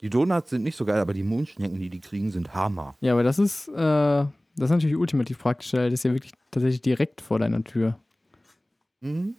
Die Donuts sind nicht so geil, aber die Mondschnecken, die die kriegen, sind Hammer. Ja, aber das ist, äh, das ist natürlich ultimativ praktisch, weil das ist ja wirklich tatsächlich direkt vor deiner Tür. Mhm.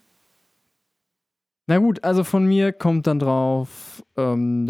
Na gut, also von mir kommt dann drauf ähm,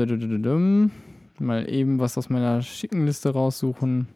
mal eben was aus meiner schicken Liste raussuchen.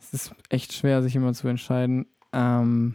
Es ist echt schwer, sich immer zu entscheiden. Ähm,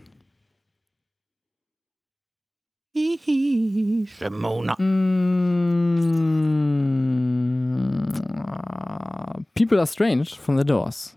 Shimona. mm, People Are Strange von The Doors.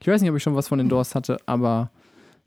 Ich weiß nicht, ob ich schon was von den Doors hatte, aber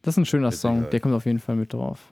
das ist ein schöner Mit Song. Der kommt auf jeden Fall mit drauf.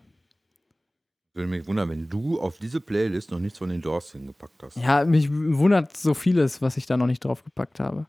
Würde mich wundern, wenn du auf diese Playlist noch nichts von den Doors hingepackt hast. Ja, mich wundert so vieles, was ich da noch nicht draufgepackt habe.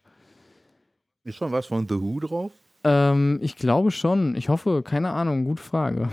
Ist schon was von The Who drauf? Ähm, ich glaube schon. Ich hoffe, keine Ahnung, gute Frage.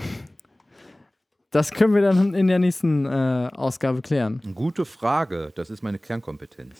Das können wir dann in der nächsten äh, Ausgabe klären. Gute Frage. Das ist meine Kernkompetenz.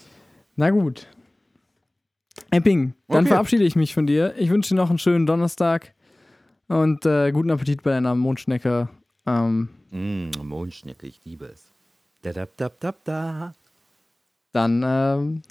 Na gut. Hey Ping, dann Okay. verabschiede ich mich von dir. Ich wünsche dir noch einen schönen Donnerstag und äh, guten Appetit bei deiner Mondschnecke. Ähm, Mm, Mondschnecke, ich liebe es. Da, da, da, da, da. dann ähm,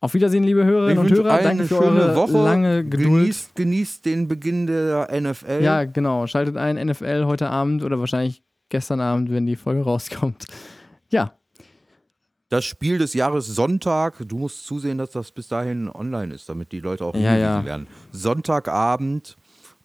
auf Wiedersehen, liebe Hörerinnen und Hörer. Danke eine für schöne eure Woche. lange Geduld. Genießt, genießt den Beginn der NFL. Ja, genau. Schaltet ein NFL heute Abend oder wahrscheinlich gestern Abend, wenn die Folge rauskommt. Ja, Das Spiel des Jahres Sonntag. Du musst zusehen, dass das bis dahin online ist, damit die Leute auch Ja, ja. werden. Sonntagabend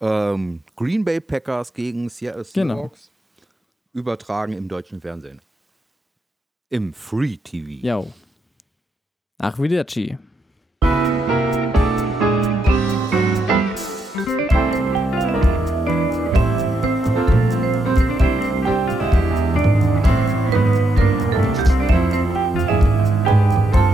ähm, Green Bay Packers gegen Seattle Genau. Seahawks. Übertragen im deutschen Fernsehen. Im Free TV. ja. Arrivederci.